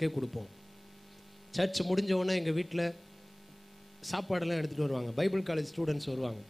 ஆளுக்கே கொடுப்போம். சர்ச் முடிஞ்ச உடனே எங்கள் வீட்டில் சாப்பாடெல்லாம் எடுத்துகிட்டு வருவாங்க. பைபிள் காலேஜ் ஸ்டூடெண்ட்ஸ் வருவாங்க.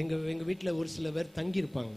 எங்கள் எங்கள் வீட்டில் ஒரு சில பேர் தங்கியிருப்பாங்க.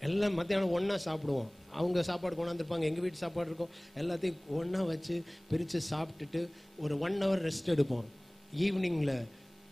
எல்லாம் மத்தியானம் ஒன்றா சாப்பிடுவோம். அவங்க சாப்பாடு கொண்டாந்துருப்பாங்க. எங்கள் வீட்டு சாப்பாடு இருக்கும். எல்லாத்தையும் ஒன்றா வச்சு பிரித்து சாப்பிட்டுட்டு ஒரு ஒன் ஹவர் ரெஸ்ட் எடுப்போம். ஈவினிங்கில்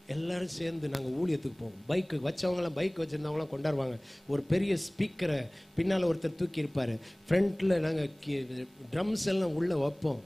எல்லாரும் சேர்ந்து நாங்கள் ஊழியத்துக்கு போவோம். பைக்கு வச்சவங்களாம் பைக் வச்சுருந்தவங்களாம் கொண்டாடுவாங்க. ஒரு பெரிய ஸ்பீக்கரை பின்னால் ஒருத்தர் தூக்கி இருப்பார். ஃப்ரண்ட்டில் நாங்கள் ட்ரம்ஸ் எல்லாம் உள்ளே வைப்போம்.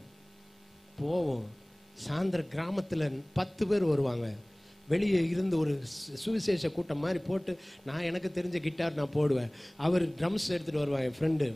போவோம். சாயந்தர கிராமத்தில் பத்து பேர் வருவாங்க. வெளியே இருந்து ஒரு சு- சுவிசேஷ கூட்டம் மாதிரி போட்டு நான் எனக்கு தெரிஞ்ச கிட்டார் நான் போடுவேன். அவர் ட்ரம்ஸ் எடுத்துகிட்டு வருவான் என் ஃப்ரெண்டு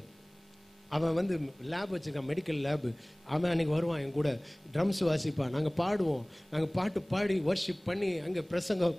அவன் வந்து லேப் வச்சுருக்கான் மெடிக்கல் லேபு அவன் அன்னைக்கு வருவான் என் கூட. ட்ரம்ஸ் வாசிப்பான். நாங்கள் பாடுவோம். நாங்கள் பாட்டு பாடி ஒர்ஷிப் பண்ணி அங்கே பிரசங்கம்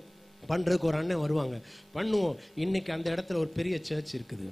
பண்ணுறதுக்கு ஒரு அண்ணன் வருவாங்க. பண்ணுவோம். இன்னைக்கு அந்த இடத்துல ஒரு பெரிய சர்ச் இருக்குது.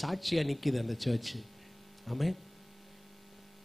சாட்சியாக நிற்கிது அந்த சர்ச்சு ஆமே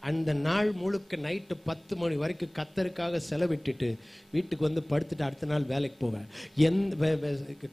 அந்த நாள் முழுக்க நைட்டு பத்து மணி வரைக்கும் கத்தருக்காக செலவிட்டுட்டு வீட்டுக்கு வந்து படுத்துட்டு அடுத்த நாள் வேலைக்கு போவேன். எந்த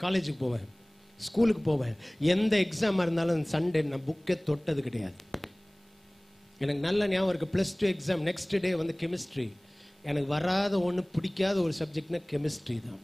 காலேஜுக்கு போவேன். ஸ்கூலுக்கு போவேன். எந்த எக்ஸாமாக இருந்தாலும் சண்டே நான் புக்கே தொட்டது கிடையாது. எனக்கு நல்ல ஞாபகம் இருக்குது plus two exam next day வந்து கெமிஸ்ட்ரி எனக்கு வராத ஒன்று பிடிக்காத ஒரு சப்ஜெக்ட்னா கெமிஸ்ட்ரி தான்.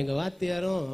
எங்கள் வாத்தியாரும்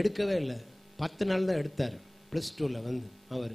எடுக்கவே இல்லை. பத்து நாள் தான் எடுத்தார். ப்ளஸ் டூவில் வந்து அவர்.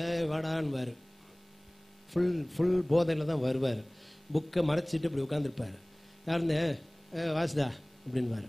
ஏ வாடான்வார் ஃபுல் ஃபுல் போதையில் தான் வருவார். புக்கை மறைச்சிட்டு இப்படி உட்காந்துருப்பார் யாருந்தே ஏ வாசுதா அப்படின்வார்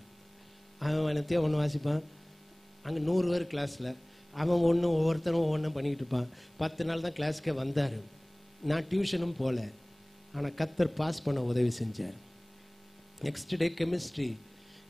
அவன் வனத்தையும் ஒன்று வாசிப்பான். அங்கே நூறு பேர் கிளாஸில் அவன் ஒன்று ஒவ்வொருத்தரும் ஒவ்வொன்றும் பண்ணிக்கிட்டு இருப்பான். பத்து நாள் தான் கிளாஸுக்கே வந்தார். நான் டியூஷனும் போகல ஆனால் கத்தர் பாஸ் பண்ண உதவி செஞ்சார். Next day chemistry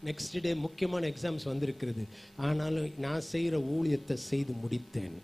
next day முக்கியமான எக்ஸாம்ஸ் வந்திருக்கிறது. ஆனாலும் நான் செய்கிற ஊழியத்தை செய்து முடித்தேன்.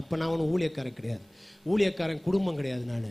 அப்போ நான் ஒன்றும் ஊழியக்காரன் கிடையாது. ஊழியக்காரன் குடும்பம் கிடையாது நான்.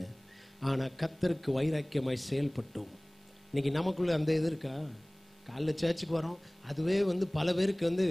ஆனால் கத்தருக்கு வைராக்கியமாய் செயல்பட்டோம். இன்னைக்கு நமக்குள்ளே அந்த இது இருக்கா? காலைல சர்ச்சுக்கு வரோம். அதுவே வந்து பல பேருக்கு வந்து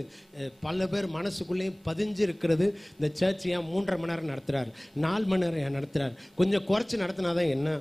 பல பேர் மனசுக்குள்ளேயும் பதிஞ்சு இருக்கிறது. இந்த சர்ச் ஏன் மூன்றரை மணி நேரம் நடத்துகிறார் நாலு மணி நேரம் ஏன் நடத்துகிறார் கொஞ்சம் குறைச்சி நடத்தினாதான் என்ன?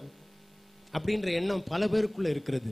அப்படின்ற எண்ணம் பல பேருக்குள்ளே இருக்கிறது.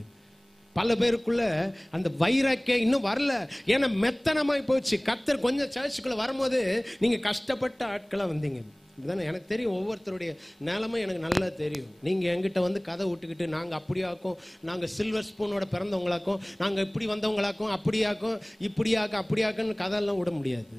பல பேருக்குள்ள அந்த வைராக்கியம் இன்னும் வரல. ஏன்னா மெத்தனமாய் போச்சு. கத்தர் கொஞ்சம் சர்ச்சுக்குள்ளே வரும்போது நீங்கள் கஷ்டப்பட்ட ஆட்களாக வந்தீங்க. இதுதானே எனக்கு தெரியும் ஒவ்வொருத்தருடைய நிலமை எனக்கு நல்லா தெரியும். நீங்க எங்கிட்ட வந்து கதை விட்டுக்கிட்டு நாங்க அப்படியாக்கும் நாங்க சில்வர் ஸ்பூனோட பிறந்தவங்களாக்கும் நாங்க இப்படி வந்தவங்களாக்கும் அப்படியாக்கும் இப்படியாக்க அப்படியாக்குன்னு கதையெல்லாம் விட முடியாது.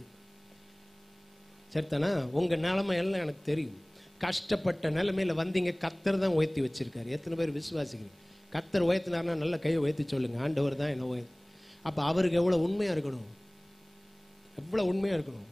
சரித்தானா உங்க நிலைமை எல்லாம் எனக்கு தெரியும். கஷ்டப்பட்ட நிலைமையில வந்தீங்க கத்தர் தான் உயர்த்தி வச்சிருக்காரு. எத்தனை பேர் விசுவாசிக்கிறீங்க? கத்தர் உயர்த்தினார்னா நல்ல கையை உயர்த்தி சொல்லுங்க. ஆண்டவர் தான் என்ன உயர்த்தி. அப்போ அவருக்கு எவ்வளோ உண்மையாக இருக்கணும்? எவ்வளோ உண்மையாக இருக்கணும்?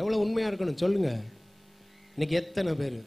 எவ்வளோ உண்மையாக இருக்கணும்? சொல்லுங்கள் இன்னைக்கு எத்தனை பேர்?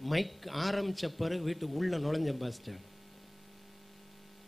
மைக் ஆரம்பிச்ச பிறகு வீட்டு உள்ள நுழைஞ்ச பாஸ்டர்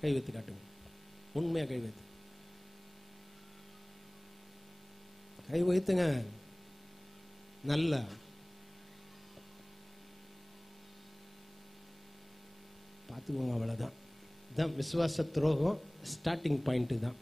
கை வைத்து காட்டுங்க. உண்மையா கை வைத்து. கை வைத்துங்க. நல்லா. பார்த்துக்கோங்க அவ்வளோதான் இதான் விசுவாச துரோகம் ஸ்டார்டிங் பாயிண்ட்டு தான்.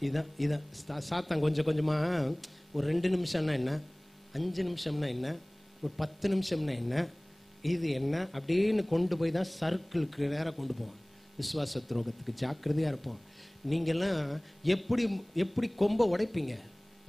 இதான் இதான். சாத்தான் கொஞ்சம் கொஞ்சமாக ஒரு ரெண்டு நிமிஷம்னா என்ன? அஞ்சு நிமிஷம்னா என்ன? ஒரு பத்து நிமிஷம்னா என்ன? இது என்ன? அப்படின்னு கொண்டு போய் தான் சர்க்கிளுக்கு நேராக கொண்டு போவோம் விசுவாச துரோகத்துக்கு ஜாக்கிரதையாக இருப்போம். நீங்கள்லாம் எப்படி எப்படி கொம்பை உடைப்பீங்க?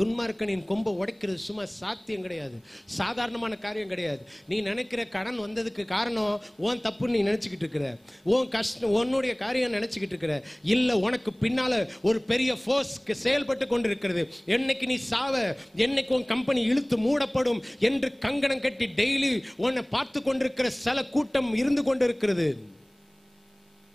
துன்மார்க்கனின் கொம்பை உடைக்கிறது சும்மா சாத்தியம் கிடையாது. சாதாரணமான காரியம் கிடையாது. நீ நினைக்கிற கடன் வந்ததுக்கு காரணம் ஓன் தப்புன்னு நீ நினச்சிக்கிட்டு இருக்கிற. உன் கஷ்டம் உன்னுடைய காரியம் நினச்சிக்கிட்டு இருக்கிற. இல்லை உனக்கு பின்னால் ஒரு பெரிய ஃபோர்ஸ்க்கு செயல்பட்டு கொண்டு இருக்கிறது என்னைக்கு நீ சாவ என்னைக்கு உன் கம்பெனி இழுத்து மூடப்படும் என்று கங்கணம் கட்டி டெய்லி உன்னை பார்த்து கொண்டிருக்கிற சில கூட்டம் இருந்து கொண்டிருக்கிறது.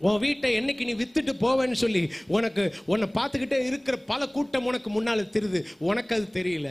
உன் வீட்டை என்னைக்கு நீ வித்துட்டு போவேன்னு சொல்லி உனக்கு உன்னை பார்த்துக்கிட்டே இருக்கிற பல கூட்டம் உனக்கு முன்னால் தெரியுது. உனக்கு அது தெரியல.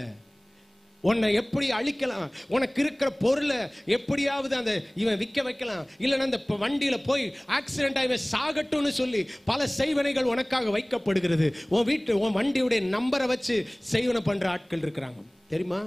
உன்னை எப்படி அழிக்கலாம்? உனக்கு இருக்கிற பொருளை எப்படியாவது அந்த இவன் விற்க வைக்கலாம். இல்லைன்னா அந்த வண்டியில் போய் ஆக்சிடென்ட் இவன் சாகட்டும்னு சொல்லி பல செய்வனைகள் உனக்காக வைக்கப்படுகிறது. உன் வீட்டு உன் வண்டியுடைய நம்பரை வச்சு செய்வனை பண்ணுற ஆட்கள் இருக்கிறாங்க. தெரியுமா?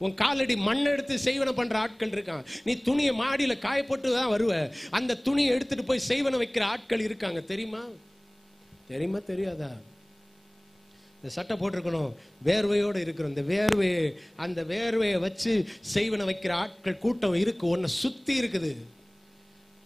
உன் காலடி மண் எடுத்து செய்வனை பண்ற ஆட்கள் இருக்கான் நீ துணியை மாடியில காயப்போட்டு தான் வருவ. அந்த துணியை எடுத்துட்டு போய் செய்வனை வைக்கிற ஆட்கள் இருக்காங்க. தெரியுமா? தெரியுமா தெரியாதா? இந்த சட்டை போட்டிருக்கணும். வேர்வையோடு இருக்கிறோம். இந்த வேர்வையை அந்த வேர்வையை வச்சு செய்வனை வைக்கிற ஆட்கள் கூட்டம் இருக்கு. உன்னை சுத்தி இருக்குது.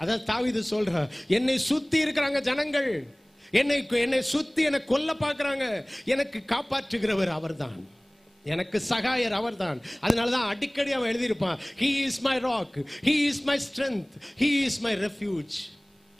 அதான் தாவிது சொல்ற என்னை சுத்தி இருக்கிறாங்க ஜனங்கள். என்னை என்னை சுத்தி என்னை கொல்ல பார்க்குறாங்க. எனக்கு காப்பாற்றுகிறவர் அவர்தான். எனக்கு சகாயர் அவர்தான். அதனால தான் அடிக்கடி அவன் எழுதியிருப்பான். He is my rock he is my strength he is my refuge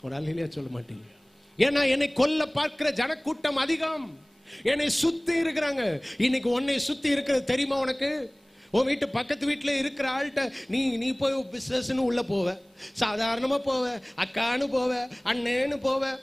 ஒரு அல்லையா சொல்ல மாட்டீங்க. ஏன்னா என்னை கொல்ல பார்க்கிற ஜனக்கூட்டம் அதிகம். என்னை சுத்தி இருக்கிறாங்க. இன்னைக்கு உன்னை சுத்தி இருக்கிறது தெரியுமா உனக்கு? உன் வீட்டு பக்கத்து வீட்டில் இருக்கிற ஆள்கிட்ட நீ நீ போய் பிஸ்னஸ்னு உள்ள போவ. சாதாரணமா போவ. அக்கான்னு போவ. அண்ணேன்னு போவ.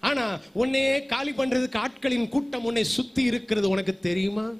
ஆனா உன்னையே காலி பண்றதுக்கு ஆட்களின் கூட்டம் உன்னை சுத்தி இருக்கிறது உனக்கு தெரியுமா?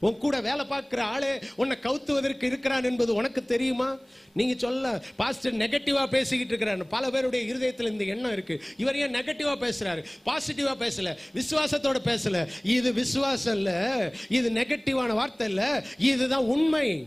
உன் கூட வேலை பார்க்குற ஆளே உன்னை கவுத்துவதற்கு இருக்கிறான் என்பது உனக்கு தெரியுமா? நீங்க சொல்ல பாஸ்டர் நெகட்டிவா பேசிக்கிட்டு இருக்கிறார். பல பேருடைய இருதயத்தில் இந்த எண்ணம் இருக்கு. இவர் ஏன் நெகட்டிவா பேசுறாரு? பாசிட்டிவா பேசல. விசுவாசத்தோட பேசல. இது விசுவாசம் இல்ல. இது நெகட்டிவான வார்த்தை இல்ல. இதுதான் உண்மை.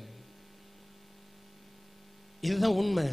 இதுதான் உண்மை.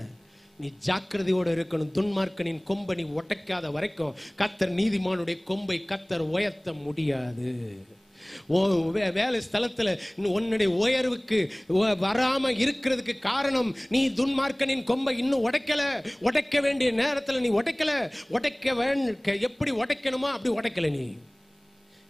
நீ ஜாக்கிரதையோடு இருக்கணும். துன்மார்க்கனின் கொம்பை நீ உடைக்காத வரைக்கும் கத்தர் நீதிமானுடைய கொம்பை கத்தர் உயர்த்த முடியாது. வேலை ஸ்தலத்தில் உன்னுடைய உயர்வுக்கு வராம இருக்கிறதுக்கு காரணம் நீ துன்மார்க்கனின் கொம்பை இன்னும் உடைக்கல. உடைக்க வேண்டிய நேரத்தில் நீ உடைக்கல. உடைக்க வேண்ட எப்படி உடைக்கணுமோ அப்படி உடைக்கல நீ.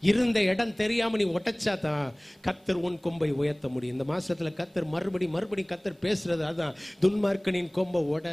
இருந்த இடம் தெரியாம நீ உடைச்சா தான் கத்தர் உன் கொம்பை உயர்த்த முடியும். இந்த மாசத்துல கத்தர் மறுபடி மறுபடி கத்தர் பேசுறது அதுதான் துன்மார்க்கனின் கொம்பை உட.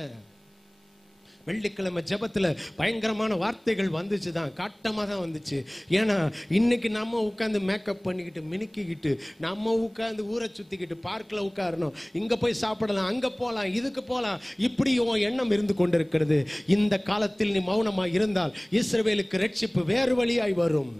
வெள்ளிக்கிழமை ஜபத்தில் பயங்கரமான வார்த்தைகள் வந்துச்சு தான் காட்டமாக தான் வந்துச்சு. ஏன்னா இன்னைக்கு நம்ம உட்காந்து மேக்கப் பண்ணிக்கிட்டு மினுக்கிக்கிட்டு நம்ம உட்காந்து ஊரை சுற்றிக்கிட்டு பார்க்கில் உட்காரணும். இங்கே போய் சாப்பிடலாம் அங்கே போகலாம் இதுக்கு போகலாம் இப்படி உன் எண்ணம் இருந்து கொண்டிருக்கிறது. இந்த காலத்தில் நீ மௌனமாக இருந்தால் இஸ்ரவேலுக்கு ரட்சிப்பு வேறு வழியாய் வரும்.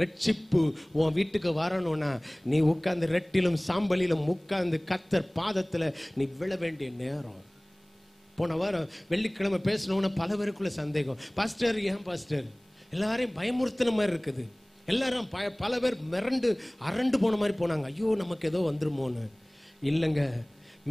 ரட்சிப்பு உன் வீட்டுக்கு வரணும்னா நீ உட்காந்து ரெட்டிலும் சாம்பலிலும் உட்காந்து கத்தர் பாதத்தில் நீ விழ வேண்டிய நேரம். போன வாரம் வெள்ளிக்கிழமை பேசணும்னா பல பேருக்குள்ள சந்தேகம். பாஸ்டர் ஏன் பாஸ்டர் எல்லாரையும் பயமுறுத்தின மாதிரி இருக்குது. எல்லாரும் பய பல பேர் மிரண்டு அரண்டு போன மாதிரி போனாங்க. ஐயோ நமக்கு ஏதோ வந்துருமோன்னு. இல்லைங்க.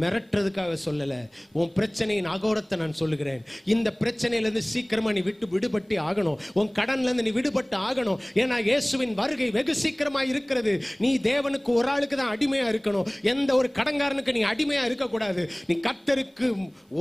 மிரட்டுறதுக்காக சொல்லல. உன் பிரச்சனையின் அகோரத்தை நான் சொல்லுகிறேன். இந்த பிரச்சனையிலேருந்து சீக்கிரமாக சீக்கிரமா நீ விட்டு விடுபட்டு ஆகணும். உன் கடன்லேருந்து நீ விடுபட்டு ஆகணும். ஏன்னா இயேசுவின் வருகை வெகு சீக்கிரமா இருக்கிறது. நீ தேவனுக்கு ஒரு ஆளுக்கு தான் அடிமையா இருக்கணும். எந்த ஒரு கடன்காரனுக்கு நீ அடிமையா இருக்கக்கூடாது. நீ கத்தருக்கு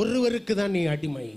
ஒருவருக்கு தான் நீ அடிமை.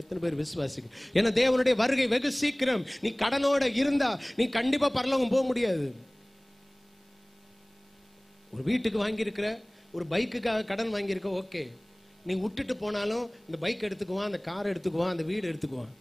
எத்தனை பேர் விசுவாசிக்க? ஏன்னா தேவனுடைய வருகை வெகு சீக்கிரம். நீ கடனோட இருந்தா நீ கண்டிப்பா பரலவும் போக முடியாது. ஒரு வீட்டுக்கு வாங்கியிருக்கிற ஒரு பைக்குக்காக கடன் வாங்கியிருக்க ஓகே. நீ விட்டுட்டு போனாலும் இந்த பைக் எடுத்துக்குவான் அந்த கார் எடுத்துக்குவான் அந்த வீடு எடுத்துக்குவான்.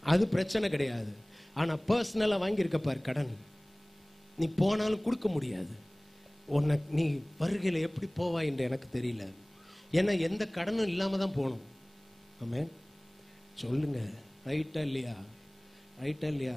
அது பிரச்சனை கிடையாது. ஆனால் பர்சனலாக வாங்கியிருக்க பார் கடன். நீ போனாலும் கொடுக்க முடியாது. உன்னை நீ வருகையில் எப்படி போவாய் என்று எனக்கு தெரியல. ஏன்னா எந்த கடனும் இல்லாமல் தான் போகணும். ஆமே சொல்லுங்க. ரைட்டா இல்லையா? ரைட்டா இல்லையா?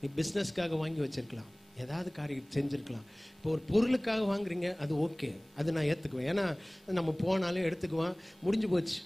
நீ பிஸ்னஸ்க்காக வாங்கி வச்சிருக்கலாம். ஏதாவது காரியம் செஞ்சிருக்கலாம். இப்போ ஒரு பொருளுக்காக வாங்குறீங்க அது ஓகே அது நான் ஏற்றுக்குவேன் ஏன்னா நம்ம போனாலும் எடுத்துக்குவான். முடிஞ்சு போச்சு.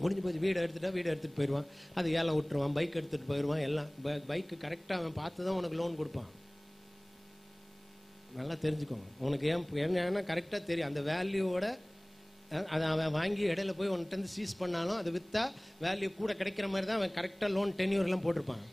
முடிஞ்சு போச்சு. வீடு எடுத்துட்டா வீடு எடுத்துகிட்டு போயிடுவான். அது ஏலம் விட்டுருவான் பைக் எடுத்துகிட்டு போயிடுவான் எல்லாம். பைக்கு கரெக்டாக அவன் பார்த்து தான் உனக்கு லோன் கொடுப்பான். நல்லா தெரிஞ்சுக்கோங்க. உனக்கு ஏன் என்னன்னா கரெக்டாக தெரியும். அந்த வேல்யூவோட அதை அவன் வாங்கி இடையில போய் உன்கிட்ட சீஸ் பண்ணாலும் அதை விற்றா வேல்யூ கூட கிடைக்கிற மாதிரி தான் அவன் கரெக்டாக லோன் டென்யூர்லாம் போட்டிருப்பான்.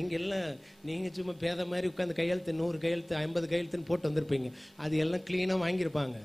எங்கெல்லாம் நீங்கள் சும்மா பேத மாதிரி உட்காந்து கையெழுத்து நூறு கையெழுத்து ஐம்பது கையெழுத்துன்னு போட்டு வந்திருப்பீங்க. அது எல்லாம் க்ளீனாக வாங்கியிருப்பாங்க.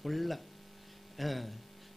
ஃபுல்லாக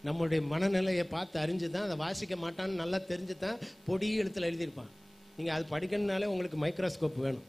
நம்மளுடைய மனநிலையை பார்த்து அறிஞ்சு தான் அதை வாசிக்க மாட்டான்னு நல்லா தெரிஞ்சு தான் பொடி எழுத்தில் எழுதியிருப்பான். நீங்கள் அது படிக்கணுனாலே உங்களுக்கு மைக்ரோஸ்கோப் வேணும்.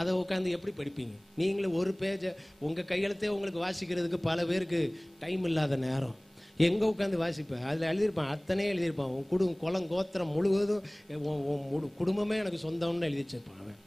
அதை உட்காந்து எப்படி படிப்பீங்க? நீங்களும் ஒரு பேஜை உங்கள் கையெழுத்தே உங்களுக்கு வாசிக்கிறதுக்கு பல பேருக்கு டைம் இல்லாத நேரம். எங்கே உட்காந்து வாசிப்பேன். அதில் எழுதியிருப்பான் அத்தனையே எழுதியிருப்பான். உன் குடும் குளம் கோத்திரம் முழுவதும் உன் குடும்பமே எனக்கு சொந்தம்னு எழுதி வச்சிருப்பான் அவன்.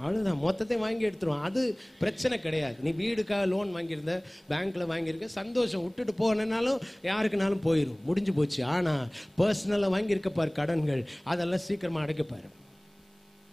அவ்வளோதான் மொத்தத்தையும் வாங்கி எடுத்துருவான். அது பிரச்சனை கிடையாது. நீ வீடுக்காக லோன் வாங்கியிருந்த பேங்க்கில் வாங்கியிருக்க சந்தோஷம் விட்டுட்டு போனனாலும் யாருக்குனாலும் போயிடும் முடிஞ்சு போச்சு. ஆனால் பர்சனலாக வாங்கியிருக்கப்பார் கடன்கள். அதெல்லாம் சீக்கிரமாக அடைக்கப்பாரு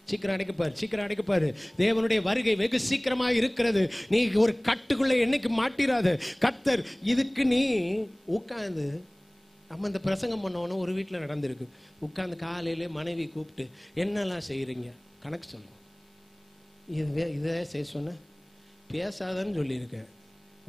சீக்கிரம் அடைக்கப்பார் சீக்கிரம் அடைக்கப்பார் தேவனுடைய வருகை வெகு சீக்கிரமாக இருக்கிறது. நீ ஒரு கட்டுக்குள்ளே என்னைக்கு மாட்டிராத? கத்தர் இதுக்கு நீ உட்காந்து நம்ம இந்த பிரசங்கம் பண்ணவனும் ஒரு வீட்டில் நடந்திருக்கு. உட்காந்து காலையிலே மனைவி கூப்பிட்டு என்னெல்லாம் செய்கிறீங்க கணக்கு சொல்லுவோம். இது இதை செய்ய சொன்ன பேசாதன்னு சொல்லியிருக்கேன்.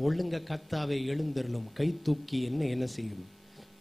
ஒழுங்க கத்தாவை எழுந்தருளும். கை தூக்கி என்ன என்ன செய்யும்?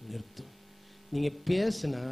நிறுத்தும். நீங்கள் பேசுனா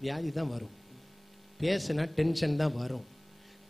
வியாதி தான் வரும். பேசுனா டென்ஷன் தான் வரும்.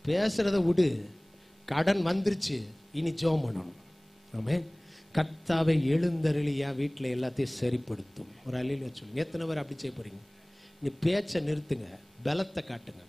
பேசுறத விடு. கடன் வந்துருச்சு. இனி ஜோம் பண்ணணும். ஆமே. கத்தாவை எழுந்தருளியா வீட்டில் எல்லாத்தையும் சரிப்படுத்தும். ஒரு அழியில் வச்சுக்கணும். எத்தனை பேர் அப்படி செய்ய போறீங்க? நீ பேச்சை நிறுத்துங்க. பலத்தை காட்டுங்க.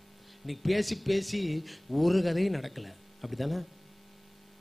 நீ பேசி பேசி ஒரு கதையும் நடக்கல. அப்படிதானே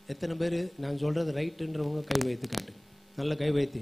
எத்தனை பேர்? நான் சொல்றது ரைட்டுன்றவங்க கை வைத்து காட்டுங்க நல்ல கை வைத்து.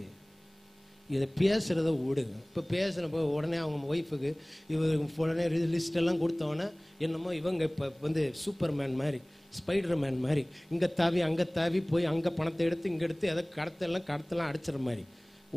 இதை பேசுகிறத விடுங்க. இப்போ பேசுகிறப்போ உடனே அவங்க ஒய்ஃபுக்கு இவங்க உடனே லிஸ்ட் எல்லாம் கொடுத்தோன்னே என்னமோ இவங்க இப்போ வந்து சூப்பர் மேன் மாதிரி ஸ்பைடர் மேன் மாதிரி இங்கே தாவி அங்கே தாவி போய் அங்கே பணத்தை எடுத்து இங்கே எடுத்து எதை கடத்தெல்லாம் கடத்தெல்லாம் அடிச்சிட மாதிரி.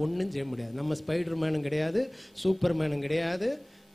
ஒன்றும் செய்ய முடியாது. நம்ம ஸ்பைடர் மேனும் கிடையாது சூப்பர் மேனும் கிடையாது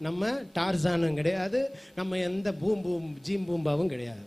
நம்ம டார்சானும் கிடையாது நம்ம எந்த பூம் பூம் ஜீம் பூம்பாவும் கிடையாது.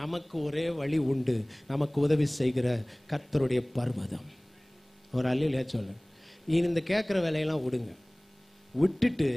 நமக்கு ஒரே வழி உண்டு. நமக்கு உதவி செய்கிற கர்த்தருடைய பர்வதம். ஒரு அல்லையிலே சொல்லுங்கள் நீ இந்த கேட்குற வேலையெல்லாம் விடுங்க. விட்டுட்டு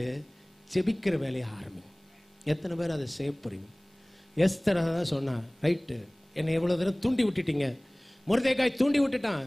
செபிக்கிற வேலையை ஆரம்பி எத்தனை பேர் அதை செய்ய போறீங்க? எஸ்தர் அதை தான் சொன்னான் ரைட்டு என்னை எவ்வளோ தூரம் தூண்டி விட்டுட்டீங்க? முருதேகாய் தூண்டி விட்டுட்டான்.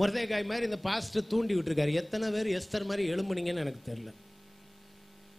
முருதேகாய் மாதிரி இந்த பாஸ்ட்டு தூண்டி விட்டுருக்காரு. எத்தனை பேர் எஸ்தர் மாதிரி எழும்புனீங்கன்னு எனக்கு தெரில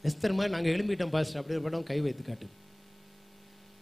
எஸ்தர் மாதிரி நாங்கள் எழும்பிட்டோம் பாஸ்டர். அப்படி படம் கை வைத்து காட்டு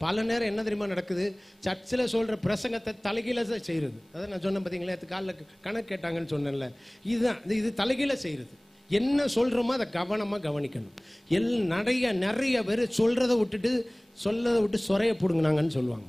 பல நேரம் என்ன தெரியுமா நடக்குது? சர்ச்சில் சொல்கிற பிரசங்கத்தை தலைகீழ தான் செய்கிறது அதான் நான் சொன்னேன் பார்த்தீங்களா இது காலைல கணக்கு கேட்டாங்கன்னு சொன்னேன்ல. இதுதான் இது- இது தலைகீழ செய்யறது என்ன சொல்கிறோமோ அதை கவனமாக கவனிக்கணும். எல் நிறைய நிறைய பேர் சொல்கிறத விட்டுட்டு சொல்லதை விட்டு சொறைய பிடுங்கினாங்கன்னு சொல்லுவாங்க.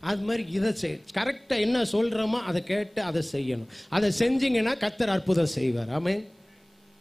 அது மாதிரி இதை செய் கரெக்டாக என்ன சொல்கிறோமோ அதை கேட்டு அதை செய்யணும். அதை செஞ்சீங்கன்னா கத்தர் அற்புதம் செய்வார். ஆமென்.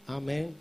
ஆமென்.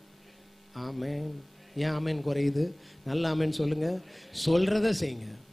ஆமென். ஏன் ஆமேன் குறையுது? நல்ல ஆமேன்னு சொல்லுங்கள் சொல்கிறத செய்யுங்க.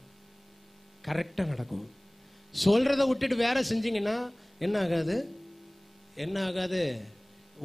கரெக்டாக நடக்கும். சொல்கிறத விட்டுட்டு வேற செஞ்சீங்கன்னா என்ன ஆகாது? என்ன ஆகாது?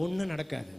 ஒன்றும் நடக்காது.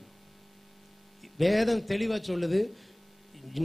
வேதம் தெளிவாக சொல்லுது.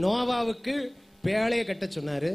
நோவாவுக்கு பேழையை கட்ட சொன்னாரு.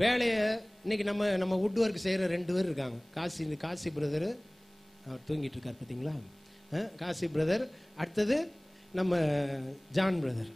பேழையை இன்னைக்கு நம்ம நம்ம வுட் ஒர்க் செய்கிற ரெண்டு பேர் இருக்காங்க. காசி இந்த காசி பிரதர் அவர் தூங்கிட்டு இருக்கார் பார்த்தீங்களா? காசி பிரதர் அடுத்தது நம்ம ஜான் பிரதர்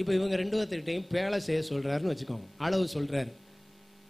இப்போ இவங்க ரெண்டு பேர்த்துக்கிட்டையும் பேழை செய்ய சொல்கிறாருன்னு வச்சுக்கோங்க. அளவு சொல்கிறாரு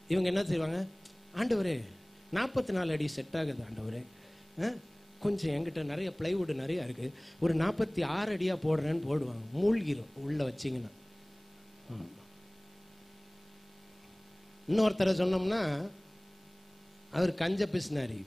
இவங்க என்ன செய்வாங்க? ஆண்டவரே நாற்பத்தி நாலு அடி செட் ஆகுது ஆண்டவரே. ஆ? கொஞ்சம் என்கிட்ட நிறைய பிளைவுட் நிறைய இருக்கு. ஒரு நாற்பத்தி ஆறு அடியாக போடுறேன்னு போடுவாங்க. மூழ்கிரும் உள்ள வச்சிங்கன்னா. இன்னொருத்தரை சொன்னோம்னா அவர் கஞ்ச பிசினாரி.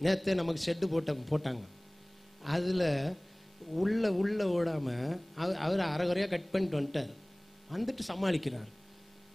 நேற்று நமக்கு ஷெட்டு போட்ட போட்டாங்க. அதில் உள்ளே உள்ளே ஓடாமல் அவர் அவர் அரைகுறையா கட் பண்ணிட்டு வந்துட்டார். வந்துட்டு சமாளிக்கிறார்.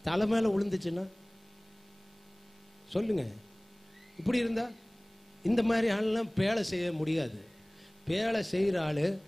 தலை மேலே விழுந்துச்சுன்னா சொல்லுங்க. இப்படி இருந்தா இந்த மாதிரி ஆள்லாம் பேலை செய்ய முடியாது. பேலை செய்கிற ஆள்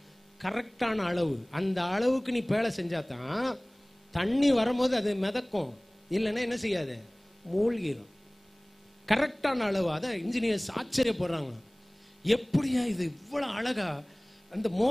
கரெக்டான அளவு. அந்த அளவுக்கு நீ பேலை செஞ்சா தான் தண்ணி வரும்போது அது மிதக்கும். இல்லைன்னா என்ன செய்யாது? மூழ்கிரும். கரெக்டான அளவு. அதான் இன்ஜினியர்ஸ் ஆச்சரியப்படுறாங்க. எப்படியா இது இவ்வளோ அழகா? அந்த மோ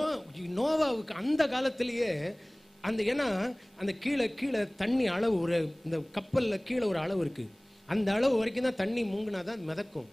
நோவாவுக்கு அந்த காலத்திலேயே அந்த ஏன்னா அந்த கீழே கீழே தண்ணி அளவு ஒரு இந்த கப்பலில் கீழே ஒரு அளவு இருக்குது அந்த அளவு வரைக்கும் தான் தண்ணி மூங்கினா தான் மிதக்கும்.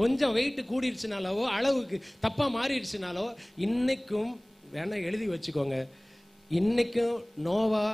கொஞ்சம் வெயிட் கூடிடுச்சுனாலோ அளவுக்கு தப்பாக மாறிடுச்சுனாலோ இன்னைக்கும் வேணா எழுதி வச்சுக்கோங்க. இன்னைக்கும் நோவா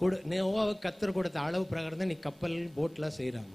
கொடு நோவாவை கத்தர் கொடுத்த அளவு பிரகாரம் தான் நீ கப்பல் போட்லாம் செய்கிறாங்க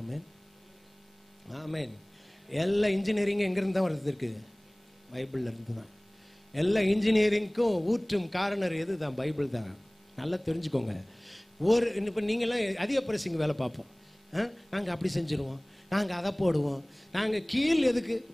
ஆமேன். ஆமேன். எல்லா இன்ஜினியரிங்கும் எங்கேருந்து தான் வருது இருக்கு. பைபிள்ல இருந்து தான். எல்லா இன்ஜினியரிங்க்கும் ஊற்றும் காரணர் எது தான் பைபிள் தான். நல்லா தெரிஞ்சுக்கோங்க. ஒரு இப்போ நீங்களாம் அதிக பிரசிங்க வேலை பார்ப்போம். ஆ? அப்படி செஞ்சுருவோம். நாங்கள் அதை போடுவோம். நாங்கள் கீழ் எதுக்கு?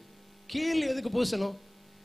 கீழ் எதுக்கு பூசணும்?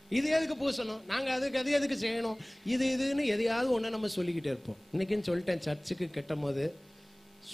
இது எதுக்கு பூசணும்? நாங்கள் அதுக்கு அது எதுக்கு செய்யணும்? இது இதுன்னு எதையாவது ஒன்று நம்ம சொல்லிக்கிட்டே இருப்போம். இன்னைக்குன்னு சொல்லிட்டேன் சர்ச்சுக்கு கட்டும் போது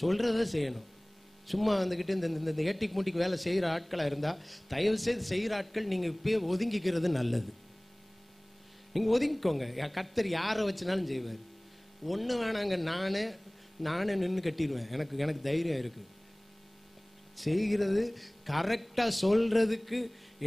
சொல்கிறத செய்யணும். சும்மா வந்துக்கிட்டு இந்த இந்த- இந்த ஏட்டிக்கு மூட்டிக்கு வேலை செய்கிற ஆட்களாக இருந்தால் தயவு செய்து செய்கிற ஆட்கள் நீங்கள் இப்பயே ஒதுங்கிக்கிறது நல்லது. நீங்கள் ஒதுங்கிக்கோங்க. கர்த்தர் யாரை வச்சுனாலும் செய்வார். ஒன்று வேணாங்க நானே நானே நின்று கட்டிடுவேன். எனக்கு எனக்கு தைரியம் இருக்குது செய்கிறது கரெக்டாக சொல்றதுக்கு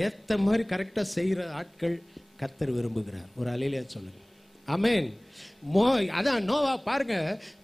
ஏற்ற மாதிரி கரெக்டாக செய்கிற ஆட்கள் கத்தர் விரும்புகிறார். ஒரு அலையிலேயே சொல்லுங்க. அமேன் மோ அதான் நோவா பாருங்க.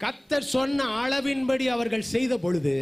கத்தர் சொன்ன அளவின்படி அவர்கள் செய்த பொழுது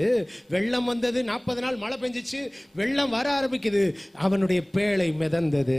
வெள்ளம் வந்தது நாற்பது நாள் மழை பெஞ்சிச்சு வெள்ளம் வர ஆரம்பிக்குது. அவனுடைய பேழை மிதந்தது.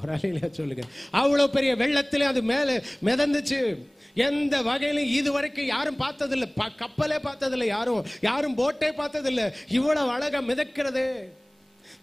ஒரு அலையில சொல்லுங்க. அவ்வளோ பெரிய வெள்ளத்திலே அது மேலே மிதந்துச்சு. எந்த வகையிலும் இது வரைக்கும் யாரும் பார்த்ததில்ல. ப- கப்பலே பார்த்ததில்ல யாரும். யாரும் போட்டே பார்த்ததில்ல. இவ்வளவு அழகா மிதக்கிறது.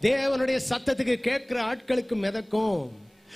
தேவனுடைய சத்தத்துக்கு கேட்கிற ஆட்களுக்கு மிதக்கும்.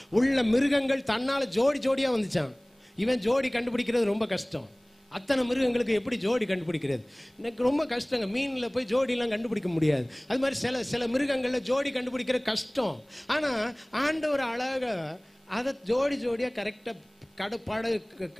உள்ள மிருகங்கள் தன்னால ஜோடி ஜோடியா வந்துச்சான். இவன் ஜோடி கண்டுபிடிக்கிறது ரொம்ப கஷ்டம். அத்தனை மிருகங்களுக்கு எப்படி ஜோடி கண்டுபிடிக்கிறது? எனக்கு ரொம்ப கஷ்டங்க. மீன்ல போய் ஜோடிலாம் கண்டுபிடிக்க முடியாது. அது மாதிரி சில சில மிருகங்கள்ல ஜோடி கண்டுபிடிக்கிற கஷ்டம். ஆனா ஆண்டவர் அழகா அதை ஜோடி ஜோடியா கரெக்டா கடப்பாடு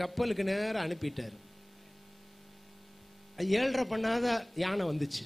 கப்பலுக்கு நேரம் அனுப்பிட்டார். அது பண்ணாத யானை வந்துச்சு.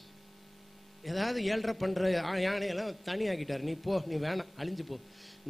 ஏதாவது ஏழரை பண்ணுற யானையெல்லாம் தனியாக்கிட்டார். நீ போ நீ வேணாம் அழிஞ்சு போ.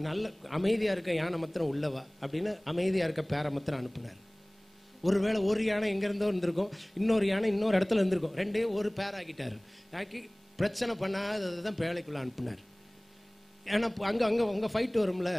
நல்ல அமைதியாக இருக்க யானை மாத்திரம் உள்ளவா அப்படின்னு அமைதியாக இருக்க பேரை மாத்திரம் அனுப்புனார். ஒருவேளை ஒரு யானை எங்கேருந்தோ இருந்திருக்கும் இன்னொரு யானை இன்னொரு இடத்துல இருந்திருக்கும் ரெண்டே ஒரு பேராகிட்டார் ஆக்கி பிரச்சனை பண்ணாததை தான் பேழைக்குள்ளே அனுப்புனார். ஏன்னா அங்கே அங்கே உங்கள் ஃபைட் வரும்ல.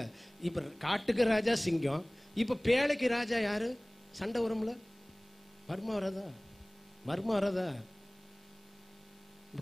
இப்போ காட்டுக்கு ராஜா சிங்கம் இப்ப பேழைக்கு ராஜா யாரு? சண்டை வரும்ல? மர்மம் வரதா? மர்மம் வரதா?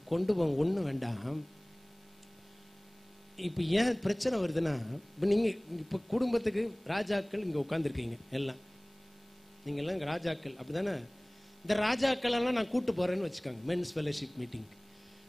கொண்டு போங்க ஒன்றும் வேண்டாம். இப்ப ஏன் பிரச்சனை வருதுன்னா இப்போ நீங்க இப்ப குடும்பத்துக்கு ராஜாக்கள் இங்க உட்காந்துருக்கீங்க எல்லாம். நீங்க எல்லாம் இங்க ராஜாக்கள் அப்படிதானே? இந்த ராஜாக்கள் எல்லாம் நான் கூட்டு போறேன்னு வச்சுக்கோங்க மென்ஸ் ஃபெலோஷிப் மீட்டிங்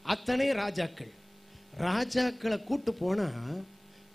அத்தனை ராஜாக்கள். ராஜாக்களை கூட்டு போனா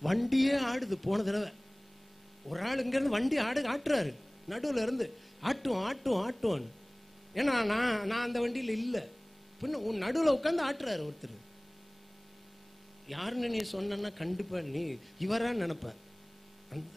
வண்டியே ஆடுது போன தடவை. ஒரு ஆள் இங்கேருந்து வண்டி ஆடு ஆட்டுறாரு. நடுவுல இருந்து ஆட்டும் ஆட்டும் ஆட்டும் ஏன்னா நான் நான் அந்த வண்டியில் இல்லை. பின்ன உன் நடுவில் உட்காந்து ஆட்டுறாரு ஒருத்தர். யாருன்னு நீ சொன்னா கண்டிப்பா நீ இவரா நினைப்ப.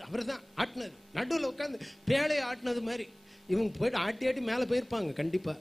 அவர் தான் ஆட்டினது. நடுவில் உட்காந்து பேழையை ஆட்டினது மாதிரி. இவங்க போயிட்டு ஆட்டி ஆட்டி மேலே போயிருப்பாங்க கண்டிப்பாக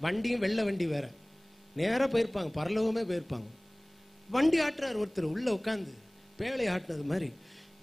வண்டியும் வெள்ளை வண்டி வேற. நேராக போயிருப்பாங்க பரலோகமே போயிருப்பாங்க. வண்டி ஆட்டுறாரு ஒருத்தர் உள்ளே உட்காந்து பேழையை ஆட்டினது மாதிரி.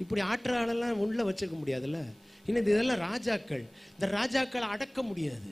இப்படி ஆற்ற ஆளெல்லாம் உள்ள வச்சிருக்க முடியாதுல்ல? இன்னும் இதெல்லாம் ராஜாக்கள். இந்த ராஜாக்களை அடக்க முடியாது.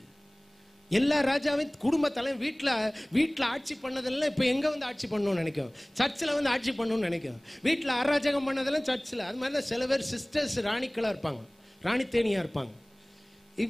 எல்லா ராஜாவையும் குடும்ப தலைவன் வீட்டில் வீட்டில் ஆட்சி பண்ணதெல்லாம் இப்போ எங்கே வந்து ஆட்சி பண்ணணும்னு நினைக்கும்? சர்ச்சில் வந்து ஆட்சி பண்ணணும்னு நினைக்கும். வீட்டில் அராஜகம் பண்ணதெல்லாம் சர்ச்சில். அது மாதிரி தான் சில பேர் சிஸ்டர்ஸ் ராணிக்களாக இருப்பாங்க. ராணி தேனியாக இருப்பாங்க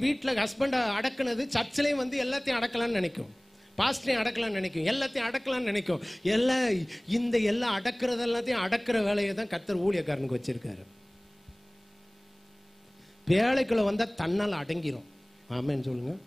வீட்டில் ஹஸ்பண்டை அடக்குனது சர்ச்சிலையும் வந்து எல்லாத்தையும் அடக்கலாம்னு நினைக்கும். பாஸ்ட்லையும் அடக்கலாம்னு நினைக்கும். எல்லாத்தையும் அடக்கலாம்னு நினைக்கும். எல்லா இந்த எல்லாம் அடக்கிறது எல்லாத்தையும் அடக்கிற வேலையை தான் கத்தர் ஊழியக்காரனுக்கு வச்சிருக்காரு. வேலைக்குள்ள வந்தா தன்னால் அடங்கிரும். ஆமேன்னு சொல்லுங்க.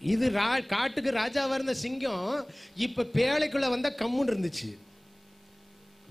இது ரா காட்டுக்கு ராஜாவா இருந்த சிங்கம் இப்ப பேழைக்குள்ள வந்தா கம்முன்னு இருந்துச்சு.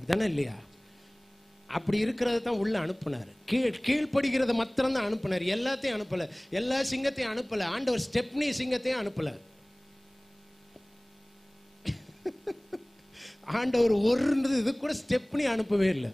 தானே இல்லையா? அப்படி இருக்கிறத தான் உள்ள அனுப்புனார். கீழ் கீழ்ப்படுகிறத மாத்திரம் தான் அனுப்புனார். எல்லாத்தையும் அனுப்பல. எல்லா சிங்கத்தையும் அனுப்பல. ஆண்டவர் ஸ்டெப்னி சிங்கத்தையும் அனுப்பல. ஆண்டவர் ஒரு இது கூட ஸ்டெப்னி அனுப்பவே இல்லை.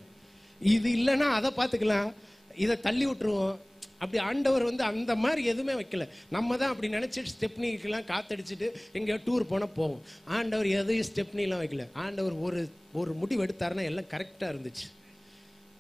இது இல்லைன்னா அதை பார்த்துக்கலாம். இதை தள்ளி விட்டுருவோம். அப்படி ஆண்டவர் வந்து அந்த மாதிரி எதுவுமே வைக்கல. நம்ம தான் அப்படி நினைச்சிட்டு ஸ்டெப்னிக்கெல்லாம் காத்தடிச்சுட்டு எங்கேயோ டூர் போனால் போவோம். ஆண்டவர் எதையும் ஸ்டெப்னிலாம் வைக்கல. ஆண்டவர் ஒரு ஒரு முடிவு எடுத்தாருன்னா எல்லாம் கரெக்டாக இருந்துச்சு.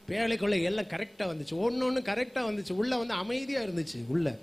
பேழைக்குள்ளே எல்லாம் கரெக்டாக வந்துச்சு. ஒன்று ஒன்று கரெக்டாக வந்துச்சு. உள்ளே வந்து அமைதியாக இருந்துச்சு உள்ளே.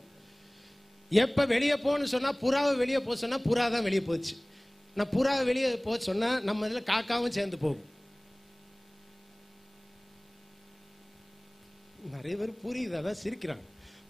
எப்போ வெளியே போகணும்னு சொன்னால் புறாவை வெளியே போக சொன்னால் புறா தான் வெளியே போச்சு. நான் புறாவை வெளியே போக சொன்னால் நம்ம இதில் காக்காவும் சேர்ந்து போகும். நிறைய பேர் புரியுது அதான் சிரிக்கிறாங்க.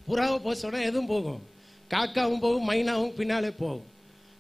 புறாவை போக சொன்னா எதுவும் போகும். காக்காவும் போகும் மைனாவும் பின்னாலே போகும்.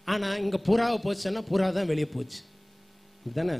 ஆனால் இங்கே புறாவை போச்சுன்னா புறா தான் வெளியே போச்சு. தானே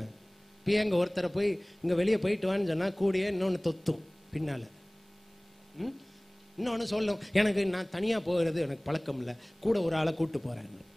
இப்போ எங்க ஒருத்தரை போய் இங்கே வெளியே போயிட்டு வான்னு சொன்னால் கூடிய இன்னொன்று தொத்தும் பின்னால். ம்? சொல்லும் எனக்கு நான் தனியாக போகிறது எனக்கு பழக்கம் இல்லை. கூட ஒரு ஆளை கூப்பிட்டு போகிறேன்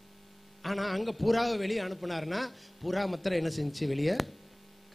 ஆனால் அங்கே புறாவை வெளியே அனுப்புனாருன்னா புறா மாத்திரம் என்ன செஞ்சுச்சு வெளியே?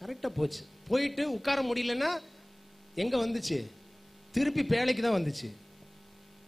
கரெக்டாக போச்சு. போயிட்டு உட்கார முடியலன்னா எங்கே வந்துச்சு? திருப்பி பேழைக்கு தான் வந்துச்சு.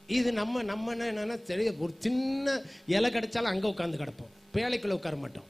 இது நம்ம நம்ம என்ன என்னன்னா தெரிய ஒரு சின்ன இலை கிடைச்சாலும் அங்கே உட்காந்து கிடப்போம். பேழைக்குள்ளே உட்கார மாட்டோம்.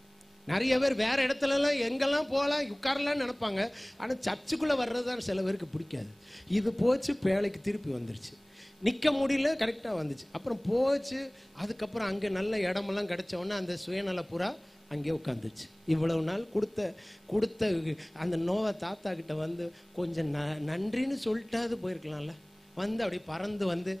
நிறைய பேர் வேற இடத்துலலாம் எங்கெல்லாம் போகலாம் உட்காரலாம்னு நினைப்பாங்க. ஆனால் சர்ச்சுக்குள்ளே வர்றது தான் சில பேருக்கு பிடிக்காது. இது போச்சு பேழைக்கு திருப்பி வந்துருச்சு. நிற்க முடியல கரெக்டாக வந்துச்சு. அப்புறம் போச்சு அதுக்கப்புறம் அங்கே நல்ல இடமெல்லாம் கிடைச்ச அந்த சுயநல புறா அங்கே உட்காந்துச்சு. இவ்வளவு நாள் கொடுத்த கொடுத்த அந்த நோவை தாத்தா கிட்ட வந்து கொஞ்சம் ந- நன்றின்னு சொல்லிட்டாது போயிருக்கலாம்ல. வந்து அப்படியே பறந்து வந்து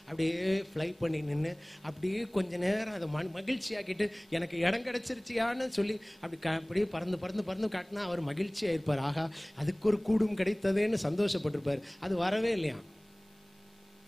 அப்படியே ஃப்ளை பண்ணி நின்று அப்படியே கொஞ்ச நேரம் அதை ம மகிழ்ச்சியாக்கிட்டு எனக்கு இடம் கிடைச்சிருச்சியான்னு சொல்லி அப்படி க அப்படியே பறந்து பறந்து பறந்து காட்டினா அவர் மகிழ்ச்சியாக இருப்பார் ஆகா அதுக்கு ஒரு கூடும் கிடைத்ததேன்னு சந்தோஷப்பட்டிருப்பார். அது வரவே இல்லையா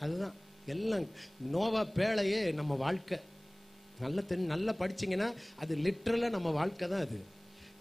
அதுதான். எல்லாம் நோவா பேழையே நம்ம வாழ்க்கை. நல்ல தென் நல்லா படிச்சீங்கன்னா அது லிட்ரலாக நம்ம வாழ்க்கை தான் அது.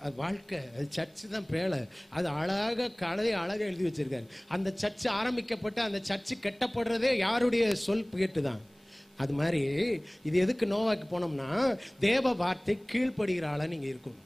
அது வாழ்க்கை அது சர்ச்சு தான் பேழை. அது அழகாக கலையை அழகாக எழுதி வச்சிருக்காரு. அந்த சர்ச்சு ஆரம்பிக்கப்பட்டு அந்த சர்ச்சு கெட்டப்படுறதே யாருடைய சொல் கேட்டு தான். அது மாதிரி இது எதுக்கு நோவாக்கு போனோம்னா தேவ வார்த்தை கீழ்ப்படுகிற ஆளாக நீங்கள் இருக்கணும்.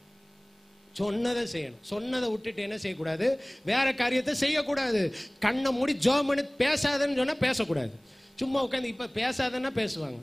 சொன்னதை செய்யணும். சொன்னதை விட்டுட்டு என்ன செய்யக்கூடாது? வேற காரியத்தை செய்யக்கூடாது. கண்ணை மூடி ஜோமனு பேசாதன்னு சொன்னா பேசக்கூடாது. சும்மா உட்காந்து இப்ப பேசாதன்னா பேசுவாங்க.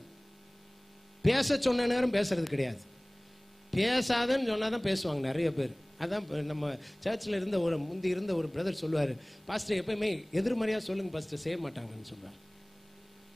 பேச சொன்ன நேரம் பேசுறது கிடையாது. பேசாதன்னு சொன்னால் தான் பேசுவாங்க நிறைய பேர். அதான் நம்ம சர்ச்சில் இருந்த ஒரு முந்தி இருந்த ஒரு பிரதர் சொல்லுவார் பாஸ்டர் எப்பயுமே எதிர்மறையாக சொல்லுங்க பாஸ்டர் செய்ய மாட்டாங்கன்னு சொல்றார்.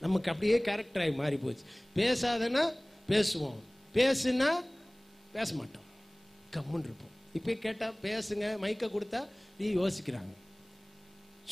நமக்கு அப்படியே கேரக்டர் ஆகி மாறி போச்சு. பேசாதன்னா பேசுவோம். பேசுனா பேச மாட்டோம். கம்முன்னு இருப்போம். இப்போ கேட்டால் பேசுங்க மைக்கை கொடுத்தா நீ யோசிக்கிறாங்க.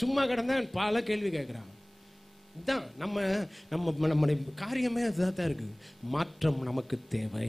சும்மா கிடந்தா பல கேள்வி கேட்குறாங்க இதுதான் நம்ம நம்ம நம்முடைய காரியமே அதுதான் தான் இருக்குது மாற்றம் நமக்கு தேவை.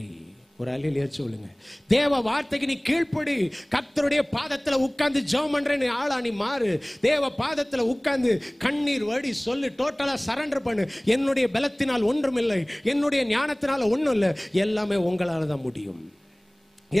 ஒரு அலையிலேயே சொல்லுங்க. தேவ வார்த்தைக்கு நீ கீழ்ப்படி. கத்தருடைய பாதத்தில் உட்கார்ந்து ஜோம் பண்ற ஆளா நீ மாறு. தேவ பாதத்தில் உட்கார்ந்து கண்ணீர் வடி சொல்லு. டோட்டலாக சரண்டர் பண்ணு. என்னுடைய பலத்தினால் ஒன்றும் இல்லை என்னுடைய ஞானத்தினால் ஒன்றும் இல்லை எல்லாமே உங்களால் தான் முடியும்.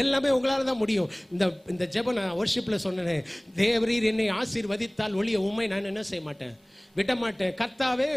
எல்லாமே உங்களால தான் முடியும். இந்த இந்த ஜெப நான் ஒர்ஷிப்பில் சொன்னேன். தேவரீர் என்னை ஆசீர்வதித்தால் ஒளிய உண்மை நான் என்ன செய்ய மாட்டேன்? விட மாட்டேன். கர்த்தாவே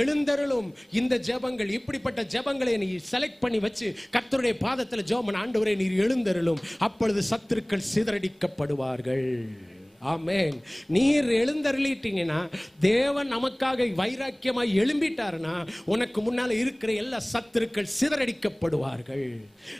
எழுந்தருளும் இந்த ஜெபங்கள் இப்படிப்பட்ட ஜெபங்களை நீ செலக்ட் பண்ணி வச்சு கர்த்தருடைய பாதத்தில் ஜோமன் ஆண்டவரை நீர் எழுந்தருளும். அப்பொழுது சத்துருக்கள் சிதறடிக்கப்படுவார்கள். ஆமேன். நீர் எழுந்தருளிட்டீங்கன்னா தேவன் நமக்காக வைராக்கியமாய் எழும்பிட்டாருன்னா உனக்கு முன்னால் இருக்கிற எல்லா சத்துருக்கள் சிதறடிக்கப்படுவார்கள்.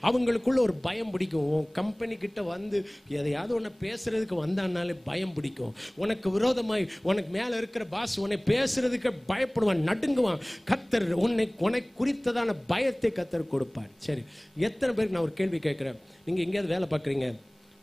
அவங்களுக்குள்ள ஒரு பயம் பிடிக்கும். உன் கம்பெனி கிட்ட வந்து எதையாவது உன்னை பேசுறதுக்கு வந்தானாலே பயம் பிடிக்கும். உனக்கு விரோதமாய் உனக்கு மேலே இருக்கிற பாஸ் உன்னை பேசுறதுக்கு பயப்படுவான் நடுங்குவான். கத்தர் உன்னை உனக்கு குறித்ததான பயத்தை கத்தர் கொடுப்பார். சரி எத்தனை பேருக்கு நான் ஒரு கேள்வி கேட்குறேன்? நீங்கள் எங்கேயாவது வேலை பார்க்குறீங்க?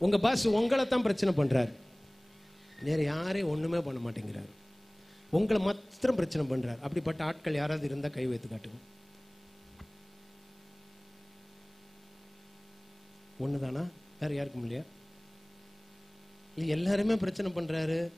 உங்கள் பாஸ் உங்களை தான் பிரச்சனை பண்ணுறாரு வேற யாரையும் ஒண்ணுமே பண்ண மாட்டேங்கிறாரு. உங்களை மாத்திரம் பிரச்சனை பண்றாரு. அப்படிப்பட்ட ஆட்கள் யாராவது இருந்தா கை வைத்து காட்டுங்க. ஒண்ணுதானா? வேற யாருக்கும் இல்லையா? இல்லை எல்லாருமே பிரச்சனை பண்றாரு.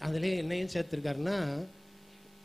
அதுலயே என்னையும் சேர்த்துருக்காருன்னா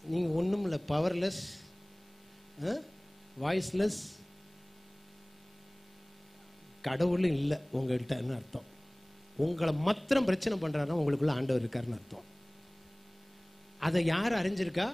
நீங்க ஒண்ணும் இல்லை பவர்லெஸ் வாய்ஸ்லெஸ் கடவுளும் இல்லை உங்கள்கிட்டன்னு அர்த்தம். உங்களை மாத்திரம் பிரச்சனை பண்ணுறாருன்னா உங்களுக்குள்ள ஆண்டவர் இருக்காருன்னு அர்த்தம். அதை யார் அறிஞ்சிருக்கா?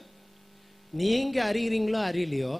நீங்க அறிகிறீங்களோ அறியலையோ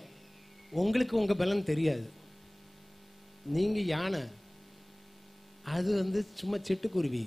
உங்களுக்கு உங்க பலன் தெரியாது. நீங்க யானை. அது வந்து சும்மா சிட்டுக்குருவி.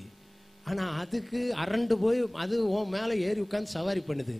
ஆனா அதுக்கு அரண்டு போய் அது உன் மேல ஏறி உட்காந்து சவாரி பண்ணுது.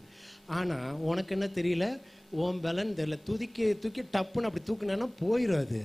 ஆனா உனக்கு என்ன தெரியல? உன் பலன் தெரியல. தூக்கி தூக்கி டப்புன்னு அப்படி தூக்குனா போயிடும் அது.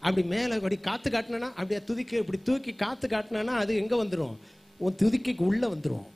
அப்படி மேலே அப்படி காத்து காட்டினா அப்படியே துதிக்கி இப்படி தூக்கி காத்து காட்டினா அது எங்க வந்துடும் உன் துதிக்கைக்கு உள்ள வந்துடும்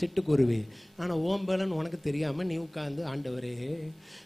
சிட்டுக்குருவி. ஆனா ஓம்பலன்னு உனக்கு தெரியாம நீ உட்கார்ந்து ஆண்டவரே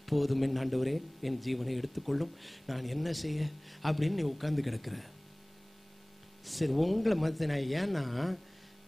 போதும் என் ஆண்டவரே என் ஜீவனை எடுத்துக்கொள்ளும். நான் என்ன செய்ய? அப்படின்னு நீ உட்கார்ந்து கிடக்குற. சரி உங்களை மத்த நான் ஏன்னா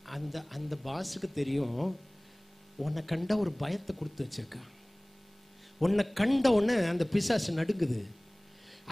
அந்த அந்த பாஸுக்கு தெரியும் உன்னை கண்ட ஒரு பயத்தை கொடுத்து வச்சிருக்கான். உன்னை கண்ட உடனே அந்த பிசாசு நடுங்குது.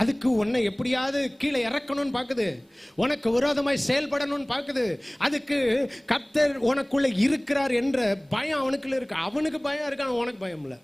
அதுக்கு உன்னை எப்படியாவது கீழே இறக்கணும்னு பார்க்குது உனக்கு விரோதமாய் செயல்படணும்னு பார்க்குது அதுக்கு கர்த்தர் உனக்குள்ள இருக்கிறார் என்ற பயம் அவனுக்குள்ள இருக்கு. அவனுக்கு பயம் இருக்கு ஆனா உனக்கு பயம் இல்லை.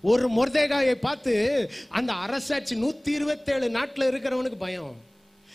ஒரு முர்தேகாயை பார்த்து அந்த அரசாட்சி நூத்தி இருபத்தேழு நாட்டில் இருக்கிறவனுக்கு பயம்.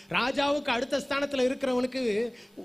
ராஜாவுக்கு அடுத்த ஸ்தானத்தில் இருக்கிறவனுக்கு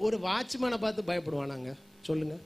ஒரு வாட்ச்மேனை பார்த்து பயப்படுவானாங்க. சொல்லுங்க.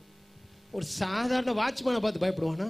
ஒரு சாதாரண வாட்ச்மேனை பார்த்து பயப்படுவானா?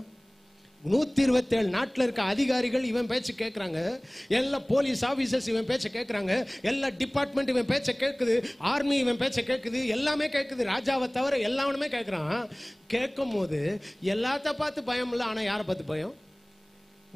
நூத்தி இருபத்தேழு நாட்டில் இருக்க அதிகாரிகள் இவன் பேச்சு கேட்குறாங்க எல்லா போலீஸ் ஆஃபீஸர்ஸ் இவன் பேச்சை கேட்குறாங்க எல்லா டிபார்ட்மெண்ட் இவன் பேச்சை கேட்குது ஆர்மி இவன் பேச்சை கேட்குது எல்லாமே கேட்குது ராஜாவை தவிர எல்லாவனுமே கேட்குறான் கேட்கும் போது எல்லாத்த பார்த்து பயம் இல்லை ஆனால் யாரை பார்த்து பயம்?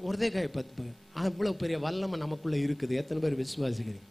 ஒரேகாயை பார்த்து பயம். அவ்வளோ பெரிய வல்லமை நமக்குள்ளே இருக்குது. எத்தனை பேர் விசுவாசிக்கிறீங்க?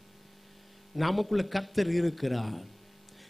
நமக்குள்ளே கத்தர் இருக்கிறார்.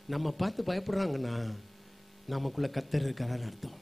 நம்ம பார்த்து பயப்படுறாங்கன்னா நமக்குள்ளே கத்தர் இருக்கிறான்னு அர்த்தம்.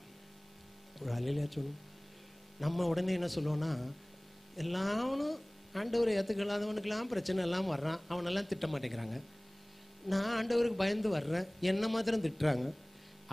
ஒரு அலையிலையா சொல்லணும் நம்ம உடனே என்ன சொல்லுவோம்னா எல்லாவனும் ஆண்டவரை ஏற்றுக்கலாதவனுக்கெல்லாம் பிரச்சனை எல்லாம் வர்றான். அவனெல்லாம் திட்ட மாட்டேங்கிறாங்க. நான் ஆண்டவருக்கு பயந்து வர்றேன். என்ன மாத்திரம் திட்டுறாங்க.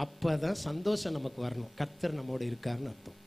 அப்போ தான் சந்தோஷம் நமக்கு வரணும். கத்தர் நம்மோட இருக்காருன்னு அர்த்தம்.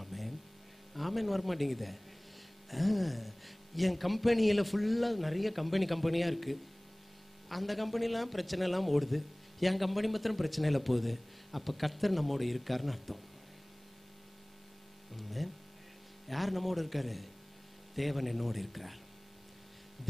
ஆமேன். ஆமேன் வர மாட்டேங்குதே என் கம்பெனியில் ஃபுல்லாக நிறைய கம்பெனி கம்பெனியாக இருக்குது அந்த கம்பெனிலாம் பிரச்சனைலாம் ஓடுது. என் கம்பெனி மாத்திரம் பிரச்சனையில் போகுது. அப்போ கத்தர் நம்மோட இருக்காருன்னு அர்த்தம். யார் நம்மோடு இருக்காரு? தேவன் என்னோடு இருக்கிறார்.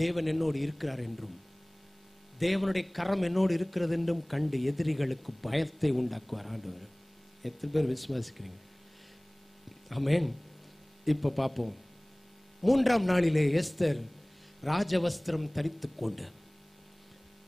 தேவன் என்னோடு இருக்கிறார் என்றும் தேவனுடைய கரம் என்னோடு இருக்கிறது என்றும் கண்டு எதிரிகளுக்கு பயத்தை உண்டாக்குவார் ஆண்டவர். எத்தனை பேர் விசுவாசிக்கிறீங்க? ஆமேன் இப்போ பார்ப்போம். மூன்றாம் நாளிலே எஸ்தர் ராஜவஸ்திரம் தரித்து கொண்டு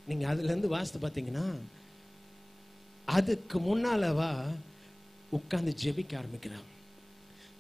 நீங்கள் அதுலேருந்து வாசித்து பார்த்தீங்கன்னா அதுக்கு முன்னாலவா உட்காந்து ஜெபிக்க ஆரம்பிக்கிறான்.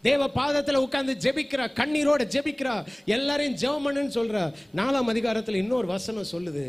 தேவ பாதத்தில் உட்கார்ந்து ஜெபிக்கிறா கண்ணீரோட ஜெபிக்கிறா எல்லாரையும் ஜெபம் பண்ணுன்னு சொல்றா நாலாம் அதிகாரத்தில் இன்னொரு வசனம் சொல்லுது.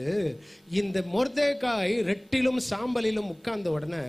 இந்த மொர்தேகாய் ரெட்டிலும் சாம்பலிலும் உட்கார்ந்த உடனே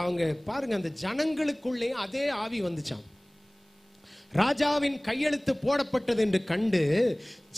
அவங்க பாருங்க அந்த ஜனங்களுக்குள்ளே அதே ஆவி வந்துச்சாம். ராஜாவின் கையெழுத்து போடப்பட்டது என்று கண்டு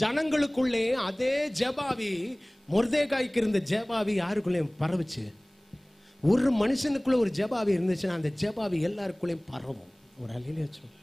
ஜனங்களுக்குள்ளே அதே ஜெபாவி மொர்தேகாய்க்கு இருந்த ஜெபாவி யாருக்குள்ளேயும் பரவுச்சு. ஒரு மனுஷனுக்குள்ள ஒரு ஜெபாவி இருந்துச்சுன்னா அந்த ஜெபாவி எல்லாருக்குள்ளேயும் பரவும். ஒரு அலையிலே வச்சோம்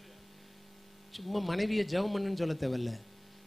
சும்மா மனைவியை ஜெபம் பண்ணுன்னு சொல்ல தேவையில்ல.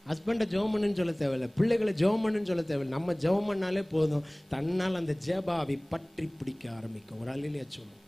ஹஸ்பண்டை ஜெபம் பண்ணுன்னு சொல்ல தேவையில்ல. பிள்ளைகளை ஜெபம் பண்ணுன்னு சொல்ல தேவையில்ல. நம்ம ஜெபம் பண்ணாலே போதும். தன்னால் அந்த ஜெபாவி பற்றி பிடிக்க ஆரம்பிக்கும். ஒரு அலையிலே சொல்லும்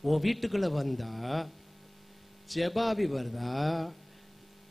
உன் வீட்டுக்குள்ளே வந்தா ஜெபாவி வருதா?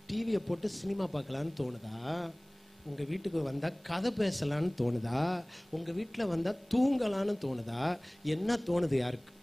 டிவியை போட்டு சினிமா பார்க்கலான்னு தோணுதா? உங்கள் வீட்டுக்கு வந்தால் கதை பேசலான்னு தோணுதா? உங்கள் வீட்டில் வந்தால் தூங்கலான்னு தோணுதா? என்ன தோணுது யாருக்கு?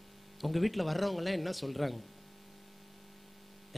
உங்கள் வீட்டில் வர்றவங்களாம் என்ன சொல்கிறாங்க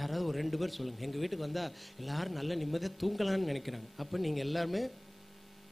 யாராவது ஒரு ரெண்டு பேர் சொல்லுங்கள் எங்கள் வீட்டுக்கு வந்தால் எல்லாரும் நல்ல நிம்மதியாக தூங்கலான்னு நினைக்கிறாங்க. அப்போ நீங்கள் எல்லாருமே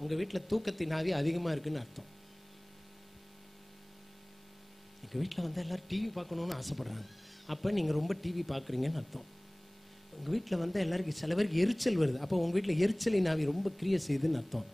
உங்கள் வீட்டில் தூக்கத்தின் ஆவி அதிகமாக இருக்குன்னு அர்த்தம். எங்கள் வீட்டில் வந்தால் எல்லோரும் டிவி பார்க்கணுன்னு ஆசைப்படுறாங்க. அப்போ நீங்கள் ரொம்ப டிவி பார்க்குறீங்கன்னு அர்த்தம். உங்கள் வீட்டில் வந்தால் எல்லாருக்கும் சில பேருக்கு எரிச்சல் வருது. அப்போ உங்கள் வீட்டில் எரிச்சலின் ஆவி ரொம்ப கிரியை செய்யுதுன்னு அர்த்தம்.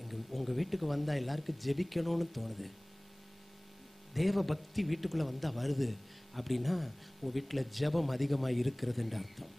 எங்கள் உங்கள் வீட்டுக்கு வந்தால் எல்லாருக்கும் ஜெபிக்கணும்னு தோணுது. தேவ பக்தி வீட்டுக்குள்ளே வந்தால் வருது. அப்படின்னா உன் வீட்டில் ஜெபம் அதிகமாக இருக்கிறதுன்ற அர்த்தம்.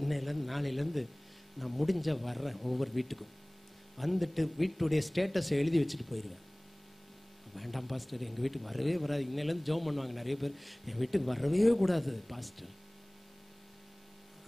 இன்னையிலேருந்து நாளையிலேருந்து நான் முடிஞ்ச வர்றேன் ஒவ்வொரு வீட்டுக்கும். வந்துட்டு வீட்டுடைய ஸ்டேட்டஸை எழுதி வச்சுட்டு போயிடுவேன் வேண்டாம் பாஸ்டர் எங்கள் வீட்டுக்கு வரவே வராது. இன்னையிலேருந்து ஜோம் பண்ணுவாங்க நிறைய பேர். என் வீட்டுக்கு வரவே கூடாது பாஸ்டர்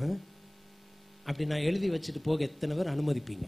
ஆ? அப்படி நான் எழுதி வச்சுட்டு போக எத்தனை பேர் அனுமதிப்பீங்க?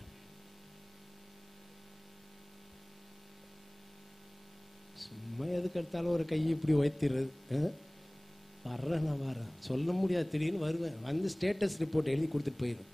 சும்மா எதுக்கு எடுத்தாலும் ஒரு கையை இப்படி உயர்த்திடுறது? ஆ? வர்றேன் நான் வர்றேன். சொல்ல முடியாது. திடீர்னு வருவேன். வந்து ஸ்டேட்டஸ் ரிப்போர்ட் எழுதி கொடுத்துட்டு போயிடும்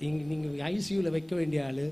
இங்கே நீங்கள் ஐசியூவில் வைக்க வேண்டிய ஆள்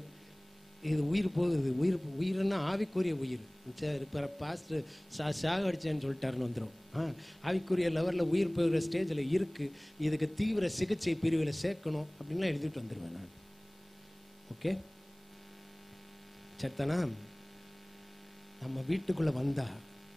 இது உயிர் போகுது. உயிர் உயிர்னா ஆவிக்குரிய உயிர். சரி இப்போ பாஸ்டர் சா சாக அடிச்சேன்னு சொல்லிட்டாருன்னு வந்துடும் ஆ? ஆவிக்குரிய லெவலில் உயிர் போகிற ஸ்டேஜில் இருக்குது இதுக்கு தீவிர சிகிச்சை பிரிவில் சேர்க்கணும் அப்படின்லாம் எழுதிட்டு வந்துடுவேன் நான். ஓகே சரித்தானா நம்ம வீட்டுக்குள்ள வந்தா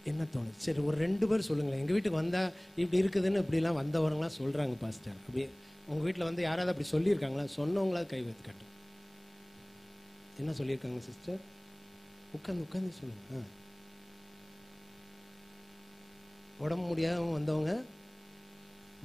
என்ன தோணுது? சரி ஒரு ரெண்டு பேர் சொல்லுங்களேன். எங்க வீட்டுக்கு வந்தா இப்படி இருக்குதுன்னு இப்படிலாம் வந்தவங்களாம் சொல்றாங்க பாஸ்டர் அப்படி உங்க வீட்டில் வந்து யாராவது அப்படி சொல்லியிருக்காங்களா? சொன்னவங்களாவது கை வைத்து கட்டும் என்ன சொல்லியிருக்காங்க சிஸ்டர் உட்காந்து உட்காந்து சொல்லுங்க. ஆ. உடம்பு முடியாதவங்க வந்தவங்க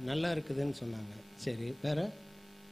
நல்லா இருக்குதுன்னு சொன்னாங்க. சரி வேற?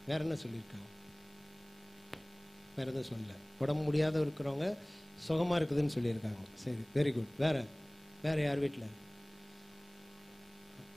வேற என்ன சொல்லியிருக்காங்க? வேற எதுவும் சொல்லல. உடம்பு முடியாத இருக்கிறவங்க சுகமாக இருக்குதுன்னு சொல்லியிருக்காங்க. சரி வெரி குட் வேற வேற யார் வீட்டில்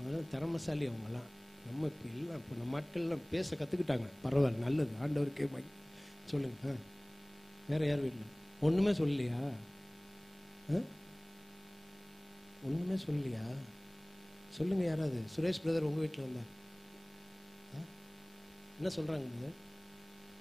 அதெல்லாம் திறமசாலி அவங்கெல்லாம். நம்ம இப்போ இல்லை இப்போ நம்ம மக்கள்லாம் பேச கற்றுக்கிட்டாங்க பரவாயில்ல நல்லது. ஆண்டவருக்கே மகி சொல்லுங்க ஆ. வேற யார் வீட்டில் ஒன்றுமே சொல்லலையா? ஆ? ஒன்றுமே சொல்லலையா? சொல்லுங்க யாராவது. சுரேஷ் பிரதர் உங்கள் வீட்டில் வந்தா. ஆ? என்ன சொல்கிறாங்க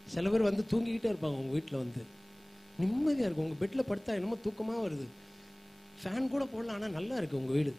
சில பேர் வந்து தூங்கிக்கிட்டே இருப்பாங்க உங்கள் வீட்டில் வந்து. நிம்மதியாக இருக்கும். உங்கள் பெட்டில் படுத்தா என்னமோ தூக்கமாக வருது. ஃபேன் கூட போடலாம் ஆனால் நல்லா இருக்குது உங்கள் வீடு.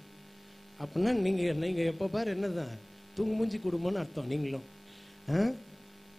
அப்படின்னா நீங்கள் நீங்கள் எப்போ பாரு என்னதான்? தூங்கு மூஞ்சி குடும்பம்னு அர்த்தம் நீங்களும். ஆ?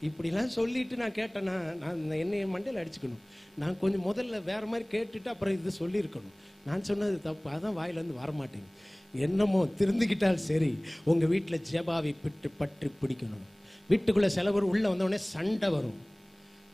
இப்படிலாம் சொல்லிட்டு நான் கேட்டேன்னா நான் என்னைய மண்டையில் அடிச்சுக்கணும். நான் கொஞ்சம் முதல்ல வேற மாதிரி கேட்டுட்டு அப்புறம் இது சொல்லியிருக்கணும். நான் சொன்னது தப்பு அதான் வாயிலேருந்து வர மாட்டேங்குது என்னமோ திருந்துக்கிட்டால் சரி உங்கள் வீட்டில் ஜபாவை பிட்டு பற்றி பிடிக்கணும். வீட்டுக்குள்ளே சில உள்ளே வந்தவுடனே சண்டை வரும்.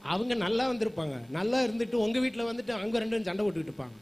அவங்க நல்லா வந்திருப்பாங்க நல்லா இருந்துட்டு உங்கள் வீட்டில் வந்துட்டு அங்கே ரெண்டும் சண்டை போட்டுக்கிட்டு இருப்பாங்க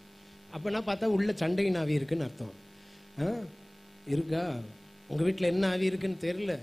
அப்போனா பார்த்தா உள்ள சண்டையின் ஆவி இருக்குன்னு அர்த்தம் ஆ இருக்கா உங்கள் வீட்டில் என்ன ஆவி இருக்குன்னு தெரியல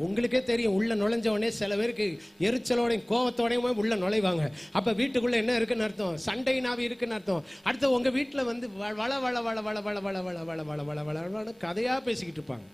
உங்களுக்கே தெரியும் உள்ள நுழைஞ்ச உடனே சில பேருக்கு எரிச்சலோடையும் கோவத்தோடையும் உள்ள நுழைவாங்க அப்ப வீட்டுக்குள்ள என்ன இருக்குன்னு அர்த்தம் சண்டை நாவி இருக்குன்னு அர்த்தம் அடுத்து உங்க வீட்டுல வந்து வ- வள வள வள வள வள வள வள வள வள வள வள வள கதையா பேசிக்கிட்டு இருப்பாங்க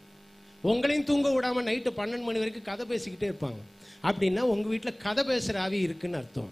உங்களையும் தூங்க விடாம நைட்டு பன்னெண்டு மணி வரைக்கும் கதை பேசிக்கிட்டே இருப்பாங்க அப்படின்னா உங்கள் வீட்டில் கதை பேசுகிற ஆவி இருக்குன்னு அர்த்தம்.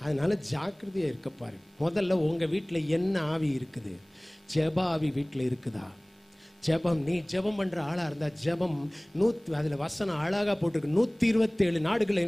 அதனால ஜாக்கிரதையாக இருக்க பாருங்க. முதல்ல உங்கள் வீட்டில் என்ன ஆவி இருக்குது? ஜெப ஆவி வீட்டில் இருக்குதா? ஜெபம் நீ ஜெபம் பண்ற ஆளா இருந்தா ஜெபம். நூத்தி அதுல வசனம் அழகாக போட்டிருக்கு. நூத்தி இருபத்தி ஏழு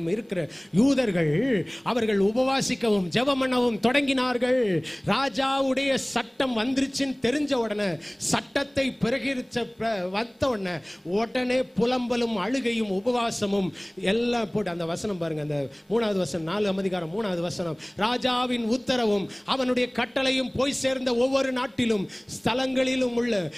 இருக்கிற யூதர்கள் அவர்கள் உபவாசிக்கவும் ஜெபம் பண்ணவும் தொடங்கினார்கள். ராஜாவுடைய சட்டம் வந்துருச்சுன்னு தெரிஞ்ச உடனே சட்டத்தை பிரகரிச்ச பிர- வந்த உடனே உடனே புலம்பலும் அழுகையும் உபவாசமும் எல்லாம் போட்டு அந்த வசனம் பாருங்க அந்த மூணாவது வசனம் நாலு அமதிகாரம் மூணாவது வசனம். ராஜாவின் உத்தரவும் அவனுடைய கட்டளையும் போய் சேர்ந்த ஒவ்வொரு நாட்டிலும் ஸ்தலங்களிலும் உள்ள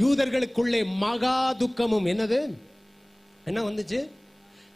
யூதர்களுக்கு எனக்குள்ளே மகா துக்கமும். என்னது? என்ன வந்துச்சு?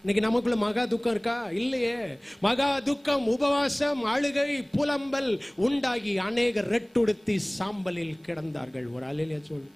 இன்னைக்கு நமக்குள்ள மகா துக்கம் இருக்கா? இல்லையே. மகா துக்கம் உபவாசம் அழுகை புலம்பல் உண்டாகி அநேக ரெட்டுடுத்தி சாம்பலில் கிடந்தார்கள். ஒரு அலையில சொல்லு.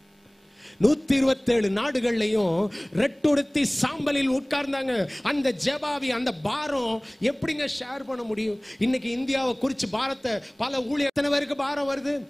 நூத்தி இருபத்தேழு நாடுகள்லையும் ரெட்டுடுத்தி சாம்பலில் உட்கார்ந்தாங்க. அந்த ஜெபாவி அந்த பாரம் எப்படிங்க ஷேர் பண்ண முடியும்? இன்னைக்கு இந்தியாவை குறிச்சு பாரத்தை பல ஊழியர் எத்தனை பேருக்கு பாரம் வருது?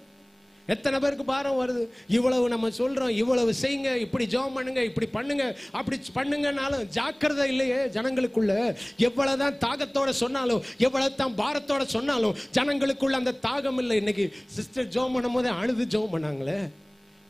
எத்தனை பேருக்கு பாரம் வருது? இவ்வளவு நம்ம சொல்றோம் இவ்வளவு செய்யுங்க இப்படி ஜோம் பண்ணுங்க இப்படி பண்ணுங்க அப்படி பண்ணுங்கனாலும் ஜாக்கிரதை இல்லையே ஜனங்களுக்குள்ள. எவ்வளவுதான் தாகத்தோட சொன்னாலும் எவ்வளவு தான் பாரத்தோட சொன்னாலும் ஜனங்களுக்குள்ள அந்த தாகம் இல்லை. இன்னைக்கு சிஸ்டர் ஜோம் பண்ணும் போதே அழுது ஜோம் பண்ணாங்களே.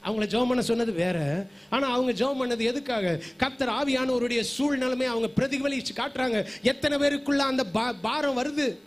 அவங்கள ஜோம் பண்ண சொன்னது வேற. ஆனா அவங்க ஜெபம் பண்ணது எதுக்காக? கத்தர் ஆவியானவருடைய சூழ்நிலைமை அவங்க பிரதிபலிச்சு காட்டுறாங்க. எத்தனை பேருக்குள்ள அந்த பா- பாரம் வருது?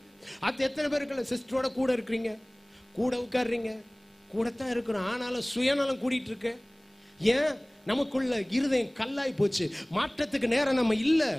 அது எத்தனை பேருக்குள்ள சிஸ்டரோட கூட இருக்கிறீங்க? கூட உட்காடுறீங்க கூடத்தான் இருக்கிறோம். ஆனாலும் சுயநலம் கூடிட்டு இருக்கு ஏன்? நமக்குள்ள இருதயம் கல்லாய் போச்சு. மாற்றத்துக்கு நேரம் நம்ம இல்லை.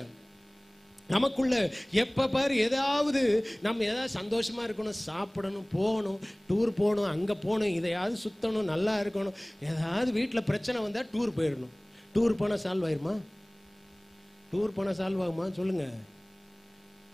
நமக்குள்ள எப்ப பாரு ஏதாவது நம்ம ஏதாவது சந்தோஷமா இருக்கணும் சாப்பிடணும் போகணும் டூர் போகணும் அங்க போகணும் இதையாவது சுத்தணும் நல்லா இருக்கணும். ஏதாவது வீட்டில் பிரச்சனை வந்தா டூர் போயிடணும். டூர் போனால் சால்வ் ஆயிருமா? டூர் போனால் சால்வ் ஆகுமா? சொல்லுங்க.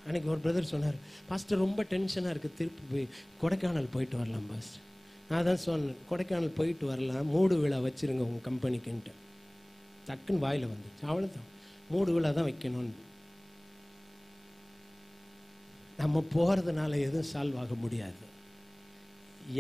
அன்னைக்கு ஒரு பிரதர் சொன்னார் பாஸ்டர் ரொம்ப டென்ஷனாக இருக்குது திருப்பி போய் கொடைக்கானல் போயிட்டு வரலாம் பாஸ்டர் நான் தான் சொன்னேன் கொடைக்கானல் போயிட்டு வரலாம் மூடு விழா வச்சுருங்க உங்கள் கம்பெனிக்குன்ட்டு. டக்குன்னு வாயில் வந்துச்சு. அவ்வளோதான் மூடு விழா தான் வைக்கணும்னு. நம்ம போகிறதுனால எதுவும் சால்வ் ஆக முடியாது.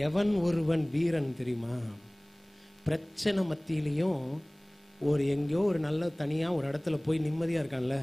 எவன் ஒருவன் வீரன் தெரியுமா? பிரச்சனை மத்தியிலையும் ஒரு எங்கேயோ ஒரு நல்ல தனியாக ஒரு இடத்துல போய் நிம்மதியாக இருக்கான்ல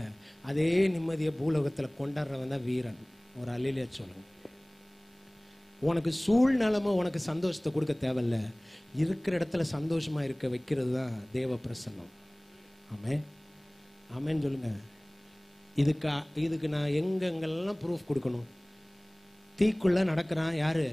அதே நிம்மதியை பூலோகத்தில் கொண்டாடுறவன் தான் வீரன். ஒரு அல்லிலே சொல்லுங்க. உனக்கு சூழ்நிலைமை உனக்கு சந்தோஷத்தை கொடுக்க தேவையில்ல. இருக்கிற இடத்துல சந்தோஷமாக இருக்க வைக்கிறது தான் தேவ பிரசன்னம் ஆமே ஆமேன்னு சொல்லுங்க. இதுக்கு இதுக்கு நான் எங்கெங்கெல்லாம் ப்ரூஃப் கொடுக்கணும்? தீக்குள்ளே நடக்கிறான் யாரு?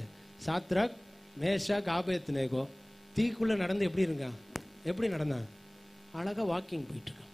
சாத்ராக் மேஷா காபேத் நேகோ தீக்குள்ளே நடந்து எப்படி இருக்கான் எப்படி நடந்தான்? அழகா வாக்கிங் போயிட்டுருக்கான்.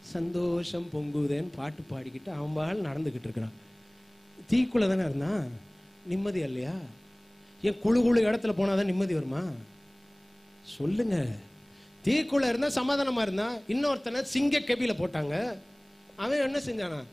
சந்தோஷம் பொங்குதேன்னு பாட்டு பாடிக்கிட்டு அவன் பால் நடந்துக்கிட்டு இருக்கிறான். தீக்குள்ளே தானே இருந்தான்? நிம்மதி இல்லையா? ஏன் குழு குழு இடத்துல போனாதான் நிம்மதி வருமா? சொல்லுங்க. தீக்குள்ள இருந்தா சமாதானமா இருந்தால் இன்னொருத்தனை சிங்க கெபியில போட்டாங்க. அவன் என்ன செஞ்சானா?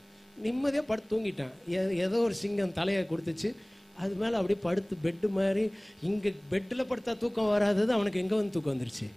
நிம்மதியா படுத்து தூங்கிட்டான். ஏதோ ஒரு சிங்கம் தலையை கொடுத்துச்சு. அது மேல அப்படியே படுத்து பெட்டு மாதிரி இங்க பெட்டில் படுத்தா தூக்கம் வராதது அவனுக்கு எங்க வந்து தூக்கம் வந்துருச்சு?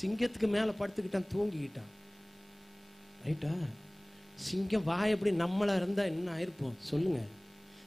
சிங்கத்துக்கு மேல படுத்துக்கிட்டான் தூங்கிக்கிட்டான். ரைட்டா சிங்கம் வாய் எப்படி நம்மளா இருந்தா என்ன ஆயிருப்போம்? சொல்லுங்க.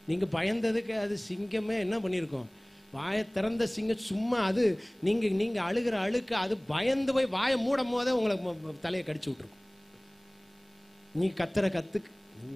நீங்க பயந்ததுக்கு அது சிங்கமே என்ன பண்ணியிருக்கோம் வாயை திறந்த சிங்கம் சும்மா அது நீங்க நீங்க அழுகிற அழுக்க அது பயந்து போய் வாயை மூடும் போதே உங்களை தலையை கடிச்சு விட்டுருக்கும். நீ கத்துற கத்துக்கு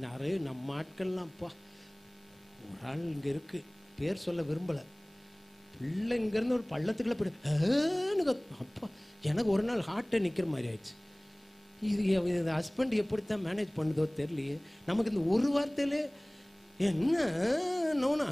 நிறைய நம்ம ஆட்கள்லாம் ஒரு ஆள் இங்க இருக்கு பேர் சொல்ல விரும்பல. பிள்ளை இங்க இருந்து ஒரு பள்ளத்துக்குள்ள போய் அப்பா எனக்கு ஒரு நாள் ஹார்ட்டை நிக்கிற மாதிரி ஆயிடுச்சு. இது இது ஹஸ்பண்ட் எப்படித்தான் மேனேஜ் பண்ணுதோ தெரியலையே. நமக்கு இந்த ஒரு வார்த்தையிலே என்ன? நோனா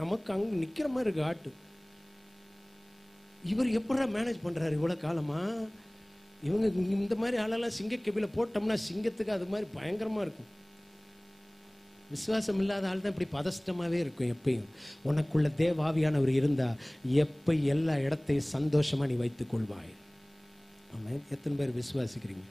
நமக்கு அங்க நிக்கிற மாதிரி இருக்கு ஆட்டு. இவர் எப்படா மேனேஜ் பண்றாரு இவ்வளவு காலமா? இவங்க இந்த மாதிரி ஆளெல்லாம் சிங்க கெபில போட்டோம்னா சிங்கத்துக்கு அது மாதிரி பயங்கரமா இருக்கும். விசுவாசம் இல்லாத ஆள் தான் இப்படி பதஷ்டமாகவே இருக்கும் எப்பயும். உனக்குள்ள தேவாவியானவர் இருந்தா எப்போ எல்லா இடத்தையும் சந்தோஷமா நீ வைத்துக் கொள்வாய். எத்தனை பேர் விசுவாசிக்கிறீங்க?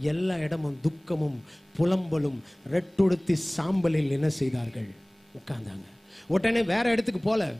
எல்லா இடமும் துக்கமும் புலம்பலும் ரெட்டுடுத்தி சாம்பலில் என்ன செய்தார்கள்? உட்கார்ந்தாங்க. உடனே வேற இடத்துக்கு போல.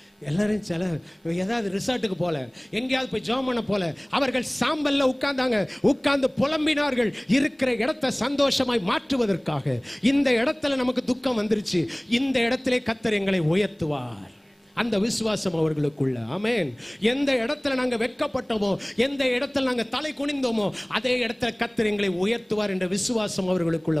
எல்லாரும் சில ஏதாவது ரிசார்ட்டுக்கு போல. எங்கேயாவது போய் ஜோம் பண்ண போல. அவர்கள் சாம்பல்ல உட்கார்ந்தாங்க. உட்கார்ந்து புலம்பினார்கள். இருக்கிற இடத்த சந்தோஷமாய் மாற்றுவதற்காக. இந்த இடத்துல நமக்கு துக்கம் வந்துருச்சு. இந்த இடத்திலே கத்தர் எங்களை உயர்த்துவார். அந்த விசுவாசம் அவர்களுக்குள்ள. ஆமேன். எந்த இடத்துல நாங்கள் வெட்கப்பட்டோமோ எந்த இடத்துல நாங்கள் தலை குனிந்தோமோ அதே இடத்துல கத்தர் எங்களை உயர்த்துவார் என்ற விசுவாசம் அவர்களுக்குள்ள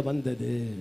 வந்தது.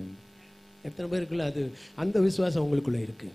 எத்தனை பேருக்குள்ள அது அந்த விசுவாசம் உங்களுக்குள்ள இருக்கு.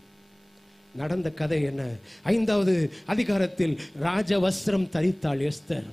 நடந்த கதை என்ன? ஐந்தாவது அதிகாரத்தில் ராஜ வஸ்திரம் தரித்தாள் எஸ்தர்.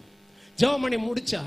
ஜெபமணி முடிச்சா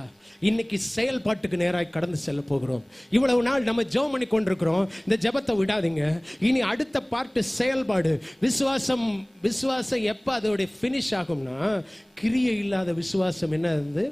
இன்னைக்கு செயல்பாட்டுக்கு நேராக கடந்து செல்ல போகிறோம். இவ்வளவு நாள் நம்ம ஜெபம் பண்ணி கொண்டிருக்கிறோம். இந்த ஜெபத்தை விடாதீங்க. இனி அடுத்த பார்ட்டு செயல்பாடு. விசுவாசம் விசுவாசம் எப்போ அதோடைய ஃபினிஷ் ஆகும்னா கிரியை இல்லாத விசுவாசம் என்ன இருந்து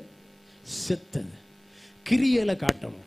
செத்தது. கிரியையில காட்டணும்.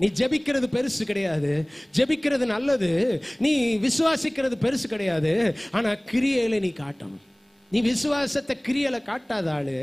நீ ஜெபிக்கிறது பெருசு கிடையாது. ஜெபிக்கிறது நல்லது. நீ விசுவாசிக்கிறது பெருசு கிடையாது. ஆனால் கிரியையில நீ காட்டணும். நீ விசுவாசத்தை கிரியலை காட்டாத ஆளு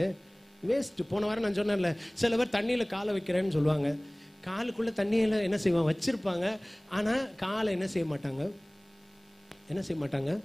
வேஸ்ட் போன வாரம் நான் சொன்னேன்ல சில பேர் தண்ணியில் காலை வைக்கிறேன்னு சொல்லுவாங்க. காலுக்குள்ள தண்ணியில் என்ன செய்வாங்க? வச்சிருப்பாங்க. ஆனால் காலை என்ன செய்ய மாட்டாங்க? என்ன செய்ய மாட்டாங்க?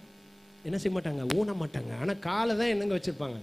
என்ன செய்ய மாட்டாங்க? ஊன மாட்டாங்க. ஆனால் காலை தான் என்னங்க வச்சுருப்பாங்க?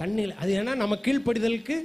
தண்ணியில். அது ஏன்னா நம்ம கீழ்ப்படிதலுக்கு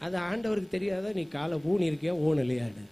அது ஆண்டவருக்கு தெரியாத நீ காலை ஊனி இருக்கியா ஊன் இல்லையான்னு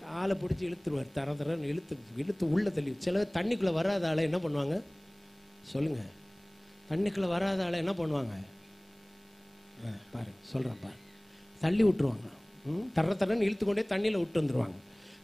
காலை பிடிச்சி இழுத்துருவார். தர தரன்னு இழுத்து இழுத்து உள்ள தள்ளி. சில தண்ணிக்குள்ளே வராத ஆளை என்ன பண்ணுவாங்க? சொல்லுங்க. தண்ணிக்குள்ளே வராத ஆளை என்ன பண்ணுவாங்க? பாரு சொல்கிறேன் பாரு. தள்ளி விட்டுருவாங்க. ம்? தர தரன்னு இழுத்து கொண்டே தண்ணியில் விட்டு வந்துருவாங்க.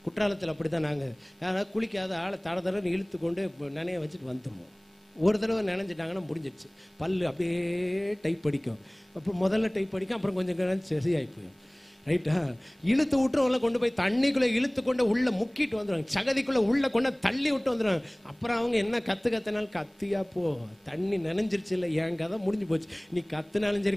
குற்றாலத்தில் அப்படி தான் நாங்கள் யாராவது குளிக்காத ஆளை தர தரன்னு இழுத்து கொண்டு நினைய வச்சுட்டு வந்துடுவோம் ஒரு தடவை நினைஞ்சிட்டாங்கன்னா முடிஞ்சிடுச்சு பல்லு அப்படியே டைப் அடிக்கும் அப்புறம் முதல்ல டைப் அடிக்கும் அப்புறம் கொஞ்சம் கொஞ்சம் சரியாகி போயிடும். ரைட்டா இழுத்து விட்டுறவங்கள கொண்டு போய் தண்ணிக்குள்ளே இழுத்து கொண்டு உள்ள முக்கிட்டு வந்துடுவாங்க சகதிக்குள்ளே உள்ள கொண்டு தள்ளி விட்டு வந்துடுவாங்க அப்புறம் அவங்க என்ன கத்து கத்தினாலும் கத்தியா போ. தண்ணி நினைஞ்சிருச்சு இல்லை என் கதை முடிஞ்சு போச்சு. நீ கத்துனாலும் சரி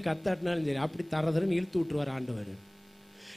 கத்தாட்டினாலும் சரி அப்படி தரதுன்னு இழுத்து விட்டுருவார் ஆண்டவர்.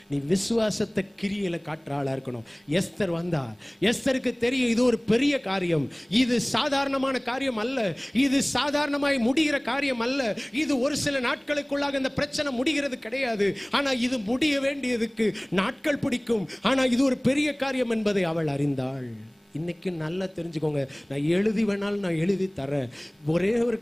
நீ விசுவாசத்தை கிரியில காட்டுற ஆளா இருக்கணும். எஸ்தர் வந்தா எஸ்தருக்கு தெரியும் இது ஒரு பெரிய காரியம். இது சாதாரணமான காரியம் அல்ல. இது சாதாரணமாய் முடிகிற காரியம் அல்ல. இது ஒரு சில நாட்களுக்குள்ளாக இந்த பிரச்சனை முடிகிறது கிடையாது. ஆனா இது முடிய வேண்டியதுக்கு நாட்கள் பிடிக்கும். ஆனா இது ஒரு பெரிய காரியம் என்பதை அவள் அறிந்தாள். இன்னைக்கு நல்லா தெரிஞ்சுக்கோங்க. நான் எழுதி வேணாலும் நான் எழுதி தரேன். ஒரே ஒரு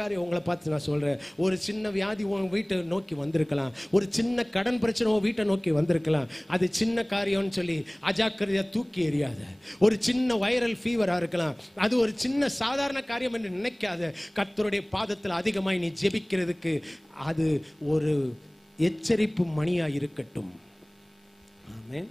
காரியம் உங்களை பார்த்து நான் சொல்கிறேன் ஒரு சின்ன வியாதி உன் வீட்டை நோக்கி வந்திருக்கலாம். ஒரு சின்ன கடன் பிரச்சனை உன் வீட்டை நோக்கி வந்திருக்கலாம். அது சின்ன காரியம்னு சொல்லி அஜாக்கிரதையாக தூக்கி எறியாத. ஒரு சின்ன வைரல் ஃபீவராக இருக்கலாம். அது ஒரு சின்ன சாதாரண காரியம் என்று நினைக்காத. கர்த்தருடைய பாதத்தில் அதிகமாக நீ ஜெபிக்கிறதுக்கு அது ஒரு எச்சரிப்பு மணியாக இருக்கட்டும். ஆமேன்.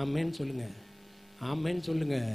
ஆமேன்னு சொல்லுங்கள் ஆமேன்னு சொல்லுங்கள்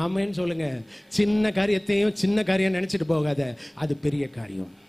ஆமைன்னு சொல்லுங்க. சின்ன காரியத்தையும் சின்ன காரியம் நினைச்சிட்டு போகாத. அது பெரிய காரியம்.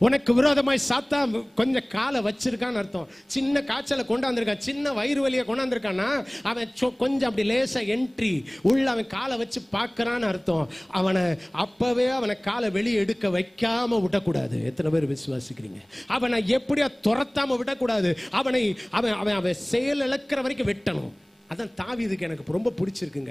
உனக்கு விரோதமாய் சாத்தா கொஞ்சம் காலை வச்சிருக்கான்னு அர்த்தம். சின்ன காய்ச்சலை கொண்டாந்துருக்கான் சின்ன வயிறு வலியை கொண்டாந்துருக்கான்னா அவன் கொஞ்சம் அப்படி லேசா என்ட்ரி உள்ள அவன் காலை வச்சு பார்க்கறான்னு அர்த்தம். அவனை அப்பவே அவனை காலை வெளியே எடுக்க வைக்காம விடக்கூடாது. எத்தனை பேர் விசுவாசிக்கிறீங்க? அவனை எப்படியா துரத்தாம விடக்கூடாது. அவனை அவன் அவன் அவன் செயல் இழக்கிற வரைக்கும் வெட்டணும். அதான் தாவீதுக்கு எனக்கு ரொம்ப பிடிச்சிருக்குங்க.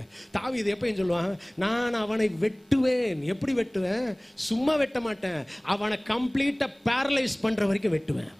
தாவீது எப்பயும் சொல்லுவான்? நான் அவனை வெட்டுவேன். எப்படி வெட்டுவேன்? சும்மா வெட்ட மாட்டேன். அவனை கம்ப்ளீட்டாக பேரலைஸ் பண்ணுற வரைக்கும் வெட்டுவேன்.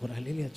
ஒரு அலையிலியா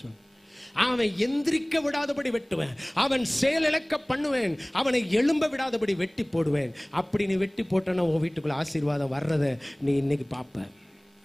அவன் எந்திரிக்க விடாதபடி வெட்டுவேன். அவன் செயலிழக்க பண்ணுவேன். அவனை எழும்ப விடாதபடி வெட்டி போடுவேன். அப்படி நீ வெட்டி போட்டனா உன் வீட்டுக்குள்ள ஆசீர்வாதம் வர்றதை நீ இன்னைக்கு பார்ப்ப.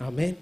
ஆமேன்.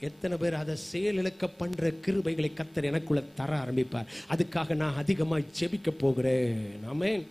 எத்தனை பேர் அதை செயலிழக்க பண்ற கிருபைகளை கத்தர் எனக்குள்ள தர ஆரம்பிப்பார். அதுக்காக நான் அதிகமாக ஜெபிக்க போகிறேன். ஆமென்.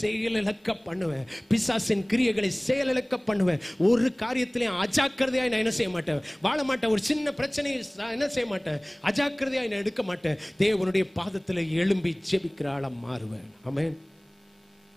செயலிழக்க பண்ணுவேன். பிசாசின் கிரியைகளை செயலிழக்க பண்ணுவேன். ஒரு காரியத்திலையும் அஜாக்கிரதையாக நான் என்ன செய்ய மாட்டேன். வாழ மாட்டேன். ஒரு சின்ன பிரச்சனையை என்ன செய்ய மாட்டேன். அஜாக்கிரதையாக நான் எடுக்க மாட்டேன். தேவனுடைய பாதத்தில் எழும்பி ஜெபிக்கிற மாறுவேன். ஆமேன்.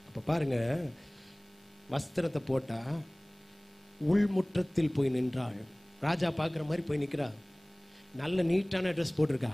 அப்ப பாருங்க. வஸ்திரத்தை போட்டா உள்முற்றத்தில் போய் நின்றாள். ராஜா பார்க்குற மாதிரி போய் நிற்கிறா நல்ல நீட்டான ட்ரெஸ் போட்டிருக்கா.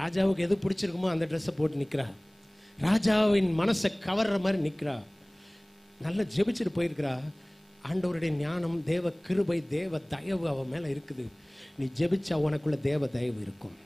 ராஜாவுக்கு எது பிடிச்சிருக்குமோ அந்த ட்ரெஸ்ஸை போட்டு நிற்கிறா ராஜாவின் மனசை கவர்ற மாதிரி நிற்கிறா நல்லா ஜெபிச்சுட்டு போயிருக்கிறா. ஆண்டவருடைய ஞானம் தேவ கிருபை தேவ தயவு அவன் மேலே இருக்குது. நீ ஜெபிச்சா உனக்குள்ள தேவ தயவு இருக்கும்.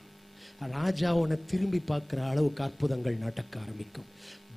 ராஜா உன்னை திரும்பி பார்க்குற அளவுக்கு அற்புதங்கள் நடக்க ஆரம்பிக்கும்.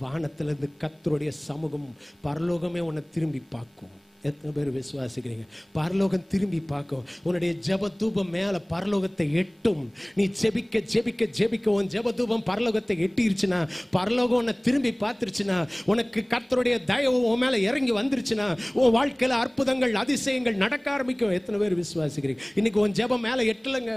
வானத்திலிருந்து கத்தருடைய சமூகம் பரலோகமே உன்னை திரும்பி பார்க்கும். எத்தனை பேர் விசுவாசிக்கிறீங்க? பரலோகம் திரும்பி பார்க்கும். உன்னுடைய ஜெப தூபம் மேல பரலோகத்தை எட்டும். நீ ஜெபிக்க ஜெபிக்க ஜெபிக்க உன் ஜெப தூபம் பரலோகத்தை எட்டிருச்சுன்னா பரலோகம் உன்னை திரும்பி பார்த்துருச்சுன்னா உனக்கு கர்த்தருடைய தயவு உன் மேல இறங்கி வந்துருச்சுன்னா உன் வாழ்க்கையில அற்புதங்கள் அதிசயங்கள் நடக்க ஆரம்பிக்கும். எத்தனை பேர் விசுவாசிக்கிறீங்க? இன்னைக்கு உன் ஜெபம் மேல எட்டலைங்க.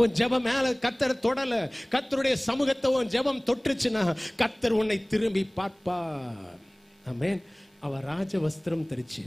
உன் ஜெபம் மேல கத்தர் தொடல. கத்தருடைய சமூகத்தை உன் ஜெபம் தொட்டுச்சுன்னா கத்தர் உன்னை திரும்பி பார்ப்பா ஆமேன். அவ ராஜ வஸ்திரம் தரிச்சு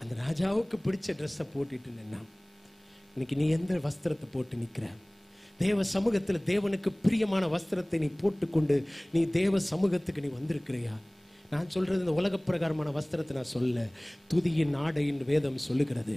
அந்த ராஜாவுக்கு பிடிச்ச ட்ரெஸ்ஸை போட்டுட்டு நின்னான் இன்னைக்கு நீ எந்த வஸ்திரத்தை போட்டு நிற்கிற தேவ சமூகத்தில் தேவனுக்கு பிரியமான வஸ்திரத்தை நீ போட்டுக்கொண்டு நீ தேவ சமூகத்துக்கு நீ வந்திருக்கிறியா? நான் சொல்றது இந்த உலக பிரகாரமான வஸ்திரத்தை நான் சொல்ல. துதியின் ஆடைன்னு வேதம் சொல்லுகிறது.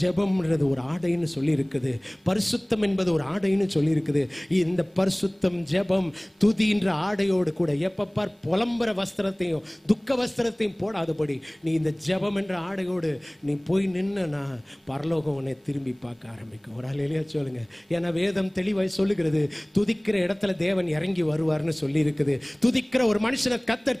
ஜெபம்ன்றது ஒரு ஆடைன்னு சொல்லி இருக்குது பரிசுத்தம் என்பது ஒரு ஆடைன்னு சொல்லி இருக்குது இந்த பரிசுத்தம் ஜெபம் துதின்ற ஆடையோடு கூட எப்பப்பார் புலம்புற வஸ்திரத்தையும் துக்க வஸ்திரத்தையும் போடாதபடி நீ இந்த ஜெபம் என்ற ஆடையோடு நீ போய் நின்னா பரலோகம் உன்னை திரும்பி பார்க்க ஆரம்பிக்கும். ஒரு ஆள் எளியா சொல்லுங்க. ஏன்னா வேதம் தெளிவாய் சொல்லுகிறது. துதிக்கிற இடத்துல தேவன் இறங்கி வருவார்னு சொல்லி இருக்குது துதிக்கிற ஒரு மனுஷனை கத்தர்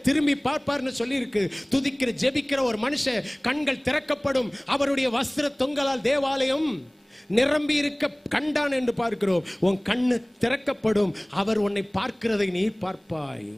திரும்பி பார்ப்ப சொல்லி இருக்கு துதிக்கிற ஜெபிக்கிற ஒரு மனுஷன் கண்கள் திறக்கப்படும். அவருடைய வஸ்திர தொங்கலால் தேவாலயம் நிரம்பி இருக்க கண்டான் என்று பார்க்கிறோம். உன் கண்ணு திறக்கப்படும். அவர் உன்னை பார்க்கிறதை நீ பார்ப்பாய்.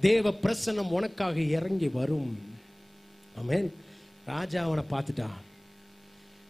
தேவ பிரசன்னம் உனக்காக இறங்கி வரும். ஆமென். ராஜா அவனை பார்த்துட்டான்.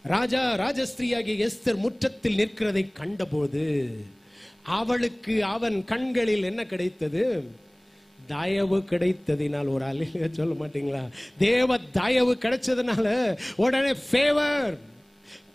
ராஜா ராஜஸ்திரீயாகிய எஸ்தர் முற்றத்தில் நிற்கிறதை கண்டபோது அவளுக்கு அவன் கண்களில் என்ன கிடைத்தது? தயவு கிடைத்ததினால் ஒரு அலையில சொல்ல மாட்டீங்களா? தேவ தயவு கிடைச்சதுனால உடனே ஃபேவர்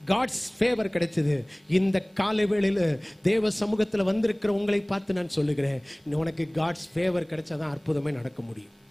காட்ஸ் ஃபேவர் கிடைச்சது. இந்த காலைவேளையில் தேவ சமூகத்தில் வந்திருக்கிற உங்களை பார்த்து நான் சொல்லுகிறேன். உனக்கு காட்ஸ் ஃபேவர் கிடைச்சாதான் அற்புதமே நடக்க முடியும்.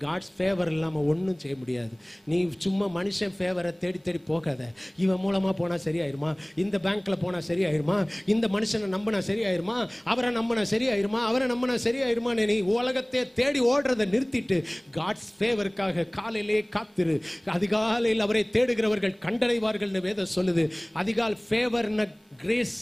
காட்ஸ் ஃபேவர் இல்லாமல் ஒன்றும் செய்ய முடியாது. நீ சும்மா மனுஷன் ஃபேவரை தேடி தேடி போகாத. இவன் மூலமாக போனால் சரியாயிருமா? இந்த பேங்க்கில் போனால் சரியாயிருமா? இந்த மனுஷனை நம்பினா சரியாயிருமா? அவரை நம்பினா சரியாயிருமா? அவரை நம்பினா சரியாயிருமா நீ உலகத்தை தேடி ஓடுறதை நிறுத்திட்டு காட்ஸ் ஃபேவருக்காக காலையிலே காத்திரு. அதிகாலையில் அவரை தேடுகிறவர்கள் கண்டடைவார்கள்னு வேதம் சொல்லுது. அதிகால் ஃபேவர்ன கிரேஸ்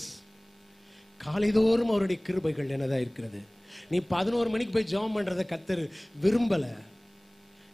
காலைதோறும் அவருடைய கிருபைகள் என்னதான் இருக்கிறது? நீ பதினோரு மணிக்கு போய் ஜெபம் பண்ணுறதை கத்தர் விரும்பல.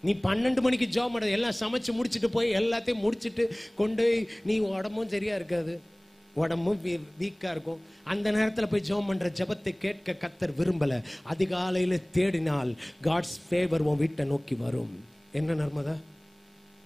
நீ பன்னெண்டு மணிக்கு ஜோம் பண்றது எல்லாம் சமைச்சு முடிச்சுட்டு போய் எல்லாத்தையும் முடிச்சுட்டு கொண்டு போய் நீ உடம்பும் சரியா இருக்காது உடம்பும் வீக்கா இருக்கும். அந்த நேரத்தில் போய் ஜோம் பண்ணுற ஜெபத்தை கேட்க கத்தர் விரும்பல. அதிகாலையில் தேடினால் காட்ஸ் ஃபேவர் உன் வீட்டை நோக்கி வரும். என்ன நர்மதா?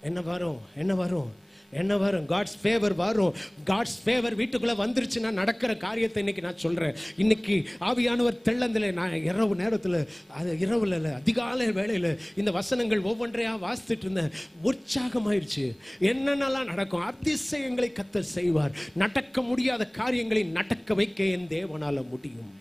என்ன வரும்? என்ன வரும்? என்ன வரும்? காட்ஸ் ஃபேவர் வரும். காட்ஸ் ஃபேவர் வீட்டுக்குள்ள வந்துருச்சுன்னா நடக்கிற காரியத்தை இன்னைக்கு நான் சொல்கிறேன் இன்னைக்கு ஆவியானவர் தெள்ளந்தில் நான் இரவு நேரத்தில் அது இரவுல அதிகாலை வேலையில் இந்த வசனங்கள் ஒவ்வொன்றையாக வாசித்துட்டு இருந்தேன். உற்சாகமாயிருச்சு. என்னென்னலாம் நடக்கும்? அதிசயங்களை கத்த செய்வார். நடக்க முடியாத காரியங்களை நடக்க வைக்க என் தேவனால் முடியும்.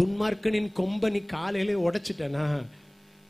துன்மார்க்கனின் கொம்பை நீ காலையிலே உடைச்சிட்டனா?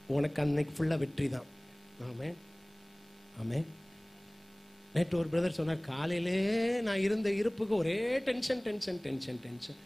உனக்கு அன்னைக்கு ஃபுல்லாக வெற்றி தான் ஆமே ஆமே நேற்று ஒரு பிரதர் சொன்னார் காலையிலே நான் இருந்த இருப்புக்கு ஒரே டென்ஷன் டென்ஷன் டென்ஷன் டென்ஷன்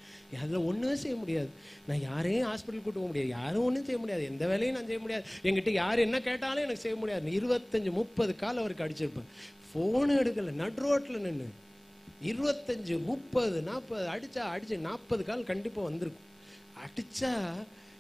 அதில் ஒன்றும் செய்ய முடியாது. நான் யாரையும் ஹாஸ்பிட்டல் கூட்டு போக முடியாது. யாரும் ஒன்றும் செய்ய முடியாது. எந்த வேலையும் நான் செய்ய முடியாது. என்கிட்ட யார் என்ன கேட்டாலும் எனக்கு செய்ய முடியாது. இருபத்தஞ்சு முப்பது கால் அவருக்கு அடிச்சிருப்பேன். ஃபோனு எடுக்கல. நட் ரோட்டில் நின்று இருபத்தஞ்சு முப்பது நாற்பது அடித்தா அடிச்சு நாற்பது கால் கண்டிப்பாக வந்திருக்கும். அடித்தா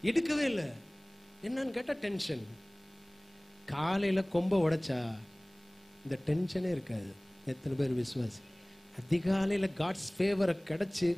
எடுக்கவே இல்லை. என்னன்னு கேட்டால் டென்ஷன் காலையில் கொம்ப உடைச்சா இந்த டென்ஷனே இருக்காது. எத்தனை பேர் விசுவாசி? அதிகாலையில் காட்ஸ் ஃபேவரை கிடச்சி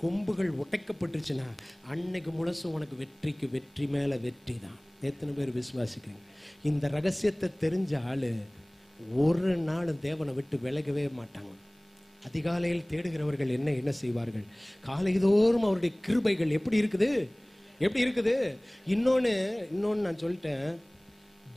கொம்புகள் உடைக்கப்பட்டுச்சுன்னா அன்னைக்கு முழுசும் உனக்கு வெற்றிக்கு வெற்றி மேலே வெற்றி தான். எத்தனை பேர் விசுவாசிக்கிறீங்க? இந்த ரகசியத்தை தெரிஞ்ச ஆள் ஒரு நாள் தேவனை விட்டு விலகவே மாட்டாங்க. அதிகாலையில் தேடுகிறவர்கள் என்ன என்ன செய்வார்கள்? காலைதோறும் அவருடைய கிருபைகள் எப்படி இருக்குது? எப்படி இருக்குது? இன்னொன்று இன்னொன்று நான் சொல்லிட்டேன்.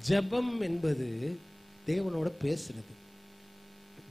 ஜெபம் என்பது தேவனோட பேசுறது.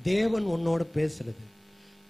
தேவன் உன்னோட பேசுறது.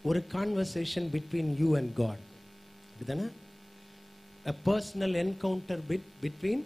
ஒரு conversation between you and God அப்படிதானே? A encounter bit between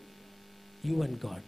you you God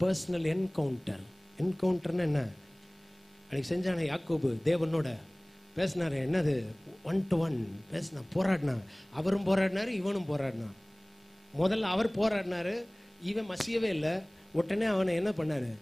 God. Encounter என்கவுண்டர்னு என்கவுண்டர்னா என்ன? அன்னைக்கு செஞ்சான யாக்கோபு தேவனோட பேசினாரு என்னது? ஒன் டு ஒன் பேசினா போராடினா. அவரும் போராடினாரு இவனும் போராடினான் முதல்ல அவர் போராடினாரு இவன் மசியவே இல்லை. உடனே அவனை என்ன பண்ணாரு?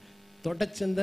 தொடச்சந்த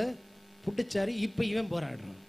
புட்டுச்சாரு இப்போ இவன் போராடுறான்.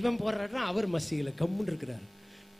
இவன் போராடுறான் அவர் மசியல கம்முன்னு இருக்கிறார்.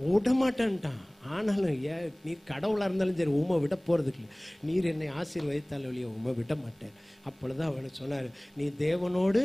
விடமாட்டான்ட்டான் ஆனாலும் ஏ நீர் கடவுளாக இருந்தாலும் சரி உமை விட போகிறதுக்கு இல்லை. நீர் என்னை ஆசீர்வதித்தால் வழியை உமை விட மாட்டேன். அப்பொழுது அவனை சொன்னார் நீ தேவனோடு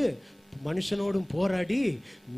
மனுஷனோடும் போராடி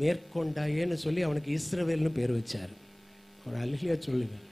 மேற்கொண்டாயேன்னு சொல்லி அவனுக்கு இஸ்ரவேல்னு பேர் வச்சார். ஒரு அழகியா சொல்லுங்கள்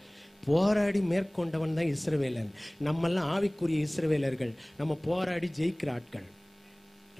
போராடி மேற்கொண்டவன் தான் இஸ்ரவேலன். நம்மெல்லாம் ஆவிக்குரிய இஸ்ரவேலர்கள். நம்ம போராடி ஜெயிக்கிற ஆட்கள்.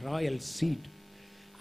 ராயல் சீட்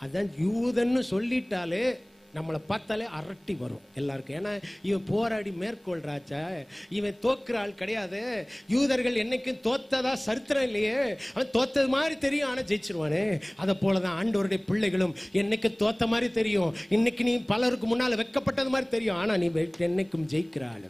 அதான் யூதன்னு சொல்லிட்டாலே நம்மளை பார்த்தாலே அரட்டி வரும் எல்லாருக்கும். ஏன்னா இவன் போராடி மேற்கொள்றாச்சா. இவன் தோக்குற ஆள் கிடையாது. யூதர்கள் என்னைக்கும் தோத்ததா சரித்திரம் இல்லையே. அவன் தோத்தது மாதிரி தெரியும் ஆனால் ஜெயிச்சிருவானே. அதை போல தான் ஆண்டவருடைய பிள்ளைகளும் என்னைக்கு தோத்த மாதிரி தெரியும். இன்னைக்கு நீ பலருக்கு முன்னால் வெக்கப்பட்டது மாதிரி தெரியும். ஆனால் நீ வெ- என்னைக்கும் ஜெயிக்கிற ஆள்.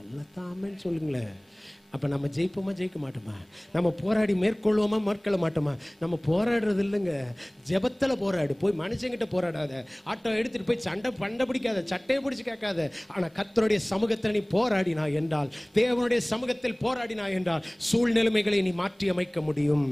எல்லாத்தாமேன்னு சொல்லுங்களேன். அப்போ நம்ம ஜெயிப்போமா ஜெயிக்க மாட்டோமா? நம்ம போராடி மேற்கொள்வோமா மேற்கொள்ள மாட்டோமா? நம்ம போராடுறது இல்லைங்க. ஜெபத்தில் போராடு. போய் மனுஷங்கிட்ட போராடாத. ஆட்டோ எடுத்துகிட்டு போய் சண்டை பண்டை பிடிக்காத சட்டையை பிடிச்சி கேட்காத. ஆனால் கத்தருடைய சமூகத்தில் நீ போராடினா என்றால் தேவனுடைய சமூகத்தில் போராடினா என்றால் சூழ்நிலைமைகளை நீ மாற்றி அமைக்க முடியும்.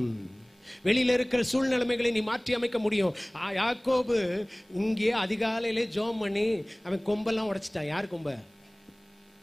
வெளியில இருக்கிற சூழ்நிலைமைகளை நீ மாற்றி அமைக்க முடியும். ஆ, யாக்கோபு இங்கே அதிகாலையிலே ஜோம் பண்ணி அவன் கொம்பெல்லாம் உடைச்சிட்டான். யார் கொம்ப?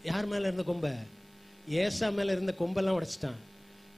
யார் மேல இருந்த கொம்பை? ஏசா மேல இருந்த கொம்பெல்லாம் உடைச்சிட்டான்.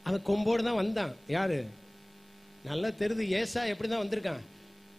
அவன் கொம்போடு தான் வந்தான். யாரு? நல்லா தெரியுது ஏசா எப்படி தான் வந்திருக்கான்?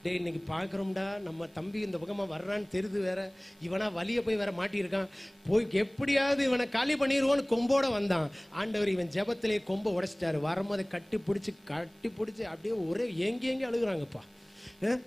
டேய் இன்னைக்கு பார்க்குறோம்டா. நம்ம தம்பி இந்த பக்கமாக வர்றான்னு தெரியுது வேற. இவனா வழியை போய் வேற மாட்டியிருக்கான். போய் எப்படியாவது இவனை காலி பண்ணிடுவோன்னு கொம்போட வந்தான். ஆண்டவர் இவன் ஜெபத்திலே கொம்பை உடைச்சிட்டாரு. வரும்போது கட்டி பிடிச்சி கட்டி பிடிச்சி அப்படியே ஒரே ஏங்கி ஏங்கி அழுகுறாங்கப்பா.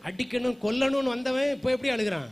அடிக்கணும் கொல்லணும்னு வந்தவன் இப்போ எப்படி அழுகிறான்?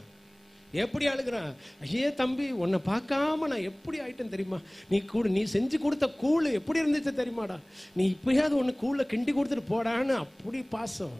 எப்படி அழுகிறான்? ஐயே தம்பி உன்னை பார்க்காம நான் எப்படி ஆயிட்டேன் தெரியுமா? நீ கூட நீ செஞ்சு கொடுத்த கூழ் எப்படி இருந்துச்சு தெரியுமாடா? நீ இப்பயாவது ஒன்று கூழ கிண்டி கொடுத்துட்டு போடான்னு அப்படி பாசம்.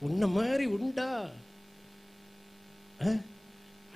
உன்ன மாதிரி உண்டா?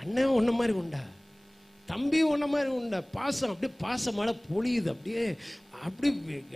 அண்ணன் உன்ன மாதிரி உண்டா? தம்பி உன்ன மாதிரி உண்டா? பாசம் அப்படியே பாசம் மழை பொழியுது அப்படியே அப்படி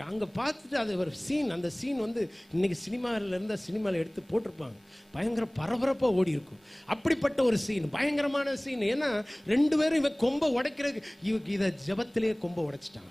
அங்கே பார்த்துட்டு அது ஒரு சீன் அந்த சீன் வந்து இன்னைக்கு சினிமாவில் இருந்தால் சினிமாவில் எடுத்து போட்டிருப்பாங்க. பயங்கர பரபரப்பாக ஓடி இருக்கும். அப்படிப்பட்ட ஒரு சீன் பயங்கரமான சீன் ஏன்னா ரெண்டு பேரும் இவன் கொம்பை உடைக்கிறதுக்கு இவக்கு இதை ஜபத்திலேயே கொம்பை உடைச்சிட்டான்.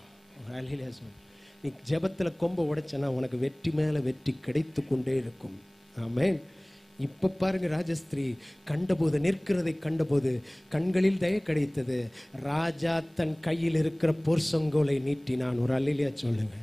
நீ ஜெபத்தில் கொம்பை உடைச்சனா உனக்கு வெற்றி மேலே வெற்றி கிடைத்து கொண்டே இருக்கும். ஆமே இப்போ பாருங்க ராஜஸ்திரீ கண்டபோது நிற்கிறதை கண்டபோது கண்களில் தய கிடைத்தது. ராஜா தன் கையில் இருக்கிற பொற்சொங்கோலை நீட்டினான். ஒரு அல்லையா சொல்லுங்க.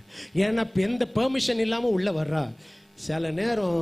ஏன்னா எந்த பெர்மிஷன் இல்லாமல் உள்ளே வர்றா? சில நேரம்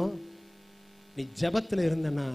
நீ ஜபத்தில் இருந்தனா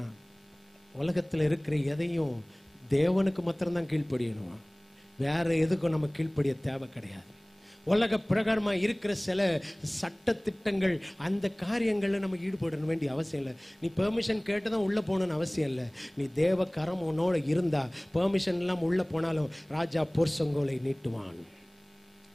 உலகத்தில் இருக்கிற எதையும் தேவனுக்கு மாத்திரம்தான் கீழ்ப்படியணும்? வேற எதுக்கும் நம்ம கீழ்ப்படிய தேவை கிடையாது. உலக பிரகாரமாக இருக்கிற சில சட்ட திட்டங்கள் அந்த காரியங்களில் நம்ம ஈடுபட வேண்டிய அவசியம் இல்லை. நீ பெர்மிஷன் கேட்டு தான் உள்ளே போகணும்னு அவசியம் இல்லை. நீ தேவ கரம் உன்னோட இருந்தா பெர்மிஷன் இல்லாமல் உள்ளே போனாலும் ராஜா பொற்சொங்கோலை நீட்டுவான்.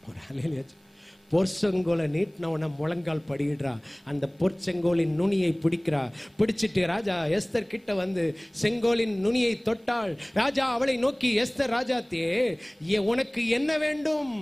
ஒரு அலையிலேயாச்சும் பொற்செங்கோலை நீட்டினவன முழங்கால் படியிடுறா. அந்த பொற்செங்கோலின் நுனியை பிடிக்கிறா. பிடிச்சிட்டு ராஜா எஸ்தர் கிட்ட வந்து செங்கோலின் நுனியை தொட்டாள் ராஜா அவளை நோக்கி எஸ்தர் ராஜாத்தியே ஏ, உனக்கு என்ன வேண்டும்?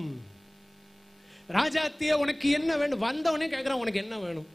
ராஜாத்தியே உனக்கு என்ன வேணும் வந்தவனே கேட்குறான் உனக்கு என்ன வேணும்?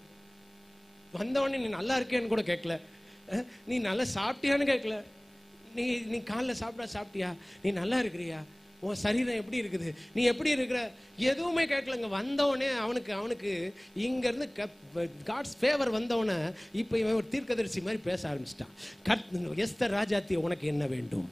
வந்தவனே நீ நல்லா இருக்கேன்னு கூட கேட்கல அஹ், நீ நல்லா சாப்பிட்டியான்னு கேட்கல நீ நீ காலைல சாப்பிட்டா சாப்பிட்டியா? நீ நல்லா இருக்கிறியா? உன் சரீரம் எப்படி இருக்குது? நீ எப்படி இருக்கிற? எதுவுமே கேட்கலங்க. வந்தவனே அவனுக்கு அவனுக்கு இங்கேருந்து காட்ஸ் ஃபேவர் வந்தவனே இப்போ இவன் ஒரு தீர்க்கதரிசி மாதிரி பேச ஆரம்பிச்சிட்டான். கத் எஸ்தர் ராஜாத்தி உனக்கு என்ன வேண்டும்?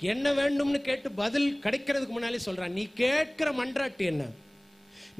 என்ன வேண்டும்னு கேட்டு பதில் கிடைக்கிறதுக்கு முன்னாலே சொல்கிறான் நீ கேட்கிற மன்றாட்டு என்ன?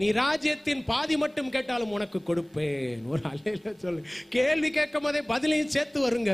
நீ ராஜ்யத்தின் பாதி மட்டும் கேட்டாலும் உனக்கு கொடுப்பேன். ஒரு அலையில சொல்லு. கேள்வி கேட்கும் போதே பதிலையும் சேர்த்து வருங்க.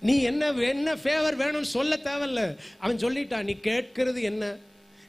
நீ என்ன என்ன ஃபேவர் வேணும்னு சொல்ல தேவையில்ல. அவன் சொல்லிட்டான் நீ கேட்கறது என்ன?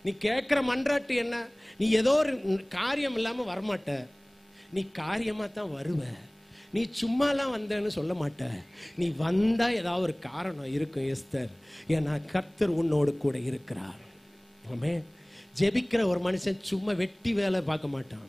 நீ கேட்குற மன்றாட்டு என்ன? நீ ஏதோ ஒரு காரியம் இல்லாமல் வரமாட்ட. நீ காரியமாக தான் வருவ. நீ சும்மாலாம் வந்தேன்னு சொல்ல மாட்ட. நீ வந்தா ஏதாவது ஒரு காரணம் இருக்கும் எஸ்தர். ஏன்னா கர்த்தர் உன்னோடு கூட இருக்கிறார். ஆமே ஜெபிக்கிற ஒரு மனுஷன் சும்மா வெட்டி வேலை பார்க்க மாட்டான்.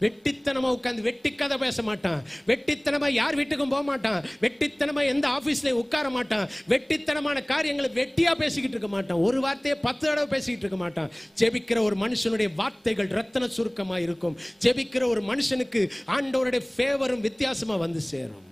வெட்டித்தனமா உட்காந்து வெட்டி கதை பேச மாட்டான். வெட்டித்தனமா யார் வீட்டுக்கும் போக மாட்டான். வெட்டித்தனமா எந்த ஆபீஸ்லயும் உட்கார மாட்டான். வெட்டித்தனமான காரியங்களை வெட்டியா பேசிக்கிட்டு இருக்க மாட்டான். ஒரு வார்த்தையை பத்து தடவை பேசிக்கிட்டு இருக்க மாட்டான். ஜெபிக்கிற ஒரு மனுஷனுடைய வார்த்தைகள் ரத்தன சுருக்கமா இருக்கும். ஜெபிக்கிற ஒரு மனுஷனுக்கு ஆண்டவருடைய ஃபேவரும் வித்தியாசமா வந்து சேரும்.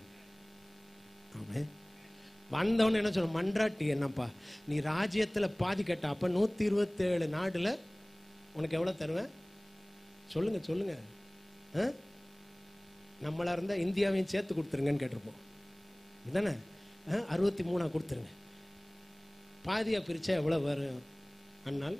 ஆமென். என்ன சொல்ல மன்றாட்டி என்னப்பா? நீ ராஜ்யத்துல பாதி கேட்ட அப்ப நூத்தி இருபத்தேழு நாடுல உனக்கு எவ்வளவு தருவேன்? சொல்லுங்க சொல்லுங்க. ஆ? இருந்தால் இந்தியாவையும் சேர்த்து கொடுத்துருங்கன்னு கேட்டிருப்போம். இதானே? அறுபத்தி மூணாக கொடுத்துருங்க. பாதியாக பிரித்தா எவ்வளோ வரும்? அண்ணால்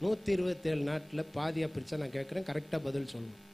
நூற்றி இருபத்தேழு நாட்டில் பாதியாக பிரித்தா நான் கேட்குறேன் கரெக்டாக பதில் சொல்லணும்.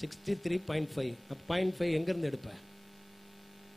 Sixty three point five point five எங்கேருந்து எடுப்பேன்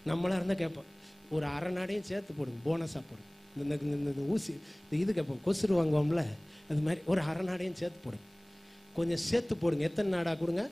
நம்மளாக இருந்தால் கேட்போம். ஒரு அரை நாடையும் சேர்த்து போடுங்க போனஸாக போடுங்க. இந்த இந்த- இந்த இந்த ஊசி இந்த இது கேட்போம் கொசுறு வாங்குவோம்ல அது மாதிரி ஒரு அரை நாடையும் சேர்த்து போடுங்க. கொஞ்சம் சேர்த்து போடுங்க. எத்தனை நாடா கொடுங்க?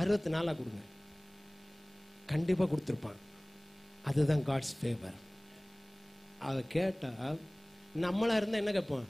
அறுபத்தி நாளாக கொடுங்க. கண்டிப்பாக கொடுத்துருப்பான். அதுதான் காட்ஸ் ஃபேவர் அதை கேட்டால் நம்மளாக இருந்தால் என்ன கேட்போம்?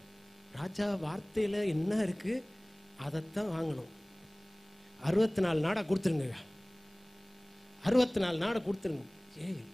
ராஜா வார்த்தையில் என்ன இருக்கு? அதைத்தான் வாங்கணும். அறுபத்தி நாலு நாடா கொடுத்துருங்க. அறுபத்தி நாலு நாடை கொடுத்துருங்க. ஏய்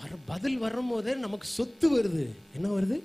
வர பதில் வரும்போதே நமக்கு சொத்து வருது. என்ன வருது?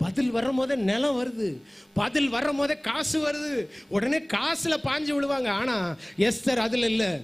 பதில் வரும்போதே நிலம் வருது. பதில் வரும்போதே காசு வருது. உடனே காசுல பாஞ்சு விழுவாங்க. ஆனா எஸ்தர் அதுல இல்ல.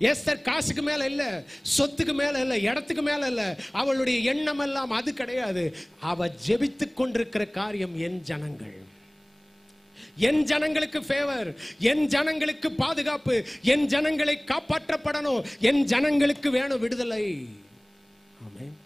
எஸ்தர் காசுக்கு மேல இல்ல. சொத்துக்கு மேல இல்ல. இடத்துக்கு மேல இல்ல. அவளுடைய எண்ணம் எல்லாம் அது கிடையாது. அவ ஜெபித்து கொண்டிருக்கிற காரியம் என் ஜனங்கள். என் ஜனங்களுக்கு ஃபேவர் என் ஜனங்களுக்கு பாதுகாப்பு. என் ஜனங்களை காப்பாற்றப்படணும். என் ஜனங்களுக்கு வேணும் விடுதலை. ஆமென்.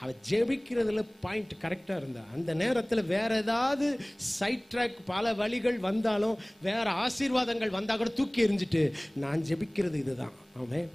அவள் ஜெபிக்கிறதுல பாயிண்ட் கரெக்டாக இருந்தா. அந்த நேரத்தில் வேற ஏதாவது சைட் ட்ராக் பல வழிகள் வந்தாலும் வேற ஆசீர்வாதங்கள் வந்தால் கூட தூக்கி எறிஞ்சிட்டு நான் ஜெபிக்கிறது இதுதான். அவன்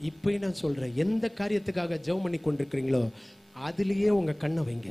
இப்போ நான் சொல்கிறேன் எந்த காரியத்துக்காக ஜெபம் பண்ணி கொண்டிருக்கிறீங்களோ அதுலேயே உங்கள் கண்ணை வைங்க.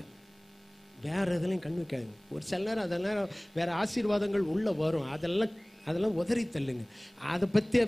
வேற எதுலையும் கண் வைக்காதுங்க. ஒரு சில நேரம் அதெல்லாம் வேற ஆசீர்வாதங்கள் உள்ளே வரும். அதெல்லாம் அதெல்லாம் உதறி தள்ளுங்க. அதை பற்றிய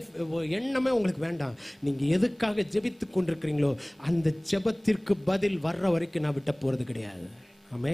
எண்ணமே உங்களுக்கு வேண்டாம். நீங்கள் எதுக்காக ஜெபித்து கொண்டிருக்கிறீங்களோ அந்த ஜெபத்திற்கு பதில் வர்ற வரைக்கும் நான் விட்ட போகிறது கிடையாது. ஆமே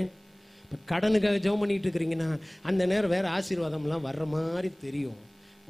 இப்போ கடனுக்காக ஜெபம் பண்ணிட்டு இருக்கிறீங்கன்னா அந்த நேரம் வேற ஆசீர்வாதம்லாம் வர்ற மாதிரி தெரியும்.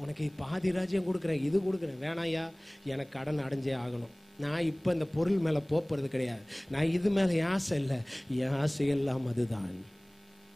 உனக்கு பாதி ராஜ்யம் கொடுக்குறேன் இது கொடுக்குறேன். வேணாயா எனக்கு கடன் அடைஞ்சே ஆகணும். நான் இப்போ இந்த பொருள் மேலே போகிறது கிடையாது. நான் இது மேலே ஆசை இல்லை. என் ஆசை எல்லாம் அதுதான்.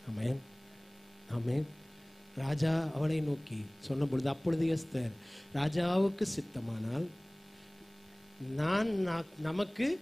ஆமென். ஆமேன். ராஜா அவளை நோக்கி சொன்ன பொழுது அப்பொழுது எஸ்தர் ராஜாவுக்கு சித்தமானால் நான் நமக்கு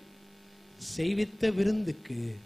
செய்வித்த விருந்துக்கு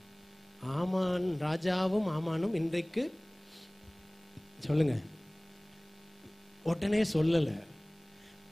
ஆமான் ராஜாவும் ஆமானும் இன்றைக்கு சொல்லுங்க. உடனே சொல்லல.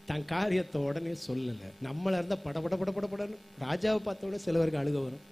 தன் காரியத்தை உடனே சொல்லல. நம்மள இருந்தால் படபட பட பட பட படன்னு ராஜாவை பார்த்த சிலவருக்கு அழுக வரும்.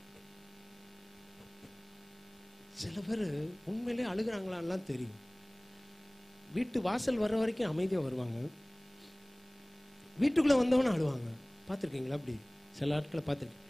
சில பேர் உண்மையிலே அழுகிறாங்களான்லாம் தெரியும். வீட்டு வாசல் வர்ற வரைக்கும் அமைதியாக வருவாங்க. வீட்டுக்குள்ளே வந்தவொன்னே அழுவாங்க பார்த்துருக்கீங்களா அப்படி? சில ஆட்களை பார்த்துருக்கீங்க.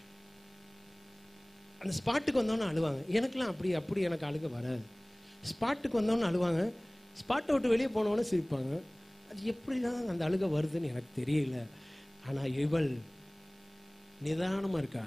அந்த ஸ்பாட்டுக்கு வந்தவன அழுவாங்க எனக்கெல்லாம் அப்படி அப்படி எனக்கு அழுக வராது. ஸ்பாட்டுக்கு வந்தவன அழுவாங்க ஸ்பாட்டை விட்டு வெளியே போனவொன்னே சிரிப்பாங்க. அது எப்படிலாம் அந்த அழுக வருதுன்னு எனக்கு தெரியல. ஆனால் இவள் நிதானமாக இருக்கா.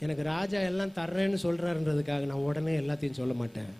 எனக்கு ராஜா எல்லாம் தர்றேன்னு சொல்கிறாருன்றதுக்காக நான் உடனே எல்லாத்தையும் சொல்ல மாட்டேன்.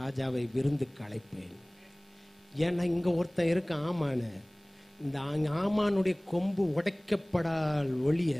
ராஜாவை விருந்து களைப்பேன் ஏன்னா இங்கே ஒருத்தன் இருக்க ஆமான்னு. இந்த ஆமானுடைய கொம்பு உடைக்கப்படால் ஒழிய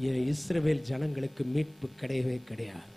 என் இஸ்ரவேல் ஜனங்களுக்கு மீட்பு கிடையவே கிடையாது.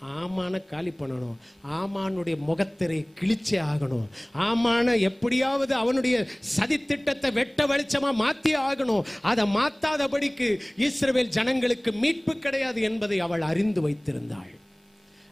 ஆமான காலி பண்ணணும். ஆமானுடைய முகத்திரை கிழிச்சே ஆகணும். ஆமான எப்படியாவது அவனுடைய சதித்திட்டத்தை வெட்ட வெளிச்சமா மாத்தி ஆகணும். அதை மாத்தாதபடிக்கு இஸ்ரவேல் ஜனங்களுக்கு மீட்பு கிடையாது என்பதை அவள் அறிந்து வைத்திருந்தாள்.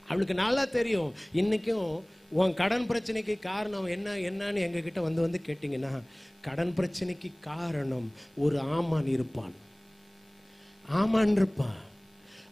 அவளுக்கு நல்லா தெரியும். இன்னைக்கும் உன் கடன் பிரச்சனைக்கு காரணம் என்ன என்னன்னு எங்ககிட்ட வந்து வந்து கேட்டிங்கன்னா கடன் பிரச்சனைக்கு காரணம் ஒரு ஆமான் இருப்பான். ஆமான் இருப்பான்.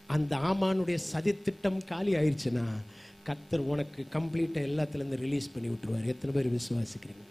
அந்த ஆமானுடைய சதித்திட்டம் காலி ஆயிடுச்சுன்னா கத்தர் உனக்கு கம்ப்ளீட்டாக எல்லாத்துலேருந்து ரிலீஸ் பண்ணி விட்டுருவார். எத்தனை பேர் விசுவாசிக்கிறீங்க?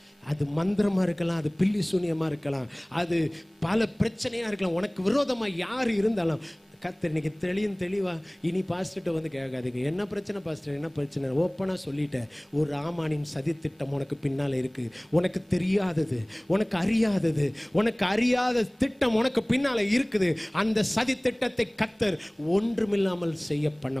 அது மந்திரமாக இருக்கலாம் அது பில்லி சூன்யமாக இருக்கலாம் அது பல பிரச்சனையாக இருக்கலாம். உனக்கு விரோதமாக யார் இருந்தாலும் கத்தர் இன்னைக்கு தெளியும் தெளிவா இனி பாஸ்டர்கிட்ட வந்து கேட்காதீங்க. என்ன பிரச்சனை பாஸ்டர் என்ன பிரச்சனை? ஓப்பனாக சொல்லிட்டேன். ஒரு ஆமானின் சதித்திட்டம் உனக்கு பின்னால் இருக்கு. உனக்கு தெரியாதது உனக்கு அறியாதது உனக்கு அறியாத திட்டம் உனக்கு பின்னால் இருக்குது. அந்த சதி திட்டத்தை கத்தர் ஒன்றுமில்லாமல் செய்ய பண்ண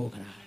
போகிறார்.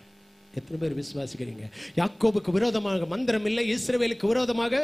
எத்தனை பேர் விசுவாசிக்கிறீங்க? யாக்கோபுக்கு விரோதமாக மந்திரம் இல்லை இஸ்ரவேலுக்கு விரோதமாக?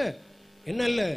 என்ன இல்லை?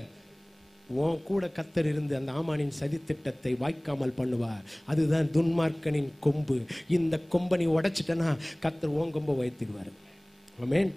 உன் கூட கத்தர் இருந்து அந்த ஆமானின் சதித்திட்டத்தை வாய்க்காமல் பண்ணுவார். அதுதான் துன்மார்க்கனின் கொம்பு. இந்த கொம்பை நீ உடைச்சிட்டனா கத்தர் உன் கொம்பை வைத்துக்குவார் மேன்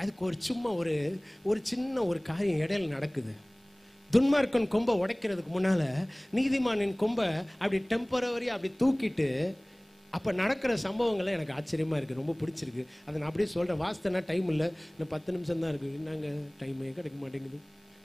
அதுக்கு ஒரு சும்மா ஒரு ஒரு சின்ன ஒரு காரியம் இடையில நடக்குது. துன்மார்க்கன் கொம்பை உடைக்கிறதுக்கு முன்னால நீதிமானின் கொம்பை அப்படி டெம்பரவரியாக அப்படி தூக்கிட்டு அப்போ நடக்கிற சம்பவங்களை எனக்கு ஆச்சரியமாக இருக்குது ரொம்ப பிடிச்சிருக்கு. அதை நான் அப்படியே சொல்கிறேன் வாஸ்தனா டைம் இல்லை. இன்னும் பத்து நிமிஷம் தான் இருக்குது நாங்க டைமே கிடைக்க மாட்டேங்குது.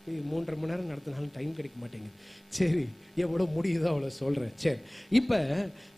மூன்றரை மணி நேரம் நடத்தினாலும் டைம் கிடைக்க மாட்டேங்குது. சரி எவ்வளோ முடியுதோ அவ்வளோ சொல்கிறேன் சரி இப்போ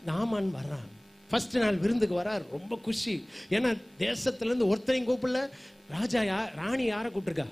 நாமான் வர்றான். ஃபஸ்ட்டு நாள் விருந்துக்கு வரார். ரொம்ப குஷி. ஏன்னா தேசத்துலேருந்து ஒருத்தரையும் கூப்பிடல. ராஜா யா ராணி யாரை கூப்பிட்டுருக்கா?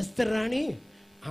எஸ்தர் ராணி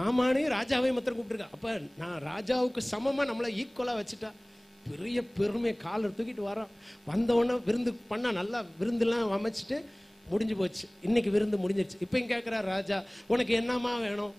ஆமானே ராஜாவையும் மாத்திரம் கூப்பிட்டுருக்கா. அப்போ நான் ராஜாவுக்கு சமமா நம்மளை ஈக்குவலாக வச்சுட்டா? பெரிய பெருமையை காலர் தூக்கிட்டு வரோம் வந்தவொடனே விருந்து பண்ணால் நல்லா விருந்துலாம் அமைச்சிட்டு முடிஞ்சு போச்சு. இன்னைக்கு விருந்து முடிஞ்சிருச்சு. இப்பயும் கேட்குறாரு கேட்கிறார் ராஜா உனக்கு என்னமா வேணும்?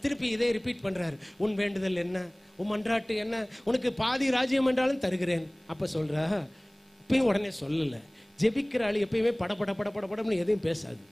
திருப்பி இதே ரிப்பீட் பண்றாரு. உன் வேண்டுதல் என்ன? உன் மன்றாட்டு என்ன? உனக்கு பாதி ராஜ்யம் என்றாலும் தருகிறேன். அப்ப சொல்றா இப்பயும் உடனே சொல்லல. ஜெபிக்கிற ஆள் எப்பயுமே பட பட பட பட படம்னு எதையும் பேசாது.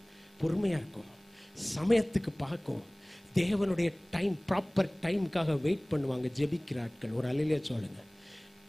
பொறுமையா இருக்கும் சமயத்துக்கு பார்க்கும் தேவனுடைய டைம் ப்ராப்பர் டைமுக்காக வெயிட் பண்ணுவாங்க ஜெபிக்கிற ஆட்கள். ஒரு அலையிலே சொல்லுங்கள்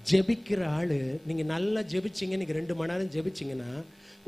ஜெபிக்கிற ஆள் நீங்கள் நல்லா ஜெபிச்சீங்க நீங்கள் ரெண்டு மணி நேரம் ஜெபிச்சிங்கன்னா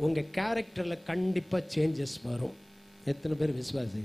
உங்கள் கேரக்டரில் கண்டிப்பாக சேஞ்சஸ் வரும். எத்தனை பேர் விசுவாசி?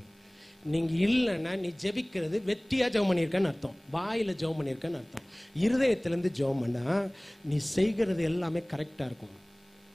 நீங்கள் இல்லைன்னா நீ ஜெபிக்கிறது வெட்டியாக ஜெபம் பண்ணியிருக்கேன்னு அர்த்தம். வாயில் ஜெபம் பண்ணியிருக்கேன்னு அர்த்தம். இருதயத்துலேருந்து ஜெபம் பண்ணால் நீ செய்கிறது எல்லாமே கரெக்டாக இருக்கும்.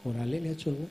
ஒரு அலையிலே சொல்லுங்க.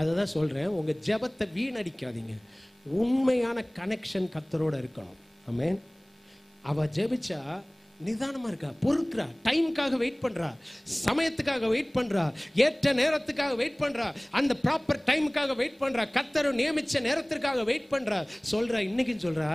அதை தான் சொல்கிறேன் உங்கள் ஜெபத்தை வீணடிக்காதீங்க. உண்மையான கனெக்ஷன் கத்தரோடு இருக்கணும். ஆமேன் அவள் ஜெபிச்சா நிதானமாக இருக்கா? பொறுக்கிறா. டைமுக்காக வெயிட் பண்ணுறா சமயத்துக்காக வெயிட் பண்ணுறா ஏற்ற நேரத்துக்காக வெயிட் பண்ணுறா அந்த ப்ராப்பர் டைமுக்காக வெயிட் பண்ணுறா கத்தர் நியமிச்ச நேரத்திற்காக வெயிட் பண்ணுறா சொல்கிறா இன்னைக்குன்னு சொல்கிறா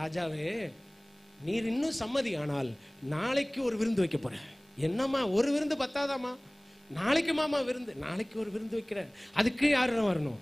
ராஜாவே நீர் இன்னும் சம்மதி ஆனால் நாளைக்கு ஒரு விருந்து வைக்க போகிறேன் என்னம்மா ஒரு விருந்து பத்தாதாம்மா? நாளைக்கு மாமா விருந்து நாளைக்கு ஒரு விருந்து வைக்கிறேன். அதுக்கு யாரும் வரணும்?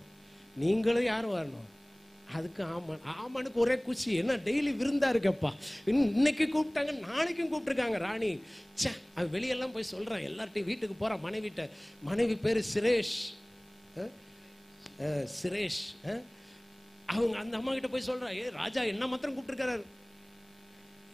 நீங்களும் யாரும் வரணும். அதுக்கு ஆமான் ஆமானுக்கு ஒரே குச்சி. என்ன டெய்லி விருந்தா இருக்கப்பா. இன்னைக்கு கூப்பிட்டாங்க நாளைக்கும் கூப்பிட்டுருக்காங்க ராணி. ச்சே அவன் வெளியெல்லாம் போய் சொல்றான். எல்லார்ட்டையும் வீட்டுக்கு போறான் மனைவிட்ட. மனைவி பேர் சுரேஷ். சுரேஷ். அவங்க அந்த அம்மா கிட்ட போய் சொல்றா ஏ ராஜா என்ன மாத்திரம் கூப்பிட்டுருக்காரு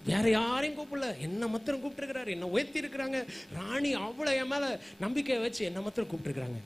வேற யாரையும் கூப்பிடல. என்ன மாத்திரம் கூப்பிட்டுருக்கிறாரு? என்ன உயர்த்தி இருக்கிறாங்க? ராணி அவ்வளோ என் மேலே நம்பிக்கையை வச்சு என்ன மாத்திரம் கூப்பிட்டுருக்குறாங்க?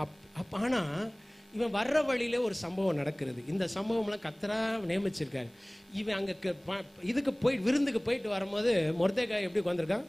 அப் அப்போ ஆனால் இவன் வர்ற வழியில ஒரு சம்பவம் நடக்கிறது. இந்த சம்பவம்லாம் கத்தரா நியமிச்சிருக்காரு. இவன் அங்கே க- ப- இதுக்கு போய் விருந்துக்கு போயிட்டு வரும்போது மொர்தேக்காய் எப்படி உட்காந்துருக்கான்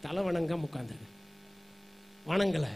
தலை வணங்காம உட்காந்துருக்கான் வணங்கலை.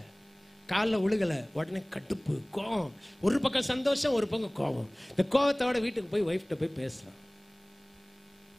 காலில் உழுகலை. உடனே கடுப்பு கோவம் ஒரு பக்கம் சந்தோஷம் ஒரு பக்கம் கோவம் இந்த கோவத்தோட வீட்டுக்கு போய் ஒய்ஃப்ட்ட போய் பேசுகிறான்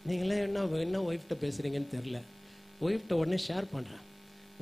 நீங்களே என்ன என்ன ஒய்ஃப்ட்ட பேசுகிறீங்கன்னு தெரில ஒய்ஃப்ட்ட உடனே ஷேர் பண்ணுறான்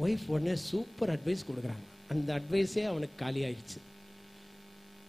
ஒய்ஃப் உடனே சூப்பர் அட்வைஸ் கொடுக்குறாங்க அந்த அட்வைஸே அவனுக்கு காலி ஆயிடுச்சு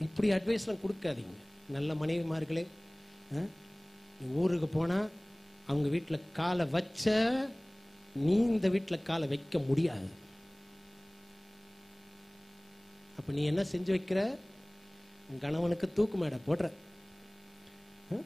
இப்படி அட்வைஸ்லாம் கொடுக்காதீங்க. நல்ல மனைவிமார்களே ஆ? ஊருக்கு போனால் அவங்க வீட்டில் காலை வச்ச நீ இந்த வீட்டில் காலை வைக்க முடியாது. அப்போ நீ என்ன செஞ்சு வைக்கிற? உன் கணவனுக்கு தூக்கு மேடை போடுற. ஆ?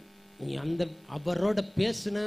நீ அந்த அவரோட பேசுன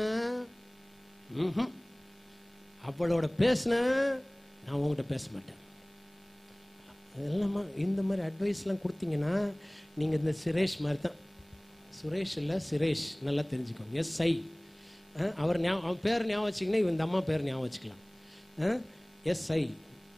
அவளோட பேசுன நான் உங்ககிட்ட பேச மாட்டேன். அதெல்லாமா இந்த மாதிரி அட்வைஸ்லாம் கொடுத்தீங்கன்னா நீங்கள் இந்த சுரேஷ் மாதிரி தான் சுரேஷ் இல்லை சுரேஷ். நல்லா தெரிஞ்சுக்கோங்க. எஸ் ஐ அவர் ஞாபகம் அவன் பேர் ஞாபகம் வச்சிங்கன்னா இவன் இந்த அம்மா பேர் ஞாபகம் வச்சுக்கலாம். எஸ் ஐ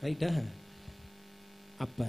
ரைட்டா அப்போ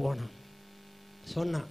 போனான். சொன்னான்.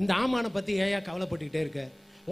இந்த ஆமானை பற்றி ஏயா கவலைப்பட்டுக்கிட்டே இருக்க?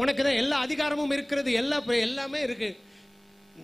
உனக்கு தான் எல்லா அதிகாரமும் இருக்கிறது எல்லா எல்லாமே இருக்கு.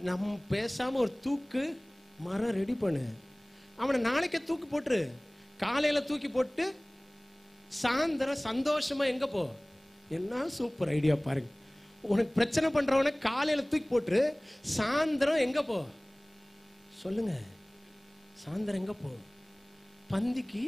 நம்ம பேசாமல் ஒரு தூக்கு மரம் ரெடி பண்ணு. அவனை நாளைக்கே தூக்கு போட்டுரு. காலையில தூக்கி போட்டு சாயந்தரம் சந்தோஷமா எங்க போ? என்ன சூப்பர் ஐடியா பாருங்க. உனக்கு பிரச்சனை பண்றவன காலையில தூக்கி போட்டுரு சாயந்தரம் எங்க போ? சொல்லுங்க. சாயந்தரம் எங்க போ? பந்திக்கு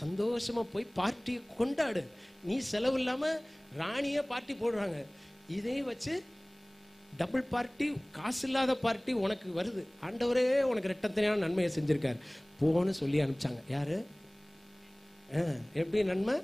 சந்தோஷமா போய் பார்ட்டியை கொண்டாடு. நீ செலவு இல்லாம ராணியே பார்ட்டி போடுறாங்க. இதையும் வச்சு டபுள் பார்ட்டி காசு இல்லாத பார்ட்டி உனக்கு வருது. ஆண்டவரே உனக்கு ரெட்டத்தனையான நன்மையை செஞ்சிருக்காரு. போன்னு சொல்லி அனுப்பிச்சாங்க. யாரு? ஆ, எப்படி நன்மை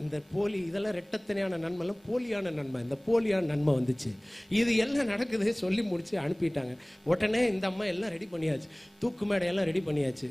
இந்த போலி இதெல்லாம் ரெட்டத்தனையான நன்மைலாம் போலியான நன்மை இந்த போலியான நன்மை வந்துச்சு. இது எல்லாம் நடக்குது சொல்லி முடிச்சு அனுப்பிட்டாங்க. உடனே இந்த அம்மா எல்லாம் ரெடி பண்ணியாச்சு. தூக்கு மேடையெல்லாம் ரெடி பண்ணியாச்சு.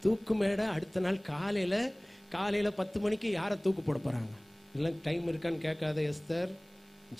தூக்கு மேடை அடுத்த நாள் காலையில காலையில பத்து மணிக்கு யாரை தூக்கு போட போறாங்க? இல்லை டைம் இருக்கான்னு கேட்காத எஸ்தர்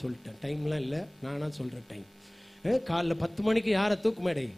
சொல்லிட்டேன். டைம்லாம் இல்லை நானாக சொல்கிறேன் டைம் காலைல பத்து மணிக்கு யாரை தூக்கு மேடை?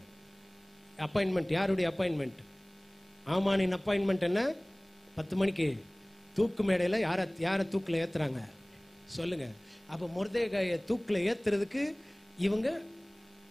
அப்பாயின்மெண்ட் யாருடைய அப்பாயின்மெண்ட் ஆமானின் அப்பாயின்மெண்ட் என்ன? பத்து மணிக்கு. தூக்கு மேடையில் யாரை யாரை தூக்கில் ஏற்றுறாங்க சொல்லுங்க. அப்போ முருதேகாயை தூக்கில் ஏற்றுறதுக்கு இவங்க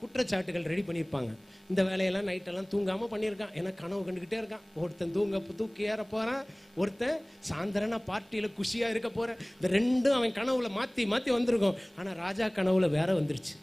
குற்றச்சாட்டுகள் ரெடி பண்ணியிருப்பாங்க. இந்த வேலையெல்லாம் நைட்டெல்லாம் தூங்காமல் பண்ணியிருக்கான். ஏன்னா கனவு கண்டுக்கிட்டே இருக்கான். ஒருத்தன் தூங்க தூக்கி ஏற போகிறான் ஒருத்தன் சாயந்தரனா பார்ட்டியில் குஷியாக இருக்க போகிறேன் இந்த ரெண்டும் அவன் கனவுல மாற்றி மாற்றி வந்திருக்கும். ஆனால் ராஜா கனவுல வேற வந்துருச்சு.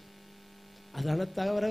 அதான தவிர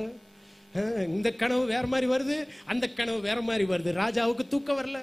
இந்த கனவு வேற மாதிரி வருது அந்த கனவு வேற மாதிரி வருது. ராஜாவுக்கு தூக்கம் வரல.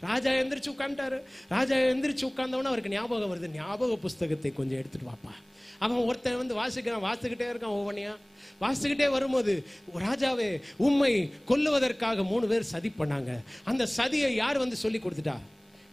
ராஜா எந்திரிச்சு உட்காந்துட்டாரு ராஜா எந்திரிச்சு உட்கார்ந்தவன அவருக்கு ஞாபகம் வருது. ஞாபக புஸ்தகத்தை கொஞ்சம் எடுத்துட்டு வாப்பா. அவன் ஒருத்தன் வந்து வாசிக்கிறான். வாசிக்கிட்டே இருக்கான் ஒவ்வொன்றையா வாசிக்கிட்டே வரும்போது ராஜாவே உண்மை கொல்லுவதற்காக மூணு பேர் சதி பண்ணாங்க. அந்த சதியை யார் வந்து சொல்லி கொடுத்துட்டா?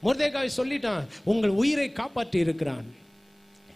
முருதேகாய் சொல்லிட்டான் உங்கள் உயிரை காப்பாற்றி இருக்கிறான்.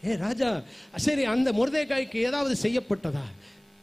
ஏ ராஜா சரி அந்த முருதேகாய்க்கு ஏதாவது செய்யப்பட்டதா?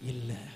இல்லை.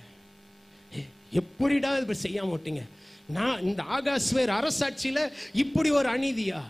எப்படிடா இப்ப செய்ய மாட்டீங்க நான் இந்த ஆகாஸ்வேர் அரசாட்சியில இப்படி ஒரு அநீதியா?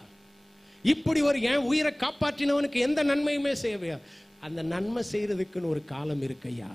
இப்படி ஒரு என் உயிரை காப்பாற்றினவனுக்கு எந்த நன்மையுமே செய்யவையா அந்த நன்மை செய்யறதுக்குன்னு ஒரு காலம் இருக்கையா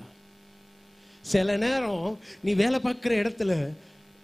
சில நேரம் நீ வேலை பார்க்குற இடத்துல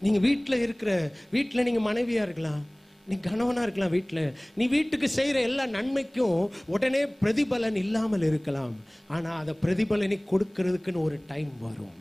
நீங்க வீட்டில் இருக்கிற வீட்டில் நீங்க மனைவியா இருக்கலாம் நீ கணவனா இருக்கலாம் வீட்டில் நீ வீட்டுக்கு செய்கிற எல்லா நன்மைக்கும் உடனே பிரதிபலன் இல்லாமல் இருக்கலாம். ஆனால் அதை பிரதிபலனை கொடுக்கறதுக்குன்னு ஒரு டைம் வரும்.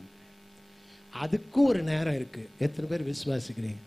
அதுக்கும் ஒரு நேரம் இருக்கு. எத்தனை பேர் விசுவாசிக்கிறீங்க?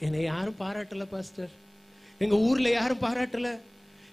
என்னை யாரும் பாராட்டல பாஸ்டர்? எங்க ஊர்ல யாரும் பாராட்டல?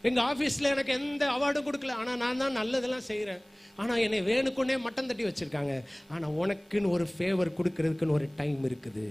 எங்க ஆபீஸ்ல எனக்கு எந்த அவார்டும் கொடுக்கல. ஆனா நான் தான் நல்லதெல்லாம் செய்கிறேன் ஆனா என்னை வேணுக்குன்னே மட்டம் தட்டி வச்சிருக்காங்க. ஆனா உனக்குன்னு ஒரு ஃபேவர் கொடுக்கறதுக்குன்னு ஒரு டைம் இருக்குது.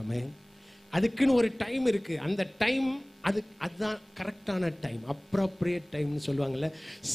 ஆமே அதுக்குன்னு ஒரு டைம் இருக்கு. அந்த டைம் அது அதுதான் கரெக்டான டைம் அப்ராப்ரியேட் டைம்னு சொல்லுவாங்கள்ல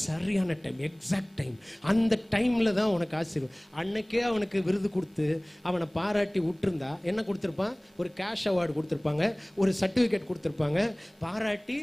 சரியான டைம் எக்ஸாக்ட் டைம் அந்த டைமில் தான் உனக்கு ஆசீர்வாதம் அன்னைக்கே அவனுக்கு விருது கொடுத்து அவனை பாராட்டி விட்டுருந்தா என்ன கொடுத்துருப்பான்? ஒரு கேஷ் அவார்டு கொடுத்துருப்பாங்க ஒரு சர்டிஃபிகேட் கொடுத்துருப்பாங்க பாராட்டி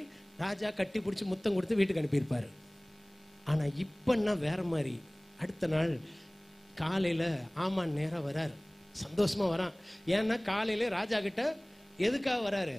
ராஜா கட்டி பிடிச்சி முத்தம் கொடுத்து வீட்டுக்கு அனுப்பியிருப்பாரு. ஆனால் இப்போன்னா வேற மாதிரி. அடுத்த நாள் காலையில் ஆமான் நேராக வரார். சந்தோஷமாக வரான். ஏன்னா காலையிலே ராஜா கிட்ட எதுக்காக வராரு?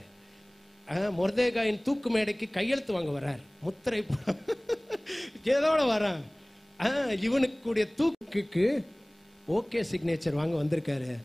மொர்தேகாயின் தூக்கு மேடைக்கு கையெழுத்து வாங்க வர்றார். முத்திரை ஏதோட வரான் இவனுக்கு கூடிய தூக்குக்கு ஓகே சிக்னேச்சர் வாங்க வந்திருக்காரு.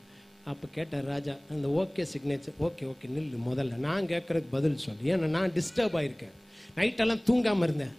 அப்போ கேட்டார் ராஜா அந்த ஓகே சிக்னேச்சர் ஓகே ஓகே நில்லு முதல்ல. நான் கேட்கறதுக்கு பதில் சொல்லு. ஏன்னா நான் டிஸ்டர்ப் ஆயிருக்கேன். நைட்டெல்லாம் தூங்காம இருந்தேன்.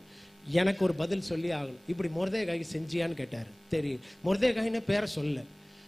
எனக்கு ஒரு பதில் சொல்லி ஆகணும். இப்படி முருதேகாய் செஞ்சியான்னு கேட்டார். சரி முருதேகாயின்னு பேரை சொல்ல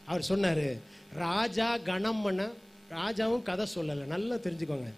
அவர் சொன்னார் ராஜா கணம்மன ராஜாவும் கதை சொல்லலை. நல்லா தெரிஞ்சுக்கோங்க.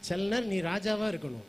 சில நேரம் நீ ராஜாவாக இருக்கணும்.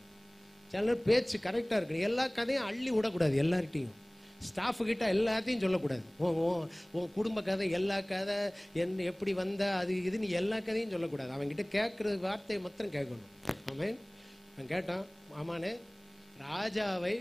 சில நேரம் பேச்சு கரெக்டாக இருக்கணும். எல்லா கதையும் அள்ளி விடக்கூடாது எல்லார்கிட்டையும். ஸ்டாஃபுக்கிட்ட எல்லாத்தையும் சொல்லக்கூடாது. உன் உன் உன் குடும்ப கதை எல்லா கதை என்ன எப்படி வந்த அது இதுன்னு எல்லா கதையும் சொல்லக்கூடாது. அவன்கிட்ட கேட்குற வார்த்தையை மாத்திரம் கேட்கணும். ஆமேன். நான் கேட்டான் ஆமானே ராஜாவை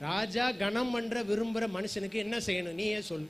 ராஜா கணம் பண்ணுற விரும்புகிற மனுஷனுக்கு என்ன செய்யணும்? நீயே சொல்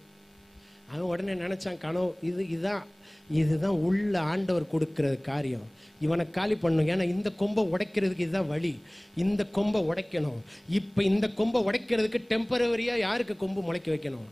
அவன் உடனே நினச்சான் கனவு இது இதுதான் இதுதான் உள்ள ஆண்டவர் கொடுக்குற காரியம். இவனை காலி பண்ணும். ஏன்னா இந்த கொம்பை உடைக்கிறதுக்கு இதுதான் வழி. இந்த கொம்பை உடைக்கணும். இப்போ இந்த கொம்பை உடைக்கிறதுக்கு டெம்பரவரியாக யாருக்கு கொம்பு முளைக்க வைக்கணும்?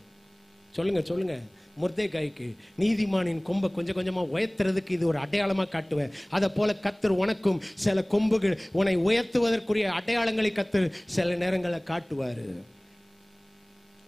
சொல்லுங்க சொல்லுங்க. முர்தேகாய்க்கு. நீதிமானின் கொம்பை கொஞ்சம் கொஞ்சமாக உயர்த்துறதுக்கு இது ஒரு அடையாளமாக காட்டுவேன். அதை போல கத்தர் உனக்கும் சில கொம்புகள் உன்னை உயர்த்துவதற்குரிய அடையாளங்களை கத்தர் சில நேரங்களை காட்டுவார்.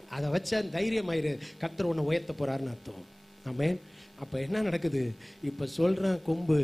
அதை வச்ச தைரியமாயிரு. கத்தர் உன்னை உயர்த்த போறாருன்னு அர்த்தம். ஆமேன். அப்போ என்ன நடக்குது? இப்போ சொல்கிறான் கொம்பு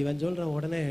இவன் சொல்கிறான் உடனே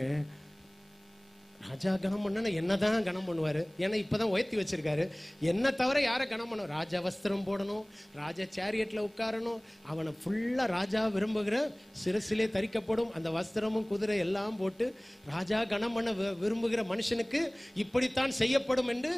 ராஜா கனம் என்ன தான் கனம் பண்ணுவார்? ஏன்னா இப்போ தான் உயர்த்தி வச்சிருக்காரு. என்ன தவிர யாரை கனம் பண்ணும்? ராஜா வஸ்திரம் போடணும் ராஜா சேரியட்டில் உட்காரணும் அவனை ஃபுல்லாக ராஜா விரும்புகிற சிரசிலே தரிக்கப்படும் அந்த வஸ்திரமும் குதிரை எல்லாம் போட்டு ராஜா கனம் பண்ண விரும்புகிற மனுஷனுக்கு இப்படித்தான் செய்யப்படும் என்று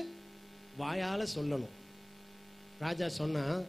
வாயால் சொல்லணும். ராஜா சொன்னால்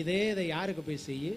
இதே இதை யாருக்கு போய் செய்யு?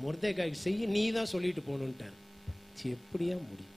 முர்தேகாய்க்கு செய்ய நீ தான் சொல்லிட்டு போகணுன்ட்டார் எப்படியா முடியும்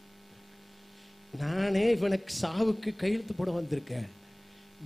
நானே இவனுக்கு சாவுக்கு கையெழுத்து போட வந்திருக்கேன்.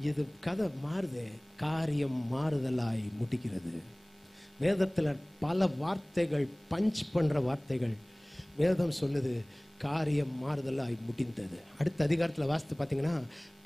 இது கதை மாறுது காரியம் மாறுதலாய் முடிக்கிறது வேதத்தில் பல வார்த்தைகள் பஞ்ச் பண்ணுற வார்த்தைகள். வேதம் சொல்லுது காரியம் மாறுதலாய் முடிந்தது அடுத்த அதிகாரத்தில் வாசித்து பார்த்தீங்கன்னா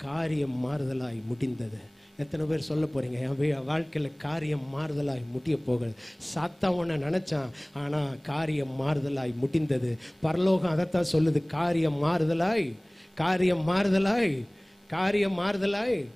காரியம் மாறுதலாய் முடிந்தது எத்தனை பேர் சொல்ல போகிறீங்க என் வாழ்க்கையில் காரியம் மாறுதலாய் முடிய போகுது சாத்தா உன்னை நினச்சான் ஆனால் காரியம் மாறுதலாய் முடிந்தது பரலோகம் அதைத்தான் சொல்லுது காரியம் மாறுதலாய் காரியம் மாறுதலாய் காரியம் மாறுதலாய்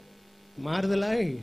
மாறுதலாய்.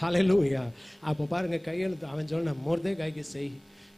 ஹலலூயா அப்போ பாருங்க கையெழுத்து அவன் சொன்ன மோர்தே காய்க்கு செய்.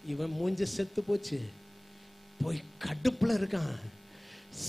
இவன் மூஞ்சி செத்து போச்சு. போய் கடுப்பில் இருக்கான்.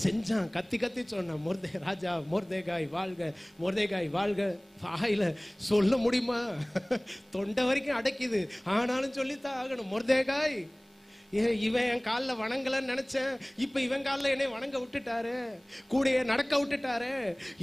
செஞ்சான். கத்தி கத்தி சொன்னான் மோர்தே ராஜா மோர்தேகாய் வாழ்க மோர்தேகாய் வாழ்க. வாயில சொல்ல முடியுமா? தொண்டை வரைக்கும் அடைக்குது. ஆனாலும் சொல்லித்தான் ஆகணும். மோர்தேகாய் இவன் என் காலில் வணங்கலன்னு நினைச்சேன். இப்போ இவன் காலில் என்னை வணங்க விட்டுட்டாரு. கூடயே நடக்க விட்டுட்டாரு.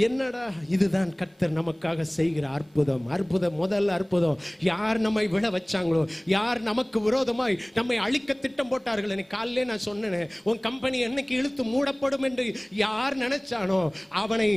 என்னடா இதுதான் கத்தர் நமக்காக செய்கிற அற்புதம். அற்புதம் முதல் அற்புதம். யார் நம்மை விழ வச்சாங்களோ யார் நமக்கு விரோதமாய் நம்மை அழிக்க திட்டம் போட்டார்கள் எனக்கு காலிலே நான் சொன்னேனே உன் கம்பெனி என்னைக்கு இழுத்து மூடப்படும் என்று யார் நினைச்சானோ அவனை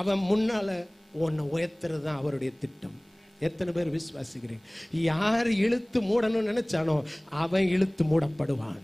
அவன் முன்னால உன்னை உயர்த்துறது தான் அவருடைய திட்டம். எத்தனை பேர் விசுவாசிக்கிறீங்க? யார் இழுத்து மூடணும்னு நினைச்சானோ அவன் இழுத்து மூடப்படுவான்.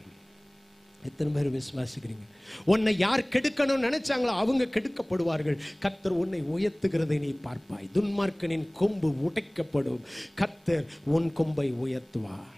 எத்தனை பேர் விசுவாசிக்கிறீங்க? உன்னை யார் கெடுக்கணும்னு நினைச்சாங்களோ அவங்க கெடுக்கப்படுவார்கள். கத்தர் உன்னை உயர்த்துகிறதை நீ பார்ப்பாய். துன்மார்க்கனின் கொம்பு உடைக்கப்படும். கத்தர் உன் கொம்பை உயர்த்துவார்.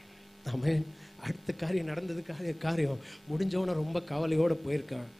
ஆமென். அடுத்த காரியம் நடந்தது காரியம் முடிஞ்சவன ரொம்ப கவலையோட போயிருக்கான்.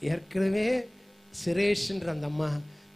ஏற்கனவே சிரேஷ்ன்ற அந்த அம்மா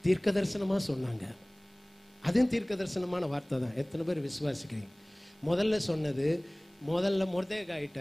தீர்க்க தரிசனமா சொன்னாங்க. அதுவும் தீர்க்க தரிசனமான வார்த்தை தான். எத்தனை பேர் விசுவாசிக்கிறீங்க? முதல்ல சொன்னது முதல்ல முருதேகாயிட்ட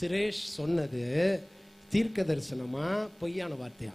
சுரேஷ் சொன்னது தீர்க்க தரிசனமா பொய்யான வார்த்தையா?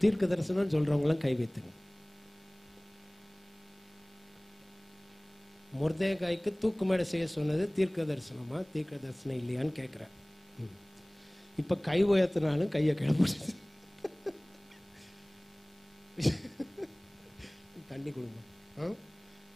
தீர்க்க தரிசனம் சொல்றவங்களாம் கை வைத்துங்க. முருதேகாய்க்கு தூக்கு மேடை செய்ய சொன்னது தீர்க்க தரிசனமா தீர்க்க தரிசனம் இல்லையான்னு கேட்குறேன் ம். கை உயர்த்தினாலும் கையை கிளம்பிடுச்சு தண்ணி கொடுங்க. ஆ?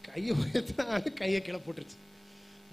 கையை உயர்த்தினாலும் கையை கீழே போட்டுருச்சு.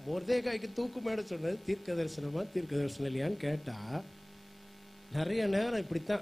மொர்தேகாய்க்கு தூக்கு மேட சொன்னது தீர்க்க தரிசனமா தீர்க்க தரிசனம் இல்லையான்னு கேட்டா நிறைய நேரம் இப்படித்தான்.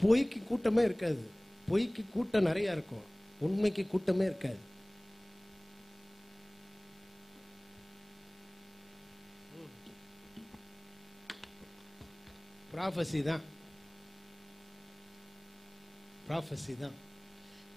பொய்க்கு கூட்டமே இருக்காது. பொய்க்கு கூட்டம் நிறைய இருக்கும். உண்மைக்கு கூட்டமே இருக்காது. ப்ராஃபஸி தான். ப்ராஃபஸி தான்.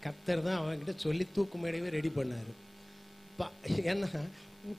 கத்தர் தான் அவன்கிட்ட சொல்லி தூக்கு மேடையவே ரெடி பண்ணார். பா- ஏன்னா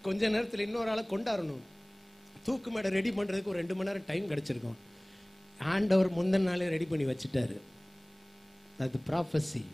கொஞ்ச நேரத்தில் இன்னொரு ஆளை கொண்டாடணும். தூக்கு மேடை ரெடி பண்ணுறதுக்கு ஒரு ரெண்டு மணி நேரம் டைம் கிடச்சிருக்கும். ஆண்டவர் முந்தின நாளே ரெடி பண்ணி வச்சுட்டாரு. அது ப்ராஃபஸி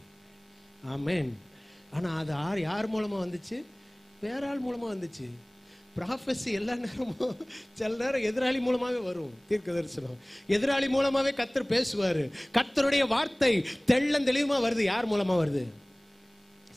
ஆமேன் ஆனால் அது யார் யார் மூலமாக வந்துச்சு? வேற ஆள் மூலமாக வந்துச்சு. ப்ராஃபஸி எல்லா நேரமும் சில நேரம் எதிராளி மூலமாகவே வரும். தீர்க்க தரிசனம் எதிராளி மூலமாகவே கத்தர் பேசுவார். கத்தருடைய வார்த்தை தெள்ளந்தெளிவுமா வருது. யார் மூலமாக வருது?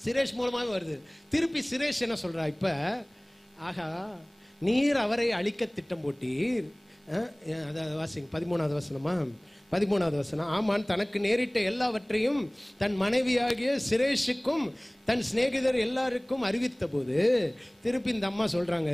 சுரேஷ் மூலமாகவே வருது. திருப்பி சுரேஷ் என்ன சொல்கிறா இப்போ ஆகா நீர் அவரை அழிக்க திட்டம் போட்டீர். அதாவது வாசிங்க பதிமூணாவது வசனமா? பதிமூணாவது வசனம் ஆமான் தனக்கு நேரிட்ட எல்லாவற்றையும் தன் மனைவியாகிய சிரேஷுக்கும் தன் சிநேகிதர் எல்லாருக்கும் அறிவித்த போது திருப்பி இந்த அம்மா சொல்றாங்க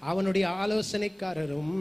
அவனுடைய ஆலோசனைக்காரரும்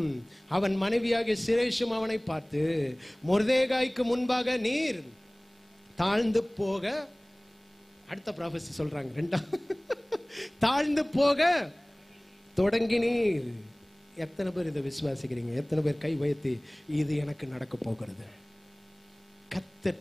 அவன் மனைவியாகிய சிரேஷும் அவனை பார்த்து முருதேகாய்க்கு முன்பாக நீர் தாழ்ந்து போக அடுத்த ப்ராஃபஸி சொல்றாங்க ரெண்டாம் தாழ்ந்து போக தொடங்கினீர். எத்தனை பேர் இதை விசுவாசிக்கிறீங்க? எத்தனை பேர் கை உயர்த்தி இது எனக்கு நடக்க போகிறது? கத்த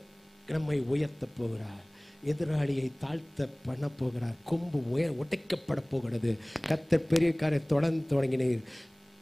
நம்மை உயர்த்த போகிறார். எதிராளியை தாழ்த்த பண்ண போகிறார். கொம்பு உயர் ஒட்டைக்கப்பட போகிறது. கத்தர் பெரிய காரை தொடர்ந்து தொடங்கினீர்.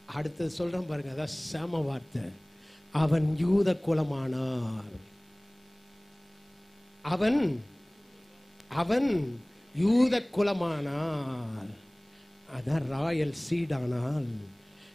அடுத்தது சொல்கிறேன் பாருங்க அதான் சம வார்த்தை. அவன் யூத குலமானார் அவன் அவன் யூத குலமானால் அதான் ராயல் சீடானால்.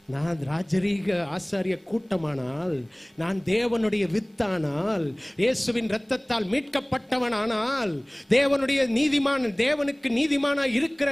நான் ராஜரீக ஆசாரிய கூட்டமானால் நான் தேவனுடைய வித்தானால் இயேசுவின் இரத்தத்தால் மீட்கப்பட்டவனானால் தேவனுடைய நீதிமான தேவனுக்கு நீதிமானா இருக்கிற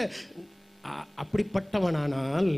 அ- அப்படிப்பட்டவனானால்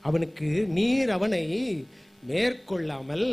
அவனுக்கு நீர் அவனை மேற்கொள்ளாமல்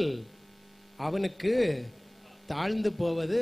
அவனுக்கு தாழ்ந்து போவது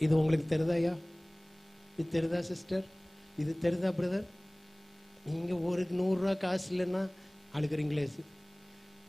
இது உங்களுக்கு தெரிதாயா இது தெரியுதா சிஸ்டர்? இது தெரியுதா பிரதர்? நீங்க ஒரு நூறுரூவா காசு இல்லைன்னா அழுகுறீங்களே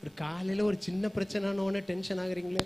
ஒரு காலையில் ஒரு சின்ன பிரச்சனைனோடனே டென்ஷன் ஆகுறீங்களே?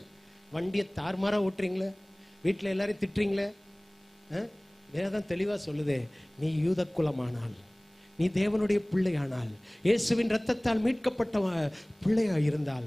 வண்டியை தார்மாராக ஓட்டுறீங்களே? வீட்டில் எல்லாரையும் திட்டுறீங்களே? ஆ? வேதம் தெளிவாக சொல்லுதே. நீ யூத குலமானால் நீ தேவனுடைய பிள்ளையானால் இயேசுவின் ரத்தத்தால் மீட்கப்பட்ட பிள்ளையாக இருந்தால்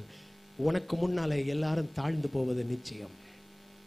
உனக்கு முன்னாலே எல்லாரும் தாழ்ந்து போவது நிச்சயம்.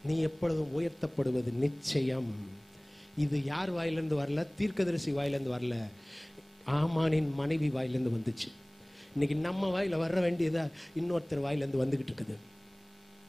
நீ எப்பொழுதும் உயர்த்தப்படுவது நிச்சயம். இது யார் வாயிலிருந்து வரல? தீர்க்கதரிசி வாயிலிருந்து வரல. ஆமானின் மனைவி வாயிலிருந்து வந்துச்சு. இன்னைக்கு நம்ம வாயில வர வேண்டியதா இன்னொருத்தர் வாயிலேருந்து வந்துகிட்டு இருக்குது.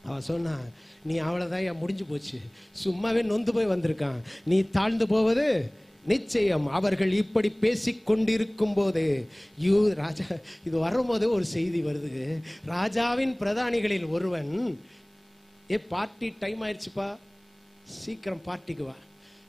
அவ சொன்னா நீ அவ்வளோதான் ஏன் முடிஞ்சு போச்சு. சும்மாவே நொந்து போய் வந்திருக்கான். நீ தாழ்ந்து போவது நிச்சயம். அவர்கள் இப்படி பேசி கொண்டிருக்கும் போது யூ ராஜா இது வரும்போது ஒரு செய்தி வருது. ராஜாவின் பிரதானிகளில் ஒருவன் ஏ பார்ட்டி டைம் ஆயிடுச்சுப்பா. சீக்கிரம் பார்ட்டிக்கு வா.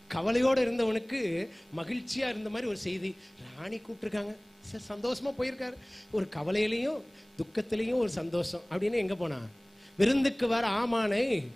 கவலையோடு இருந்தவனுக்கு மகிழ்ச்சியாக இருந்த மாதிரி ஒரு செய்தி. ராணி கூப்பிட்டுருக்காங்க. சார் சந்தோஷமா போயிருக்காரு. ஒரு கவலையிலையும் துக்கத்திலையும் ஒரு சந்தோஷம். அப்படின்னு எங்க போனா? விருந்துக்கு வர ஆமானை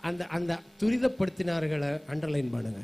அந்த அந்த துரிதப்படுத்தினார்களை அண்டர்லைன் பண்ணுங்க.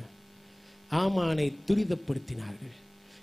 ஆமானை துரிதப்படுத்தினார்கள்.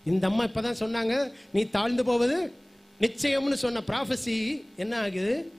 இந்த அம்மா இப்பதான் சொன்னாங்க நீ தாழ்ந்து போவது நிச்சயம்னு சொன்ன ப்ராஃபஸி என்ன ஆகுது?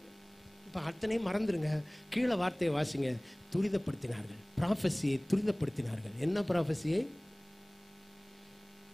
இப்போ அத்தனையும் மறந்துடுங்க கீழே வார்த்தையை வாசிங்க. துரிதப்படுத்தினார்கள். ப்ராஃபஸியை துரிதப்படுத்தினார்கள். என்ன ப்ராஃபஸியை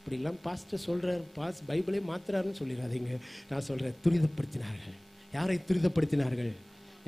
அப்படிலாம் பாஸ்டர் சொல்கிறார் பாஸ் பைபிளே மாத்துறாருன்னு சொல்லிடாதீங்க. நான் சொல்கிறேன் துரிதப்படுத்தினார்கள். யாரை துரிதப்படுத்தினார்கள்?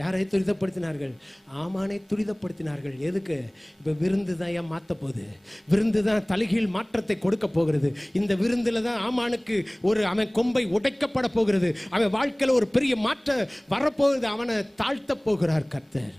யாரை துரிதப்படுத்தினார்கள்? ஆமானை துரிதப்படுத்தினார்கள். எதுக்கு? இப்போ விருந்து தான் ஏன் மாற்ற போகுது? விருந்து தான் தலைகீழ் மாற்றத்தை கொடுக்க போகிறது. இந்த விருந்தில் தான் ஆமானுக்கு ஒரு அவன் கொம்பை உடைக்கப்பட போகிறது. அவன் வாழ்க்கையில் ஒரு பெரிய மாற்றம் வரப்போகுது. அவனை தாழ்த்த போகிறார் கர்த்தர்.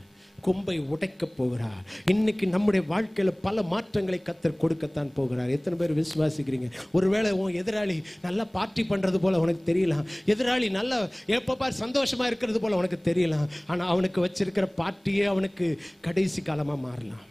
கொம்பை உடைக்க போகிறார். இன்னைக்கு நம்முடைய வாழ்க்கையில பல மாற்றங்களை கத்தர் கொடுக்கத்தான் போகிறார். எத்தனை பேர் விசுவாசிக்கிறீங்க? ஒருவேளை உன் எதிராளி நல்லா பார்ட்டி பண்றது போல உனக்கு தெரியலாம் எதிராளி நல்லா எப்போ பார் சந்தோஷமா இருக்கிறது போல உனக்கு தெரியலாம் ஆனா அவனுக்கு வச்சிருக்கிற பார்ட்டியே அவனுக்கு கடைசி காலமா மாறலாம்.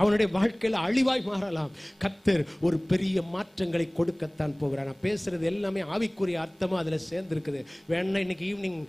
அவனுடைய வாழ்க்கையில் அழிவாய் மாறலாம். கத்தர் ஒரு பெரிய மாற்றங்களை கொடுக்கத்தான் போகிறார். நான் பேசுறது எல்லாமே ஆவிக்குரிய அர்த்தமாக அதில் சேர்ந்துருக்குது. வேணா இன்னைக்கு ஈவினிங்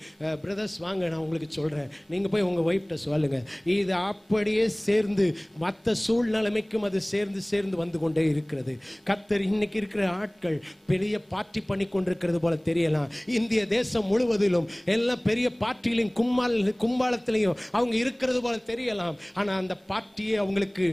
பிரதர்ஸ் வாங்க நான் உங்களுக்கு சொல்கிறேன் நீங்கள் போய் உங்கள் ஒய்ஃப்ட்ட சொல்லுங்க. இது அப்படியே சேர்ந்து மற்ற சூழ்நிலைமைக்கும் அது சேர்ந்து சேர்ந்து வந்து கொண்டே இருக்கிறது. கத்தர் இன்னைக்கு இருக்கிற ஆட்கள் பெரிய பார்ட்டி பண்ணி கொண்டிருக்கிறது போல தெரியலாம். இந்திய தேசம் முழுவதிலும் எல்லாம் பெரிய பார்ட்டியிலையும் கும்மால் கும்பாலத்திலையும் அவங்க இருக்கிறது போல தெரியலாம். ஆனால் அந்த பார்ட்டியே அவங்களுக்கு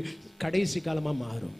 கடைசி காலமாக மாறும்.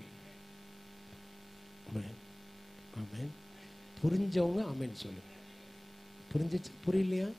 ஆமென். புரிஞ்சவங்க ஆமென் சொல்லுங்க. புரிஞ்சிச்சு? புரியலையா?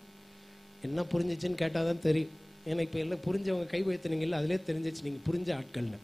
என்ன புரிஞ்சிச்சுன்னு கேட்டாதான் தெரியும். ஏன்னா இப்போ எல்லாம் புரிஞ்சவங்க கை வைத்துனீங்கல்ல அதிலே தெரிஞ்சிச்சு நீங்கள் புரிஞ்ச ஆட்கள்னு.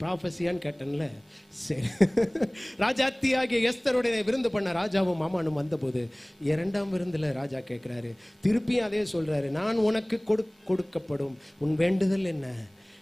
ப்ராஃபஸியான்னு கேட்டேன்ல. சரி. ராஜாத்தியாகிய எஸ்தருடைய விருந்து பண்ண ராஜாவும் மாமானும் வந்தபோது இரண்டாம் விருந்தில் ராஜா கேட்குறாரு திருப்பியும் அதே சொல்கிறாரு நான் உனக்கு கொடு கொடுக்கப்படும். உன் வேண்டுதல் என்ன?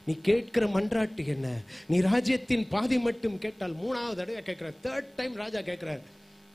நீ கேட்கிற மன்றாட்டு என்ன? நீ ராஜ்யத்தின் பாதி மட்டும் கேட்டால் மூணாவது தடவை கேட்கிற தேர்ட் டைம் ராஜா கேட்கிறார்.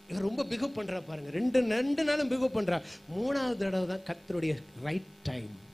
இவர் ரொம்ப பிகு பண்ணுறா பாருங்க. ரெண்டு ரெண்டு நாளும் பிகு பண்றா. மூணாவது தடவை தான் கத்தருடைய ரைட் டைம்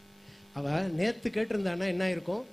அவ நேத்து கேட்டிருந்தானா என்ன இருக்கும்?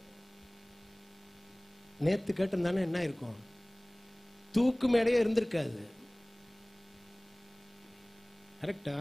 நேத்து கேட்டிருந்தானா என்ன இருக்கும்? தூக்கு மேடையே இருந்திருக்காது. கரெக்டா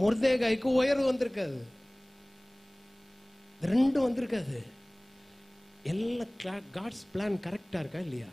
முர்தேகாய்க்கு உயர்வு வந்திருக்காது. ரெண்டும் வந்திருக்காது. எல்லாம் காட்ஸ் பிளான் கரெக்டாக இருக்கா இல்லையா?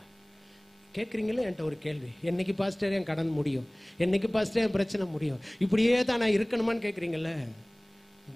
கேட்குறீங்களே என்கிட்ட ஒரு கேள்வி. என்னைக்கு பாஸ்டர் என் கடன் முடியும்? என்னைக்கு பாஸ்டர் என் பிரச்சனை முடியும்? இப்படியே தான் நான் இருக்கணுமான்னு கேட்குறீங்களே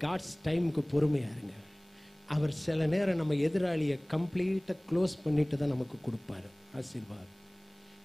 காட்ஸ் டைமுக்கு பொறுமையா இருங்க. அவர் சில நேரம் நம்ம எதிராளியை கம்ப்ளீட்டாக க்ளோஸ் பண்ணிட்டு தான் நமக்கு கொடுப்பாரு. ஆசீர்வாதம்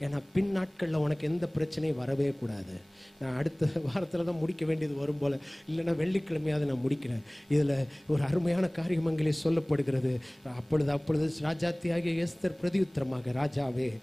ஏன்னா பின் நாட்களில் உனக்கு எந்த பிரச்சனையும் வரவே கூடாது. நான் அடுத்த வாரத்தில் தான் முடிக்க வேண்டியது வரும் போல. இல்லைன்னா வெள்ளிக்கிழமையாவது நான் முடிக்கிறேன். இதில் ஒரு அருமையான காரியம் அங்கே சொல்லப்படுகிறது. அப்பொழுது அப்பொழுது ராஜாத்தியாகிய எஸ்தர் பிரதியுத்தரமாக ராஜாவே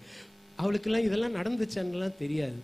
அவளுக்கெல்லாம் இதெல்லாம் நடந்துச்சான்னுலாம் தெரியாது.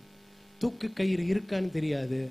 தூக்கு கயிறு இருக்கான்னு தெரியாது.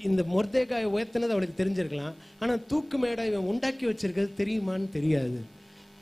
இந்த மொர்தேகாயை உயர்த்தினது அவளுக்கு தெரிஞ்சிருக்கலாம். ஆனால் தூக்கு மேடை இவன் உண்டாக்கி வச்சிருக்கிறது தெரியுமான்னு தெரியாது.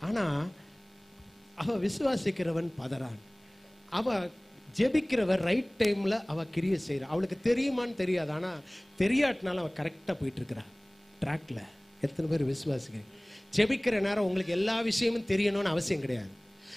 ஆனால் அவள் விசுவாசிக்கிறவன் பதறான். அவ ஜெபிக்கிறவர் ரைட் டைம்ல அவ கிரிய செய்கிறா அவளுக்கு தெரியுமான்னு தெரியாது. ஆனா தெரியாட்டினாலும் அவ கரெக்டா போயிட்டு இருக்கிறா ட்ராக்ல எத்தனை பேர் விசுவாசிக்கிறீங்க? ஜெபிக்கிற நேரம் உங்களுக்கு எல்லா விஷயமும் தெரியணும்னு அவசியம் கிடையாது.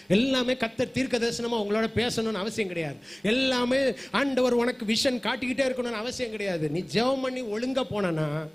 எல்லாமே கத்தர் தீர்க்க தரிசனமா உங்களோட பேசணும்னு அவசியம் கிடையாது. எல்லாமே ஆண்டவர் உனக்கு விஷன் காட்டிக்கிட்டே இருக்கணும்னு அவசியம் கிடையாது. நீ ஜெபம் பண்ணி ஒழுங்காக போனனா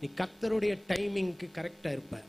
நீ கத்தருடைய டைமிங்க்கு கரெக்டா இருப்ப.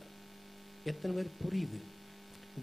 எத்தனை பேர் புரியுது?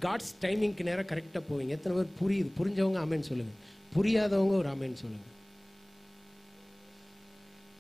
காட்ஸ் டைமிங்க்கு நேரம் கரெக்டாக போவீங்க. எத்தனை பேர் புரியுது? புரிஞ்சவங்க ஆமேன்னு சொல்லுங்கள் புரியாதவங்க ஒரு ஆமேன்னு சொல்லுங்கள்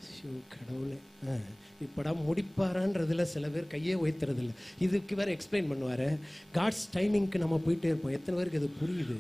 ஷோ கடவுளே. ஆ, இப்படா முடிப்பாரான்றதுல சில பேர் கையே உயர்த்துறதில்ல. இதுக்கு வேற எக்ஸ்பிளைன் பண்ணுவார். காட்ஸ் டைமிங்க்கு நம்ம போயிட்டே இருப்போம். எத்தனை பேருக்கு இது புரியுது?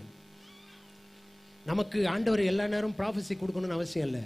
நமக்கு ஆண்டவர் எல்லா நேரம் ப்ராஃபஸி கொடுக்கணும்னு அவசியம் இல்லை.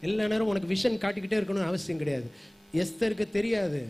எல்லா நேரம் உனக்கு விஷன் காட்டிக்கிட்டே இருக்கணும்னு அவசியம் கிடையாது. எஸ்தருக்கு தெரியாது.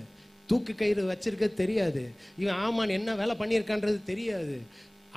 தூக்கு கயிறு வச்சிருக்கிறது தெரியாது. இவன் ஆமான் என்ன வேலை பண்ணியிருக்கான்றது தெரியாது.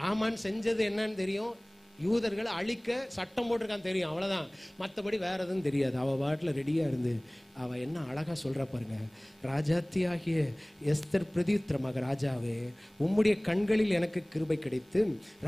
ஆமான் செஞ்சது என்னன்னு தெரியும். யூதர்களை அழிக்க சட்டம் போட்டிருக்கான்னு தெரியும். அவ்வளோதான் மற்றபடி வேற எதுவும் தெரியாது. அவள் பாட்டில் ரெடியாக இருந்து அவள் என்ன அழகாக சொல்கிற பாருங்க. ராஜாத்தியாகிய எஸ்தர் பிரதியுத்திரமாக ராஜாவே உம்முடைய கண்களில் எனக்கு கிருபை கிடைத்து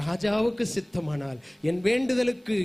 ராஜாவுக்கு சித்தமானால் என் வேண்டுதலுக்கு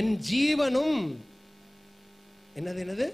என் ஜீவனும் என்னது என்னது?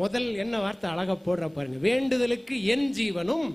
முதல் என்ன வார்த்தை அழகா போடுற பாருங்க. வேண்டுதலுக்கு என் ஜீவனும்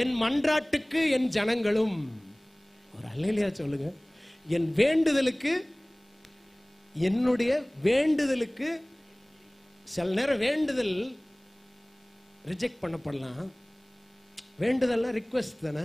என் மன்றாட்டுக்கு என் ஜனங்களும். ஒரு அல்லையா சொல்லுங்க. என் வேண்டுதலுக்கு என்னுடைய வேண்டுதலுக்கு சில நேரம் வேண்டுதல் ரிஜெக்ட் பண்ணப்படலாம். வேண்டுதல்லாம் ரிக்வெஸ்ட் தானே.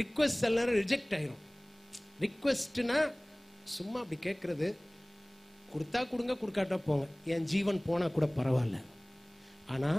ரிக்வெஸ்ட் சில நேரம் ரிஜெக்ட் ஆயிரும். ரிக்வஸ்ட்னா சும்மா அப்படி கேட்கறது கொடுத்தா கொடுங்க கொடுக்காட்டா போங்க. என் ஜீவன் போனா கூட பரவாயில்ல. ஆனா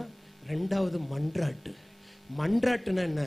ரெண்டாவது மன்றாட்டு. மன்றாட்டுனா என்ன?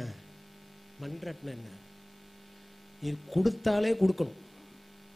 மன்றாட்டுனா என்ன? இது கொடுத்தாலே கொடுக்கணும்.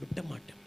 விட்ட மாட்டேன்.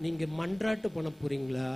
நீங்க மன்றாட்டு பண்ண போறீங்களா?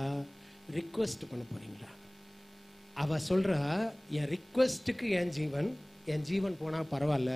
ரிக்வெஸ்ட் பண்ண போறீங்களா? அவ சொல்றா என் ரிக்வெஸ்ட்டுக்கு என் ஜீவன் என் ஜீவன் போனா பரவாயில்ல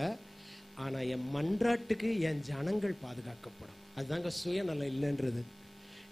ஆனா என் மன்றாட்டுக்கு என் ஜனங்கள் பாதுகாக்கப்படும். அதுதாங்க சுயநலம் இல்லைன்றது.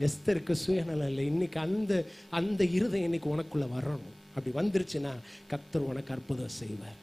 எஸ்தருக்கு சுயநலம் இல்லை இன்னைக்கு அந்த அந்த இருதயம் இன்னைக்கு உனக்குள்ள வரணும். அப்படி வந்துருச்சுன்னா கத்தர் உனக்கு அற்புதம் செய்வார்.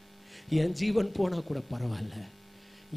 என் ஜீவன் போனா கூட பரவாயில்ல.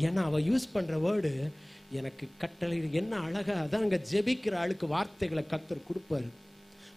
ஏன்னா அவ யூஸ் பண்ற வேர்டு எனக்கு கட்டளை என்ன அழகா அதான் அங்க ஜெபிக்கிற ஆளுக்கு வார்த்தைகளை கத்தர் கொடுப்பாரு.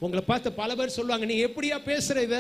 உங்களை பார்த்து பல பேர் சொல்லுவாங்க நீ எப்படியா பேசுற இத?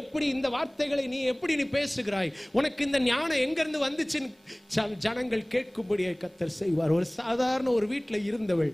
எப்படி இந்த வார்த்தைகளை நீ எப்படி நீ பேசுகிறாய்? உனக்கு இந்த ஞானம் எங்க இருந்து வந்துச்சுன்னு ஜனங்கள் கேட்கும்படியே கத்தர் செய்வார். ஒரு சாதாரண ஒரு வீட்டில் இருந்தவள்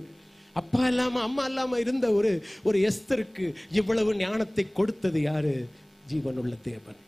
அப்பா இல்லாம அம்மா இல்லாம இருந்த ஒரு ஒரு எஸ்தருக்கு இவ்வளவு ஞானத்தை கொடுத்தது யாரு? ஜீவனுள்ள தேவன்.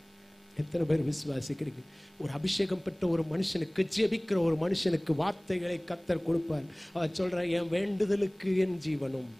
எத்தனை பேர் விசுவாசிக்கிறீங்க? ஒரு அபிஷேகம் பெற்ற ஒரு மனுஷனுக்கு ஜெபிக்கிற ஒரு மனுஷனுக்கு வார்த்தைகளை கத்தர் கொடுப்பார். அவர் சொல்ற என் வேண்டுதலுக்கு என் ஜீவனும்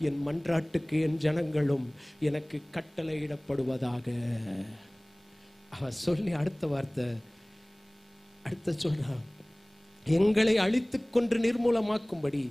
என் மன்றாட்டுக்கு என் ஜனங்களும் எனக்கு கட்டளையிடப்படுவதாக. அவர் சொல்லி அடுத்த வார்த்தை அடுத்த சொல்றான் எங்களை அழித்துக் கொன்று நிர்மூலமாக்கும்படி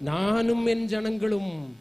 நானும் என் ஜனங்களும்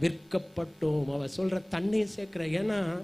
விற்கப்பட்டோம். அவ சொல்ற தண்ணியை சேர்க்கிற ஏன்னா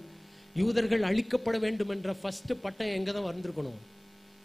யூதர்கள் அழிக்கப்பட வேண்டும் என்ற ஃபர்ஸ்ட் பட்டம் எங்க தான் வந்திருக்கணும்?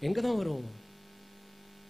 எங்க தான் வரும்?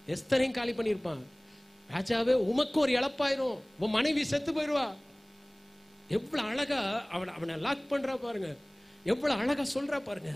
எஸ்தரையும் காலி பண்ணியிருப்பான். ராஜாவே உமக்கு ஒரு இழப்பாயிரும். உன் மனைவி செத்து போயிடுவா எவ்வளவு அழகா அவனை அவனை லாக் பண்றா பாருங்க. எவ்வளவு அழகா சொல்றா பாருங்க.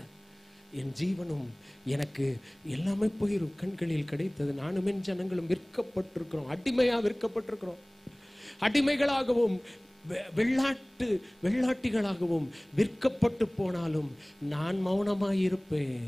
என் ஜீவனும் எனக்கு எல்லாமே போயிரும். கண்களில் கிடைத்தது. நானும் ஜனங்களும் விற்கப்பட்டிருக்கிறோம். அடிமையா விற்கப்பட்டிருக்கிறோம். அடிமைகளாகவும் வெ- வெள்ளாட்டு வெள்ளாட்டிகளாகவும் விற்கப்பட்டு போனாலும் நான் மௌனமாயிருப்பேன்.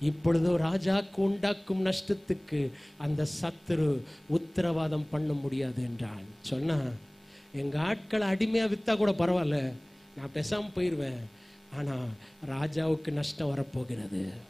இப்பொழுதோ ராஜாக்கு உண்டாக்கும் நஷ்டத்துக்கு அந்த சத்துரு உத்தரவாதம் பண்ண முடியாது என்றான். சொன்னா எங்க ஆட்களை அடிமையா வித்தா கூட பரவாயில்ல. நான் பேசாமல் போயிருவேன். ஆனா ராஜாவுக்கு நஷ்டம் வரப்போகிறது.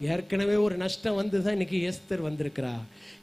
ஏற்கனவே ஒரு நஷ்டம் வந்து தான் இன்னைக்கு எஸ்தர் வந்திருக்கிறா.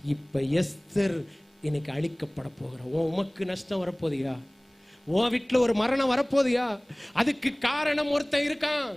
இப்போ எஸ்தர் இன்னைக்கு அழிக்கப்பட போகிறா. உன் உமக்கு நஷ்டம் வரப்போதியா உன் வீட்டில் ஒரு மரணம் வரப்போதியா அதுக்கு காரணம் ஒருத்தன் இருக்கான்.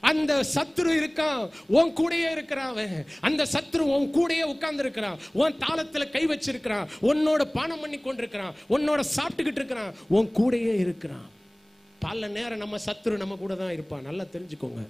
அந்த சத்ரு இருக்கான். உன் கூடயே இருக்கிறான் அவன். அந்த சத்ரு உன் கூடயே உட்கார்ந்து இருக்கிறான் உன் தாளத்துல கை வச்சிருக்கிறான். உன்னோட பானம் பண்ணி கொண்டிருக்கிறான். உன்னோட சாப்பிட்டுக்கிட்டு இருக்கிறான். உன் கூடயே இருக்கிறான். பல நேரம் நம்ம சத்ரு நம்ம கூட தான் இருப்பான். நல்லா தெரிஞ்சுக்கோங்க.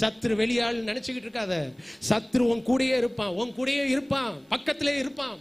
சத்ரு வெளியாள் நினைச்சுக்கிட்டு இருக்காத. சத்ரு உன் கூடயே இருப்பான். உன் கூடயே இருப்பான். பக்கத்திலே இருப்பான்.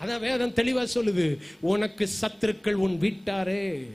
அதான் வேதம் தெளிவா சொல்லுது. உனக்கு சத்துருக்கள் உன் வீட்டாரே.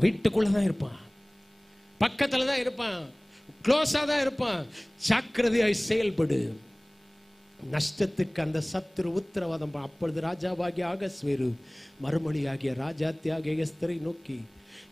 வீட்டுக்குள்ள தான் இருப்பான். பக்கத்துல தான் இருப்பான். க்ளோஸா தான் இருப்பான். ஜாக்கிரதையாய் செயல்படு. நஷ்டத்துக்கு அந்த சத்துரு உத்தரவாதம். அப்பொழுது ராஜாவாகிய ஆகஸ்வேரு மறுமொழியாகிய ராஜாத்தியாகிய எஸ்தரை நோக்கி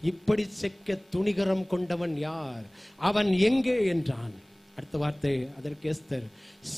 இப்படி செக்க துணிகரம் கொண்டவன் யார்? அவன் எங்கே என்றான். அடுத்த வார்த்தை அதற்கு எஸ்தர்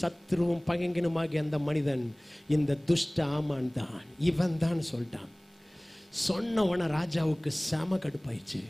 சத்ருவும் பகைங்கனுமாகிய அந்த மனிதன் இந்த துஷ்ட ஆமான் தான். இவன் தான் சொல்லிட்டான் சொன்ன உடனே ராஜாவுக்கு செம கடுப்பாயிடுச்சு.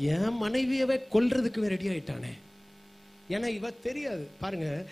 என் மனைவியவே கொல்றதுக்கு ரெடி ஆயிட்டானே. ஏன்னா இவ தெரியாது. பாருங்க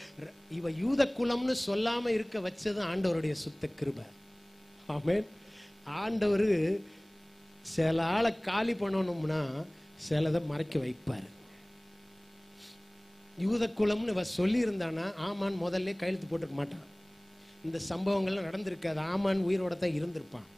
இவ யூத குலம்னு சொல்லாம இருக்க வச்சது ஆண்டவருடைய சுத்த கிருப. ஆமே ஆண்டவர் சில ஆளை காலி பண்ணணும்னா சிலதை மறைக்க வைப்பார். யூத குலம்னு இவ சொல்லியிருந்தானா ஆமான் முதல்ல கையெழுத்து போட்டுக்க மாட்டான். இந்த சம்பவங்கள்லாம் நடந்திருக்காது ஆமான் உயிரோட தான் இருந்திருப்பான்.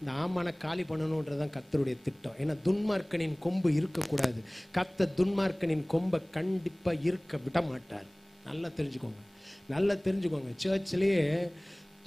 இந்த ஆமானை காலி பண்ணணுன்றதான் கத்தருடைய திட்டம். ஏன்னா துன்மார்க்கனின் கொம்பு இருக்கக்கூடாது. கத்த துன்மார்க்கனின் கொம்பை கண்டிப்பா இருக்க விட மாட்டார். நல்லா தெரிஞ்சுக்கோங்க. நல்லா தெரிஞ்சுக்கோங்க. சர்ச்சிலேயே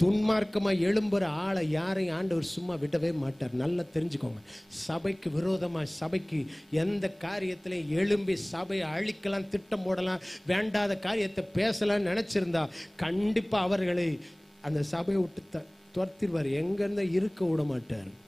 துன்மார்க்கமாக எழும்புற ஆளை யாரையும் ஆண்டவர் சும்மா விடவே மாட்டார். நல்லா தெரிஞ்சுக்கோங்க. சபைக்கு விரோதமாக சபைக்கு எந்த காரியத்திலையும் எழும்பி சபையை அழிக்கலாம் திட்டம் போடலாம் வேண்டாத காரியத்தை பேசலாம்னு நினச்சிருந்தா கண்டிப்பாக அவர்களை அந்த சபையை விட்டு த- துரத்திடுவார். எங்கிருந்த இருக்க விட மாட்டார்.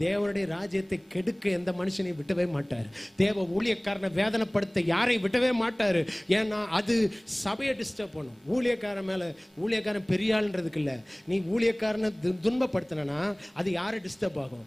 தேவனுடைய ராஜ்யத்தை கெடுக்க எந்த மனுஷனையும் விட்டவே மாட்டார். தேவ ஊழியக்காரனை வேதனைப்படுத்த யாரையும் விட்டவே மாட்டார். ஏன்னா அது சபையை டிஸ்டர்ப் பண்ணும். ஊழியக்காரன் மேல ஊழியக்காரன் பெரிய ஆளுன்றதுக்கு இல்ல. நீ ஊழியக்காரனை து- துன்பப்படுத்தினா அது யாரை டிஸ்டர்ப் ஆகும்?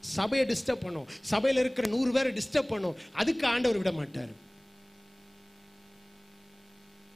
சபையை டிஸ்டர்ப் பண்ணும். சபையில இருக்கிற நூறு பேரை டிஸ்டர்ப் பண்ணும். அதுக்கு ஆண்டவர் விட மாட்டார்.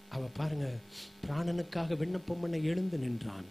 அவ பாருங்க பிராணனுக்காக விண்ணப்பம் பண்ண எழுந்து நின்றான்.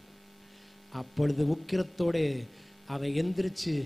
அப்பொழுது உக்கிரத்தோட அவன் எந்திரிச்சு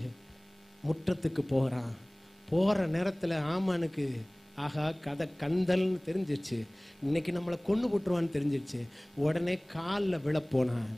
முற்றத்துக்கு போகிறான் போகிற நேரத்தில் ஆமானுக்கு ஆகா கதை கந்தல்னு தெரிஞ்சிருச்சு. இன்னைக்கு நம்மளை கொண்டு போட்டுருவான்னு தெரிஞ்சிருச்சு. உடனே காலில் விழப்போனான்.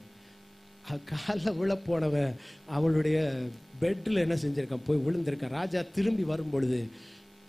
காலில் விழப்போனவன் போனவன் அவளுடைய பெட்டில் என்ன செஞ்சுருக்கான்? போய் விழுந்திருக்கான். ராஜா திரும்பி வரும் பொழுது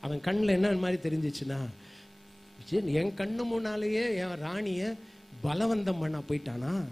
அவன் கண்ணில் என்ன மாதிரி தெரிஞ்சிச்சுன்னா என் கண்ணு முன்னாலேயே என் ராணியை பலவந்தம் பண்ணா போயிட்டானா?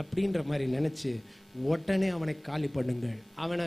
அப்படின்ற மாதிரி நினச்சி உடனே அவனை காலி பண்ணுங்கள். அவனை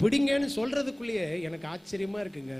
பிடிங்கன்னு சொல்றதுக்குள்ளேயே எனக்கு ஆச்சரியமா இருக்குங்க.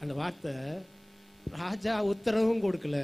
அந்த வார்த்தை ராஜா உத்தரவும் கொடுக்கல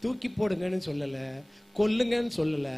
தூக்கி போடுங்கன்னு சொல்லலை கொல்லுங்கன்னு சொல்லலை.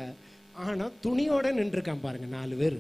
ஆனால் துணியோட நின்றுருக்கான் பாருங்க நாலு பேர்.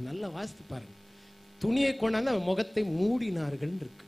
நல்லா வாசித்து பாருங்க. துணியை கொண்டாந்து அவன் முகத்தை மூடினார்கள் இருக்கு.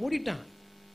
மூடிட்டான்.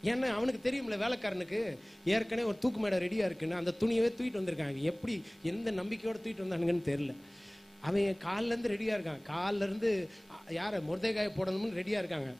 ஏன்னா அவனுக்கு தெரியும்ல வேலைக்காரனுக்கு ஏற்கனவே ஒரு தூக்கு மேடை ரெடியாக இருக்குன்னு அந்த துணியவே தூக்கிட்டு வந்திருக்காங்க. எப்படி எந்த நம்பிக்கையோடு தூக்கிட்டு வந்தானுங்கன்னு தெரியல. அவன் காலிலேருந்து இருந்து இருக்கான். காலிலேருந்து யாரை அ- முருதைக்காய போடணும்னு ரெடியாக இருக்காங்க.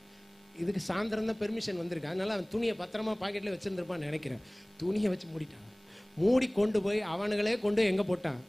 இதுக்கு சாயந்தரம் தான் பெர்மிஷன் வந்திருக்கு. அதனால அவன் துணியை பத்திரமா பாக்கெட்டில் வச்சுருந்துருப்பான்னு நினைக்கிறேன். துணியை வச்சு மூடிட்டான். மூடி கொண்டு போய் அவனுங்களே கொண்டு எங்கே போட்டான்?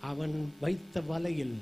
அவன் வைத்த வலையில்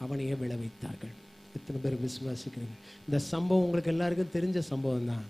அவனையே விளைவித்தார்கள் வைத்தார்கள். எத்தனை பேர் விசுவாசிக்கிறீங்க? இந்த சம்பவம் உங்களுக்கு எல்லாருக்கும் தெரிஞ்ச சம்பவம் தான்.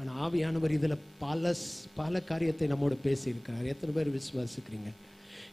ஆனால் ஆவியானவர் இதில் பல பல காரியத்தை நம்மோடு பேசியிருக்கிறார். எத்தனை பேர் விசுவாசிக்கிறீங்க?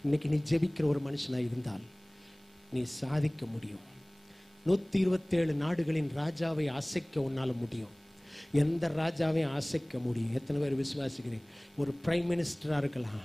இன்னைக்கு நீ ஜெபிக்கிற ஒரு மனுஷனாக இருந்தால் நீ சாதிக்க முடியும். நூற்றி இருபத்தேழு நாடுகளின் ராஜாவை அசைக்க உன்னால முடியும். எந்த ராஜாவையும் அசைக்க முடியும். எத்தனை பேர் விசுவாசிக்கிறீங்க? ஒரு பிரைம் மினிஸ்டராக இருக்கலாம்.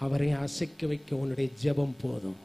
அவரை அசைக்க வைக்க உன்னுடைய ஜெபம் போதும்.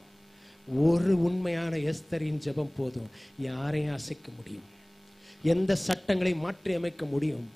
ஒரு உண்மையான எஸ்தரின் ஜெபம் போதும். யாரையும் அசைக்க முடியும். எந்த சட்டங்களை மாற்றி அமைக்க முடியும்.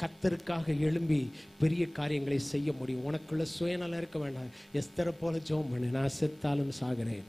கத்தருக்காக எழும்பி பெரிய காரியங்களை செய்ய முடியும். உனக்குள்ள சுயநலம் இருக்க வேண்டாம். எஸ்தரை போல ஜெபம் பண்ணு. நான் செத்தாலும் சாகிறேன்.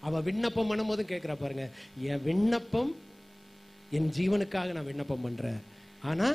அவ விண்ணப்பம் பண்ணும்போதும் கேட்குறா பாருங்க. என் விண்ணப்பம் என் ஜீவனுக்காக நான் விண்ணப்பம் பண்றேன். ஆனா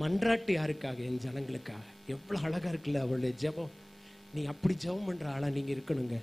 மன்றாட்டு யாருக்காக? என் ஜனங்களுக்காக. எவ்வளவு அழகா இருக்குல்ல அவளுடைய ஜெபம். நீ அப்படி ஜெபம் பண்ற ஆளா நீங்க இருக்கணுங்க.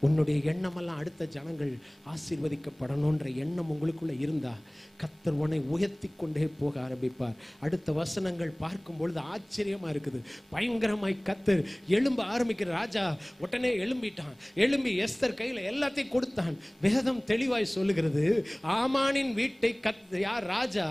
உன்னுடைய எண்ணமெல்லாம் அடுத்த ஜனங்கள் ஆசீர்வதிக்கப்படணுன்ற எண்ணம் உங்களுக்குள்ள இருந்தா கத்தர் உன்னை உயர்த்தி கொண்டே போக ஆரம்பிப்பார். அடுத்த வசனங்கள் பார்க்கும் பொழுது ஆச்சரியமா இருக்குது. பயங்கரமாய் கத்தர் எழும்ப ஆரம்பிக்கிற ராஜா உடனே எழும்பிட்டான். எழும்பி எஸ்தர் கையில எல்லாத்தையும் கொடுத்தான். வேதம் தெளிவாய் சொல்லுகிறது ஆமானின் வீட்டை கத் யார் ராஜா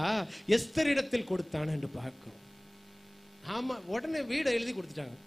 எஸ்தரிடத்தில் கொடுத்தான் என்று பார்க்கும் ஆமா உடனே வீடை எழுதி கொடுத்துட்டாங்க.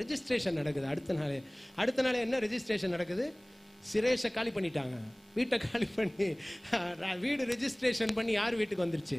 ரெஜிஸ்ட்ரேஷன் நடக்குது. அடுத்த நாள். அடுத்த நாள் என்ன ரெஜிஸ்ட்ரேஷன் நடக்குது? சிரேஷை காலி பண்ணிட்டாங்க. வீட்டை காலி பண்ணி வீடு ரெஜிஸ்ட்ரேஷன் பண்ணி யார் வீட்டுக்கு வந்துருச்சு?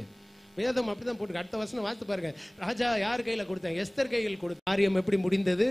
வேதம் அப்படிதான் போட்டு அடுத்த வசனம் வாசித்து பாருங்க. ராஜா யார் கையில் கொடுத்தாங்க? எஸ்தர் கையில் கொடுத்த காரியம் எப்படி முடிந்தது?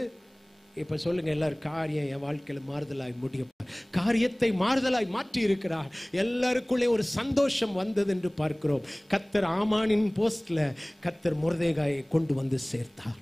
இப்ப சொல்லுங்க எல்லாரும் காரியம் என் வாழ்க்கையில மாறுதலாய் முடியும். காரியத்தை மாறுதலாய் மாற்றி இருக்கிறார் எல்லாருக்குள்ளே ஒரு சந்தோஷம் வந்தது என்று பார்க்கிறோம். கத்தர் ஆமானின் போஸ்ட்ல கத்தர் முருதேகாயை கொண்டு வந்து சேர்த்தார்.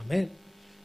ஆமேன்.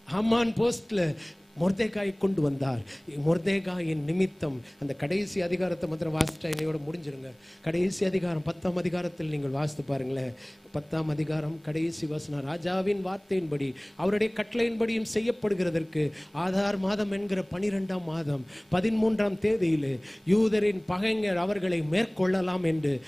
ஆமான் போஸ்ட்ல மொர்தேகாயை கொண்டு வந்தார். மொர்தேகாயின் நிமித்தம் அந்த கடைசி அதிகாரத்தை மாத்திரம் வாசிட்டா என்னையோட முடிஞ்சிருங்க. கடைசி அதிகாரம் பத்தாம் அதிகாரத்தில் நீங்கள் வாசித்து பாருங்களேன். பத்தாம் அதிகாரம் கடைசி வசனம். ராஜாவின் வார்த்தையின்படி அவருடைய கட்டளையின்படியும் செய்யப்படுகிறதற்கு ஆதார் மாதம் என்கிற பனிரெண்டாம் மாதம் பதிமூன்றாம் தேதியிலே யூதரின் பகைஞர் அவர்களை மேற்கொள்ளலாம் என்று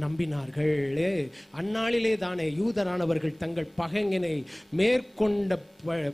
நம்பினார்களே. அந்நாளிலே தானே யூதரானவர்கள் தங்கள் பகைஞனை மேற்கொண்ட ப-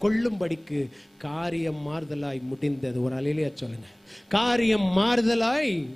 கொள்ளும்படிக்கு காரியம் மாறுதலாய் முடிந்தது. ஒரு அலையிலேயே சொல்லுங்க. காரியம் மாறுதலாய்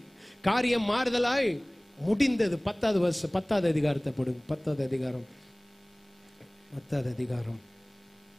காரியம் மாறுதலாய் முடிந்தது. பத்தாவது வருஷம் பத்தாவது அதிகாரத்தை போடுங்க. பத்தாவது அதிகாரம். பத்தாவது அதிகாரம்.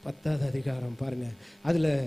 பத்தாவது அதிகாரம் பாருங்க. அதுல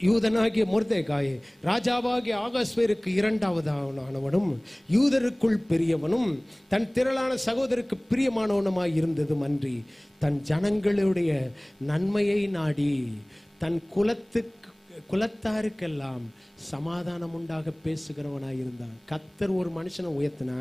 யூதனாகிய முர்தேகாயே ராஜாவாகிய ஆகாஸ்வேருக்கு இரண்டாவதானவனும் யூதருக்குள் பெரியவனும் தன் திரளான சகோதரருக்கு பிரியமானவனுமாய் இருந்ததும் அன்றி தன் ஜனங்களுடைய நன்மையை நாடி தன் குலத்துக்கு குலத்தாருக்கெல்லாம் சமாதானம் உண்டாக பேசுகிறவனாய் இருந்தான். கத்தர் ஒரு மனுஷனை உயர்த்தினா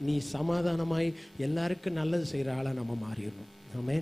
நீ சமாதானமாய் எல்லாருக்கும் நல்லது செய்கிற ஆளாக நம்ம மாறிடணும். ஆமே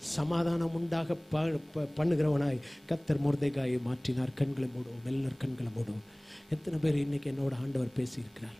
சமாதானம் உண்டாக ப- ப- பண்ணுகிறவனாய் கத்தர் முருதைகாயை மாற்றினார். கண்களை மூடுவோம். எல்லார் கண்களை மூடுவோம். எத்தனை பேர் இன்னைக்கு என்னோட ஆண்டவர் பேசியிருக்கிறார்?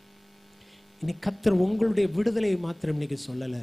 இன்னைக்கு கத்தர் உங்களுடைய விடுதலையை மாத்திரம் இன்னைக்கு சொல்லலை.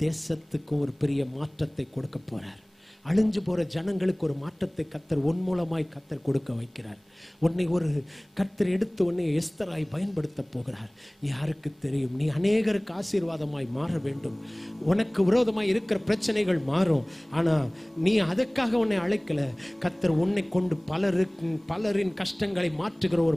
தேசத்துக்கு ஒரு பெரிய மாற்றத்தை கொடுக்க போகிறார் அழிஞ்சு போற ஜனங்களுக்கு ஒரு மாற்றத்தை கத்தர் உன் மூலமாய் கத்தர் கொடுக்க வைக்கிறார். உன்னை ஒரு கத்தர் எடுத்து உன்னை எஸ்தராய் பயன்படுத்த போகிறார். யாருக்கு தெரியும்? நீ அநேகருக்கு ஆசீர்வாதமாய் மாற வேண்டும். உனக்கு விரோதமாய் இருக்கிற பிரச்சனைகள் மாறும். ஆனா நீ அதுக்காக உன்னை அழைக்கல. கத்தர் உன்னை கொண்டு பலருக்கு பலரின் கஷ்டங்களை மாற்றுகிற ஒரு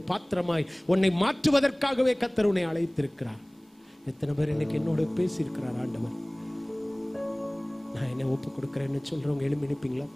பாத்திரமாய் உன்னை மாற்றுவதற்காகவே கத்தர் உன்னை அழைத்திருக்கிறார். எத்தனை பேர் இன்னைக்கு என்னோட பேசியிருக்கிறார் ஆண்டவர்? நான் என்ன ஒப்பு கொடுக்குறேன்னு சொல்கிறவங்க எழும்பி நிற்பீங்களா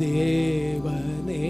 தேவனே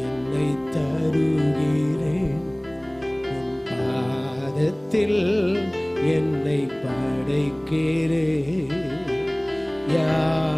என்னை தருகிறேன் என்னை படைக்கிறேன் யாவையும்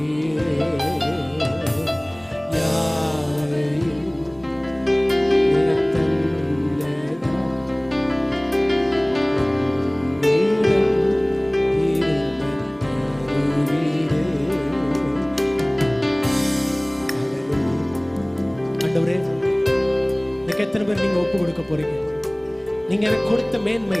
மேன்மை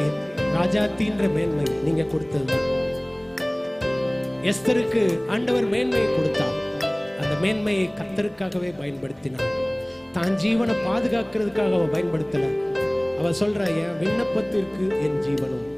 ராஜாத்தின்ற மேன்மை நீங்க கொடுத்தது எஸ்தருக்கு ஆண்டவர் மேன்மையை கொடுத்தார். அந்த மேன்மையை கத்தருக்காகவே பயன்படுத்தினார். தான் ஜீவனை பாதுகாக்கிறதுக்காக அவ பயன்படுத்தல. அவ சொல்ற என் விண்ணப்பத்திற்கு என் ஜீவனும்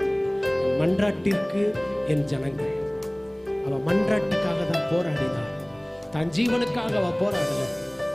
மன்றாட்டிற்கு என் ஜனங்கள். அவ மன்றாட்டுக்காக தான் போராடினாள். தன் ஜீவனுக்காக அவ போராடல.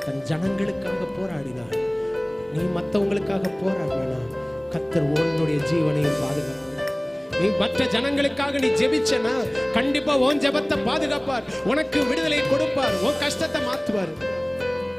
தன் ஜனங்களுக்காக போராடினாள். நீ மற்றவங்களுக்காக போராடினா கத்தர் உன்னுடைய ஜீவனையும் பாதுகாப்பார். நீ மற்ற ஜனங்களுக்காக நீ ஜெபிச்சனா கண்டிப்பா உன் ஜெபத்தை பாதுகாப்பார். உனக்கு விடுதலை கொடுப்பார். உன் கஷ்டத்தை மாத்துவார்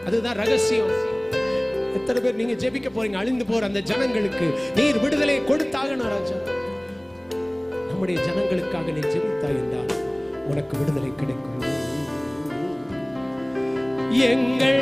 அதுதான் ரகசியம். எத்தனை பேர் நீங்க ஜெபிக்க போறீங்க அழிந்து போற அந்த ஜனங்களுக்கு நீர் விடுதலை கொடுத்தாக ராஜா. நம்முடைய ஜனங்களுக்காக நீ ஜெபித்தா இருந்தால் உனக்கு விடுதலை கிடைக்கும். எங்கள்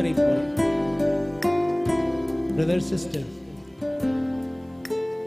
கர்த்தரை போல. பிரதர் சிஸ்டர்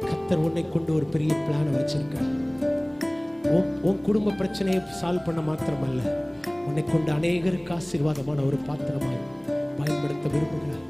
கர்த்தர் உன்னை கொண்டு ஒரு பெரிய பிளானை வச்சிருக்கார். உன் குடும்ப பிரச்சனையை சால்வ் பண்ண மாத்திரமல்ல உன்னை கொண்டு அநேகருக்கு ஆசீர்வாதமான ஒரு பாத்திரமாய் பயன்படுத்த விரும்புகிறார்.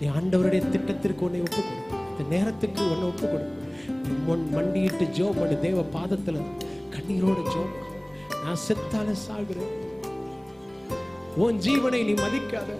நீ ஆண்டவருடைய திட்டத்திற்கு உன்னை ஒப்பு கொடு இந்த நேரத்துக்கு உன்னை ஒப்பு கொடு முன் மண்டியிட்டு ஜோ பண்ணு. தேவ பாதத்தில் கண்ணீரோட ஜோ நான் செத்தால சாகுறேன். உன் ஜீவனை நீ மதிக்காத.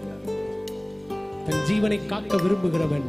தன் ஜீவனை காக்க விரும்புகிறவன்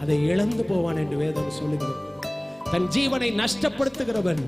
அதை இழந்து போவான் என்று வேதம் சொல்லுகிறது. தன் ஜீவனை நஷ்டப்படுத்துகிறவன்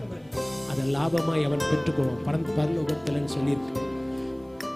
அதை லாபமாய் அவன் பெற்றுக்குவான் பரந்த பரலோகத்தில்னு சொல்லியிருக்கு.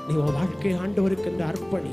நீ உன் வாழ்க்கை ஆண்டவருக்கு என்று அர்ப்பணி.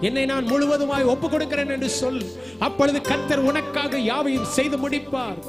என்னை நான் முழுவதுமாய் ஒப்பு கொடுக்கிறேன் என்று சொல். அப்பொழுது கத்தர் உனக்காக யாவையும் செய்து முடிப்பார்.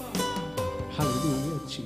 Hallelujah,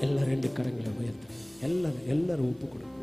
எல்லாரும் ரெண்டு கரங்களை உயர்த்து. எல்லாரும் எல்லாரும் ஒப்பு கொடுக்கும்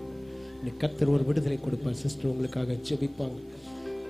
இன்னைக்கு ஒரு விடுதலை கொடுப்பார் சிஸ்டர் உங்களுக்காக ஜெபிப்பாங்க.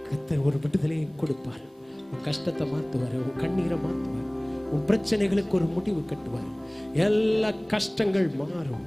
கத்தர் ஒரு விடுதலையை கொடுப்பார். உன் கஷ்டத்தை மாற்றுவார் உன் கண்ணீரை மாத்துவார் உன் பிரச்சனைகளுக்கு ஒரு முடிவு கட்டுவார். எல்லா கஷ்டங்கள் மாறும்.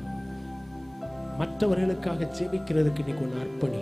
மற்றவர்களுக்காக ஜெபிக்கிறதுக்கு இன்னைக்கு ஒன்று அர்ப்பணி.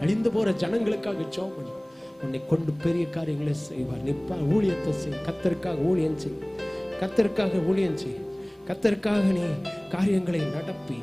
அழிந்து போற ஜனங்களுக்காக ஜெபம் உன்னை கொண்டு பெரிய காரியங்களை செய்வார். நிப்பா ஊழியத்தை செய். கத்தருக்காக ஊழியம் செய். கத்தருக்காக ஊழியம் செய். கத்தருக்காக நீ காரியங்களை நடப்பி.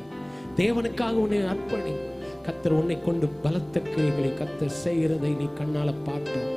தேவனுக்காக உன்னை அர்ப்பணி. கத்தர் உன்னை கொண்டு பலத்த கிரியைகளை கத்தர் செய்கிறதை நீ கண்ணால பார்த்தோம்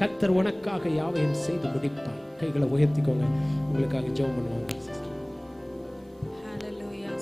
கத்தர் உனக்காக யாவையும் செய்து முடிப்பார். கைகளை உயர்த்திக்கோங்க. உங்களுக்காக ஜெபம் பண்ணுவாங்க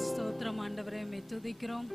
ஸ்தோத்திரம் ஆண்டவரே துதிக்கிறோம்.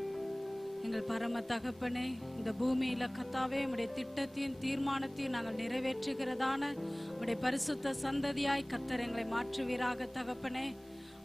எங்கள் பரம தகப்பனே இந்த பூமியில கத்தாவே உடைய திட்டத்தையும் தீர்மானத்தையும் நாங்கள் நிறைவேற்றுகிறதான உடைய பரிசுத்த சந்ததியாய் கத்தர் எங்களை மாற்றுவீராக தகப்பனே.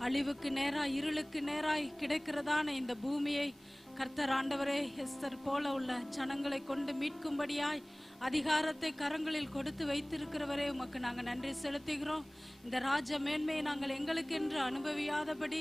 அழிவுக்கு நேராய் இருளுக்கு நேராய் கிடைக்கிறதான இந்த பூமியை கர்த்தர் ஆண்டவரே எஸ்தர் போல உள்ள ஜனங்களை கொண்டு மீட்கும்படியாய் அதிகாரத்தை கரங்களில் கொடுத்து வைத்திருக்கிறவரே உமக்கு நாங்கள் நன்றி செலுத்துகிறோம். இந்த ராஜ மேன்மையை நாங்கள் எங்களுக்கென்று அனுபவியாதபடி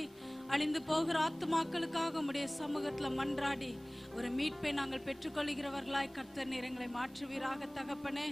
அழிந்து போகிற ஆத்துமாக்களுக்காக உடைய சமூகத்தில் மன்றாடி ஒரு மீட்பை நாங்கள் பெற்றுக்கொள்கிறவர்களாய் கர்த்தர் நீர் எங்களை மாற்றுவீராக தகப்பனே.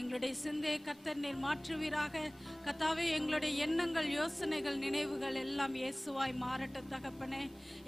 எங்களுடைய சிந்தையை கர்த்தர் நீர் மாற்றுவீராக. கத்தாவே எங்களுடைய எண்ணங்கள் யோசனைகள் நினைவுகள் எல்லாம் இயேசுவாய் மாறட்டும் தகப்பனே.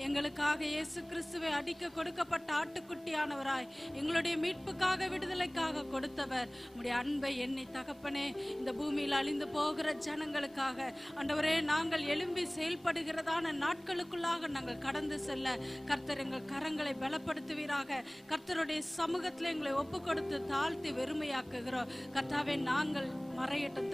எங்களுக்காக இயேசு கிறிஸ்துவை அடிக்க கொடுக்கப்பட்ட ஆட்டுக்குட்டியானவராய் எங்களுடைய மீட்புக்காக விடுதலைக்காக கொடுத்தவர். உடைய அன்பை எண்ணி தகப்பனே இந்த பூமியில் அழிந்து போகிற ஜனங்களுக்காக ஆண்டவரே நாங்கள் எழும்பி செயல்படுகிறதான நாட்களுக்குள்ளாக நாங்கள் கடந்து செல்ல கர்த்தர் எங்கள் கரங்களை பலப்படுத்துவீராக. கர்த்தருடைய சமூகத்தில் எங்களை ஒப்பு கொடுத்து தாழ்த்தி வெறுமையாக்குகிறோம். கர்த்தாவே நாங்கள் மறையட்டும்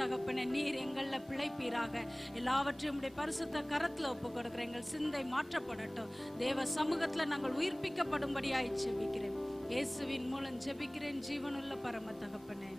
தகப்பனே நீர் எங்களில் பிழைப்பீராக. எல்லாவற்றையும் உடைய பரிசுத்த கரத்துல ஒப்பு கொடுக்கிறேன் எங்கள் சிந்தை மாற்றப்படட்டும். தேவ சமூகத்துல நாங்கள் உயிர்ப்பிக்கப்படும்படியாய் செவிக்கிறேன் இயேசுவின் மூலம் ஜெபிக்கிறேன். ஜீவனுள்ள பரம தகப்பனே.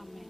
ஆமே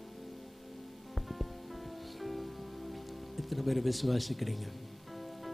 எத்தனை பேர் விசுவாசிக்கிறீங்க?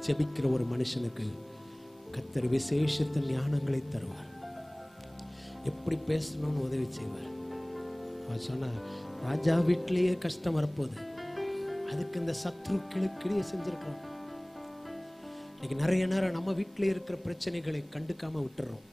ஜெபிக்கிற ஒரு மனுஷனுக்கு கத்தர் விசேஷத்த ஞானங்களை தருவார். எப்படி பேசணும்னு உதவி செய்வார். அவர் சொன்னா ராஜா வீட்டிலேயே கஷ்டம் வரப்போகுது. அதுக்கு இந்த சத்ரு கிளி கிளிய செஞ்சிருக்கிறோம். இன்னைக்கு நிறைய நேரம் நம்ம வீட்டிலே இருக்கிற பிரச்சனைகளை கண்டுக்காம விட்டுறோம்.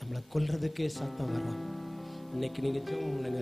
நம்மளை கொல்றதுக்கே சத்தம் வர்றான். இன்னைக்கு நீங்க ஜெபம் பண்ணுங்க.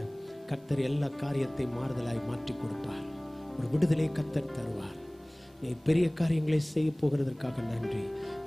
கர்த்தர் எல்லா காரியத்தையும் மாறுதலாய் மாற்றி கொடுப்பார். ஒரு விடுதலை கர்த்தர் தருவார். நீ பெரிய காரியங்களை செய்ய போகிறதற்காக நன்றி.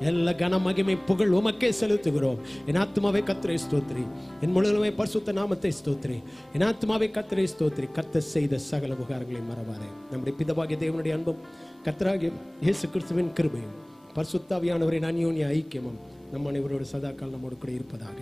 எல்லா கன மகிமை புகழ் உமக்கே செலுத்துகிறோம். என் ஆத்மாவை கத்திரை ஸ்தோத்ரி என் முழுமை பரிசுத்த நாமத்தை ஸ்தோத்ரி என் ஆத்மாவை கத்திரை ஸ்தோத்ரி கத்த செய்த சகல உபகாரங்களை மறவாதே. நம்முடைய பிதவாகிய தேவனுடைய அன்பும் கத்தராகிய இயேசு கிறிஸ்துவின் கிருபையும் பரிசுத்தாவியானவரின் அந்யோன்ய ஐக்கியமும் நம் அனைவரோடு சதா காலம் நம்மோடு கூட இருப்பதாக.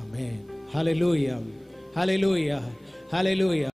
ஆமென். ஹalleluya ஹலலூயா ஹலலூயா